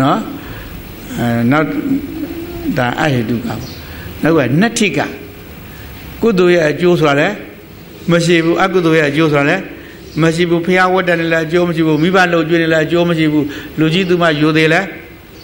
နော်အဲနောက်ဒါအဟေတုကပေါ့နောက်ကနတ္ထိက ကုသိုလ်ရဲ့အကျိုးဆိုတာလည်းမရှိဘူးအကုသိုလ်ရဲ့အကျိုးဆိုတာလည်းမရှိဘူးဖျားဝတ်တယ်လည်းအကျိုးမရှိဘူးမိဘလှုပ်ကြွေးတယ်လည်းအကျိုးမရှိဘူးလူကြီးသူမယူသေးလည်း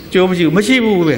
အကျိုးမရှိဘူးမရှိဘူးပဲ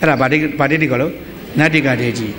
အဲ့ဒါဗာတိဗာတိတိကလို့နတ္တိကဒေကြီး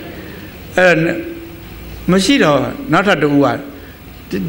အဲ့မရှိတော့နောက်ထပ်တူက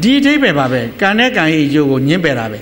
ဒီအဓိပ္ပာယ်ပါပဲကံနဲ့ကံရဲ့အကျိုးကိုညှင်းပယ်တာပဲ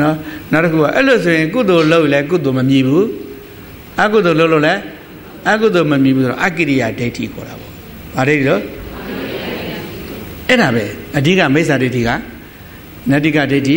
နော်နောက်တစ်ခုကအဲ့လိုဆိုရင်ကုသိုလ်လုပ်လဲကုသိုလ်မမြည်ဘူးအကုသိုလ်လုပ်လို့လဲအကုသိုလ်မမြည်ဘူးဆိုတော့အကိရိယာဒိဋ္ဌိခေါ်တာပေါ့ ဗာဒိဋ္ဌိလို့အဲ့ဒါပဲအဓိကမိစ္ဆာဒိဋ္ဌိကနတ္တိကဒိဋ္ဌိ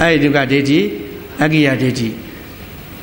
အဟိတုကဒိဋ္ဌိအကိယဒိဋ္ဌိ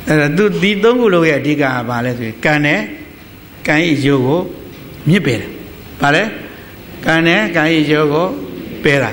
အဲ့ဒါသူဒီသုံးခုလုံးရဲ့အဓိကကဘာလဲဆိုရင်ကံနဲ့ကံဤယိုးကိုမြစ်ပယ်တယ်ဘာလဲကံနဲ့ကံဤယိုးကိုပယ်တာ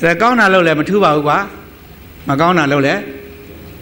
အဲ့ဒါကောင်းတာလုပ်လဲမထူးပါဘူးကွာမကောင်းတာလုပ်လဲ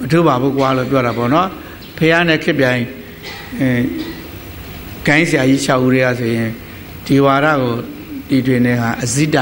မထူးပါဘူးကွာလို့ပြောတာပေါ့နော်ဖះနဲ့ခစ်ပြိုင်အဲဂိုင်းဆရာကြီး6ဦးတွေကဆိုရင် ဒီဝါရကိုတီထွင်နေဟာအဇိတ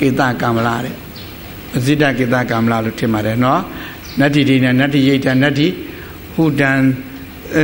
ကေတကမ္မလာတဲ့အဇိတကေတကမ္မလာလို့ထင်ပါတယ်နော်နတ္တိဒီနဲ့နတ္တိယိတနတ္တိဟူတံ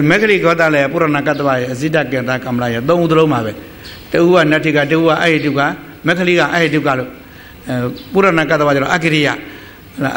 မဂရိကောတလည်းပုရဏကတ္တဝရဲ့အဇိတကေတကမ္မလာရဲ့သုံးဦးသလုံးပါပဲတဦးကနတ္တိကတဦးကအဟိတုကမဂရိကအဟိတုကလို့အဲပုရဏကတ္တဝကျတော့အဂရိယ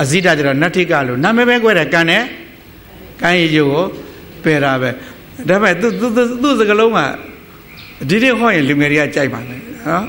အဇိတကျတော့နတ္တိကလို့နာမည်ပဲကွဲတယ်ကံနဲ့ကံရည်ကျိုးကိုပယ်တာပဲဒါပေမဲ့သူသူသူစကလုံးက ဒီဒီဟောရင်လူငယ်တွေကကြိုက်ပါမယ်နော်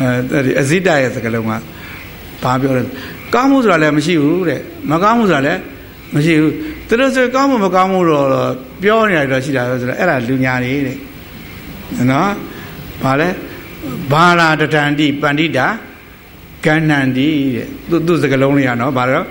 အဲဒီအဇိတရဲ့စကလုံးကဘာပြောလဲကောင်းမှုဆိုတာလည်းမရှိဘူးတဲ့မကောင်းမှုဆိုတာလည်းမရှိဘူးသူတို့ဆိုကောင်းမှုမကောင်းမှုတော့ပြောနေရတော့ရှိတာဆိုတော့အဲ့ဒါလူညာတွေတဲ့နော်ဘာလဲဘာလာတတန်တိပန္တိတာကဏ္ဏန္တိတဲ့သူသူစကလုံးလေးရနော်ဘာလို့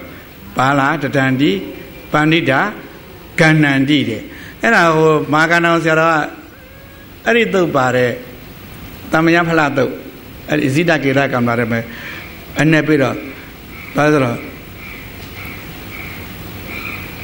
ဘာလာတတန်တိပန္တိတာကဏ္ဏန္တိတဲ့အဲ့ဒါဟိုမာကဏောဆရာတော်က အဲ့ဒီတုတ်ပါတဲ့တမယဖလားတုတ်အဲ့ဒီဇိတကေရကံပါရမယ်အနေပြီးတော့ဘာဆိုတော့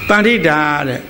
တန်တိတာတဲ့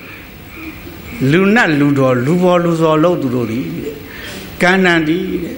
လူနတ်လူတော်လူဘောလူစောလို့သူတို့ဒီတဲ့ကန္နန္တိတဲ့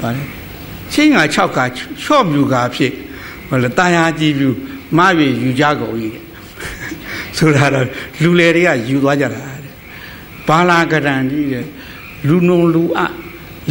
ဗါလဲချင်းငါ6ခါချော့မြူကာဖြစ်ဟောလေတာယာကြည့်ပြူမပြေယူကြကုန်ကြီးတဲ့ဆိုတာတော့လူလေတွေကယူသွားကြတာတဲ့ဘာလာကရန်ကြီးတဲ့ လူနုံလူအ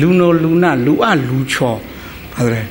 လူနိုလူနလူအလူချောဘာလဲ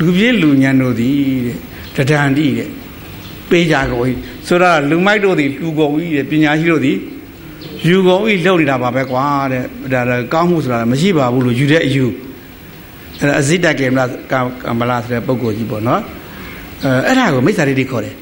လူပြေးလူညံတို့သည်တဲ့တဒန္တိတဲ့ပေးကြကုန်ကြီးဆိုတော့လူမိုက်တို့သည်လူကုန်ကြီးတဲ့ပညာရှိတို့သည်ယူကုန်ဤလှုပ်နေတာပါပဲကွာတဲ့ဒါတော့ကောင်းမှုဆိုတာမရှိပါဘူးလို့ယူတဲ့အယူအဲ့ဒါအဇိတကေမလားကမလားဆိုတဲ့ပုံကိုကြီးပေါ့နော်အဲအဲ့ဒါကိုမိစ္ဆာဒိဋ္ဌိခေါ်တယ်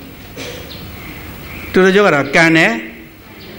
တူတူကြောကတော့ကံနဲ့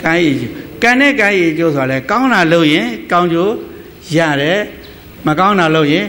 ကံရည် ကံနဲ့ကံရည်ကျိုးဆိုတာလဲကောင်းတာလုပ်ရင်ကောင်းကျိုးရတယ်မကောင်းတာလုပ်ရင်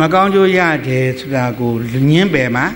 မကောင်းကျိုးရတယ်ဆိုတာကိုညင်းပယ်မှာ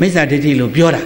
မိစ္ဆာဒိဋ္ဌိလို့ပြောတာ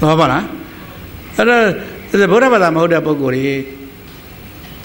ဟုတ်ပါလားအဲ့တော့ဒါဗုဒ္ဓဘာသာမဟုတ်တဲ့ပုဂ္ဂိုလ်တွေ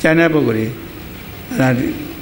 ကျန်တဲ့ပုဂ္ဂိုလ်တွေအဲ့ဒါ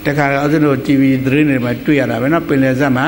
တခါအစတို့ TV သတင်းတွေမှာတွေ့ရတာပဲเนาะပင်လယ်ဇက်မှာ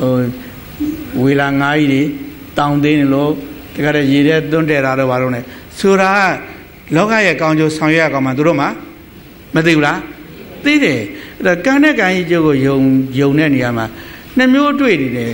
ဟိုဝေလာငါးကြီးတွေတောင်းသေးနေလို့တခါတည်းရေထဲသွန်းတဲ့တာတော့ဘာလို့လဲဆိုတာ လောကရဲ့ကောင်းကျိုးဆောင်ရွက်ရကောင်မှတို့မှာမသိဘူးလားသိတယ်အဲ့ဒါကံနဲ့ကံကြီးကျိုးကိုယုံယုံတဲ့နေရာမှာနှစ်မျိုးတွေ့နေတယ်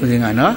ဦးဇင်းကနော်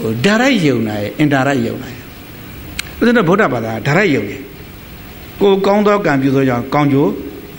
ဟိုဒါရိုက်ယုံတာရဲ့အင်တာရိုက်ယုံတာရဲ့ဦးဇင်းတို့ဗုဒ္ဓဘာသာဒါရိုက်ယုံတယ်ကိုကောင်းသောကံပြုသောကြောင့်ကောင်းကျိုး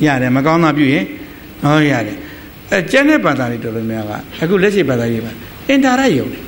ရတယ်မကောင်းတာပြုရင်ဟောရတယ်အဲကျန်တဲ့ဘာသာတွေတော်တော်များကအခုလက်ရှိဘာသာရေးပါအင်တာရိုက်ယုံတယ်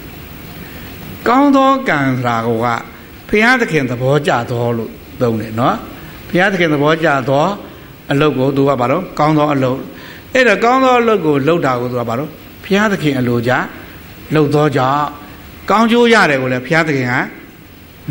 ကောင်းသောကံဆိုတာကဘုရားသခင်သဘောကျသောလို့ သုံးတယ်နော်ဘုရားသခင်သဘောကျသောအလုပ်ကိုသူကဘာလို့ကောင်းသောအလုပ်အဲ့တော့ကောင်းသောအလုပ်ကိုလုပ်တာကိုသူကဘာလို့ဘုရားသခင်အလိုကြလုပ်သောကြောင့်ကောင်းကျိုးရတယ်ကိုလည်းဘုရားသခင်က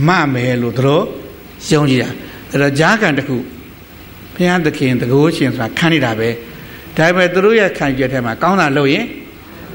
မမယ်လို့သူတို့ယုံကြည်တာအဲ့တော့ဂျာကန်တစ်ခုဘုရားသခင်တကိုးရှင်ဆိုတာခံနေတာပဲဒါပေမဲ့သူတို့ရဲ့ခံယူချက်ထဲမှာကောင်းတာလုပ်ရင်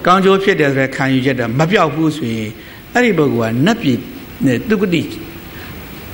ကောင်းကျိုးဖြစ်တယ်ဆိုတဲ့ခံယူချက်တော့မပြောက်ဘူးဆိုရင်အဲ့ဒီပုဂ္ဂိုလ်ကနတ်ပြည်နဲ့သူကတိ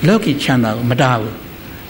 လောကီချမ်းသာကိုမတားဘူး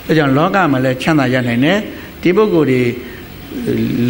ဒါကြောင့်လောကမှာလည်းချမ်းသာရနိုင်တယ်ဒီပုဂ္ဂိုလ်တွေ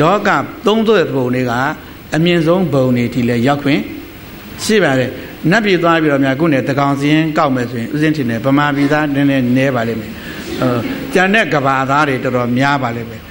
လောကသုံးသွဲပုံတွေကအမြင့်ဆုံးဘုံတွေဒီလည်းရောက်ခွင့်ရှိပါတယ်နတ်ပြည်သွားပြီးတော့များခုနဲ့တကောင်စင်းကောက်မယ်ဆိုရင်ဥစဉ်ထင်တယ်ဗမာပြည်သားနည်းနည်းနဲပါလိမ့်မယ်ဟိုကျန်တဲ့ကဘာသားတွေတော်တော်များပါလိမ့်မယ်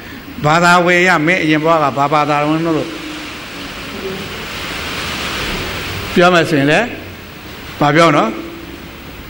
ဘာသာဝေရမင်းအရင်ဘွားကဘာဘာသာဝင်လို့ပြောမယ်ဆိုရင်လည်းဘာပြောနော်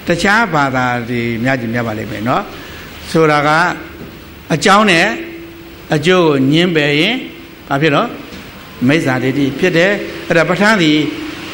တခြားဘာသာတွေများကြည့်များပါလိမ့်မယ်နော်ဆိုတာကအကြောင်းနဲ့အကျိုးကိုညင်းပယ်ရင်ဘာဖြစ်တော့မိစ္ဆာဒိဋ္ဌိဖြစ်တယ်အဲ့ဒါပဋ္ဌာန်းဒီ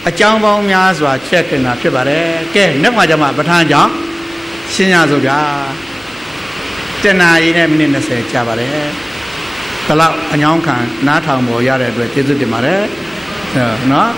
အကြောင်းပေါင်းများစွာချက်ခင်တာဖြစ်ပါတယ်ကဲနောက်မှကျမှပဋ္ဌာန်းကြောင့်ရှင်းရစို့ဗျာတဏှာရည်နဲ့မိနစ်20ကြာပါတယ်ဘလောက်အညောင်းခံနားထောင်ပေါ်ရတဲ့အတွက်ကျေးဇူးတင်ပါတယ်နော်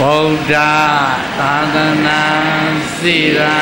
ဗုဒ္ဓသာသနာစိရာ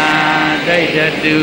ဒိဋ္ဌတု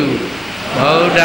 ဗုဒ္ဓ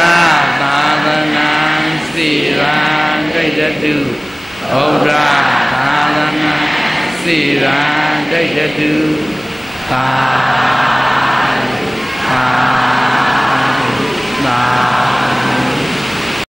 သာသနာစိရာဒိဋ္ဌတုဗုဒ္ဓသာသနာစိရာဒိဋ္ဌတုသာသာ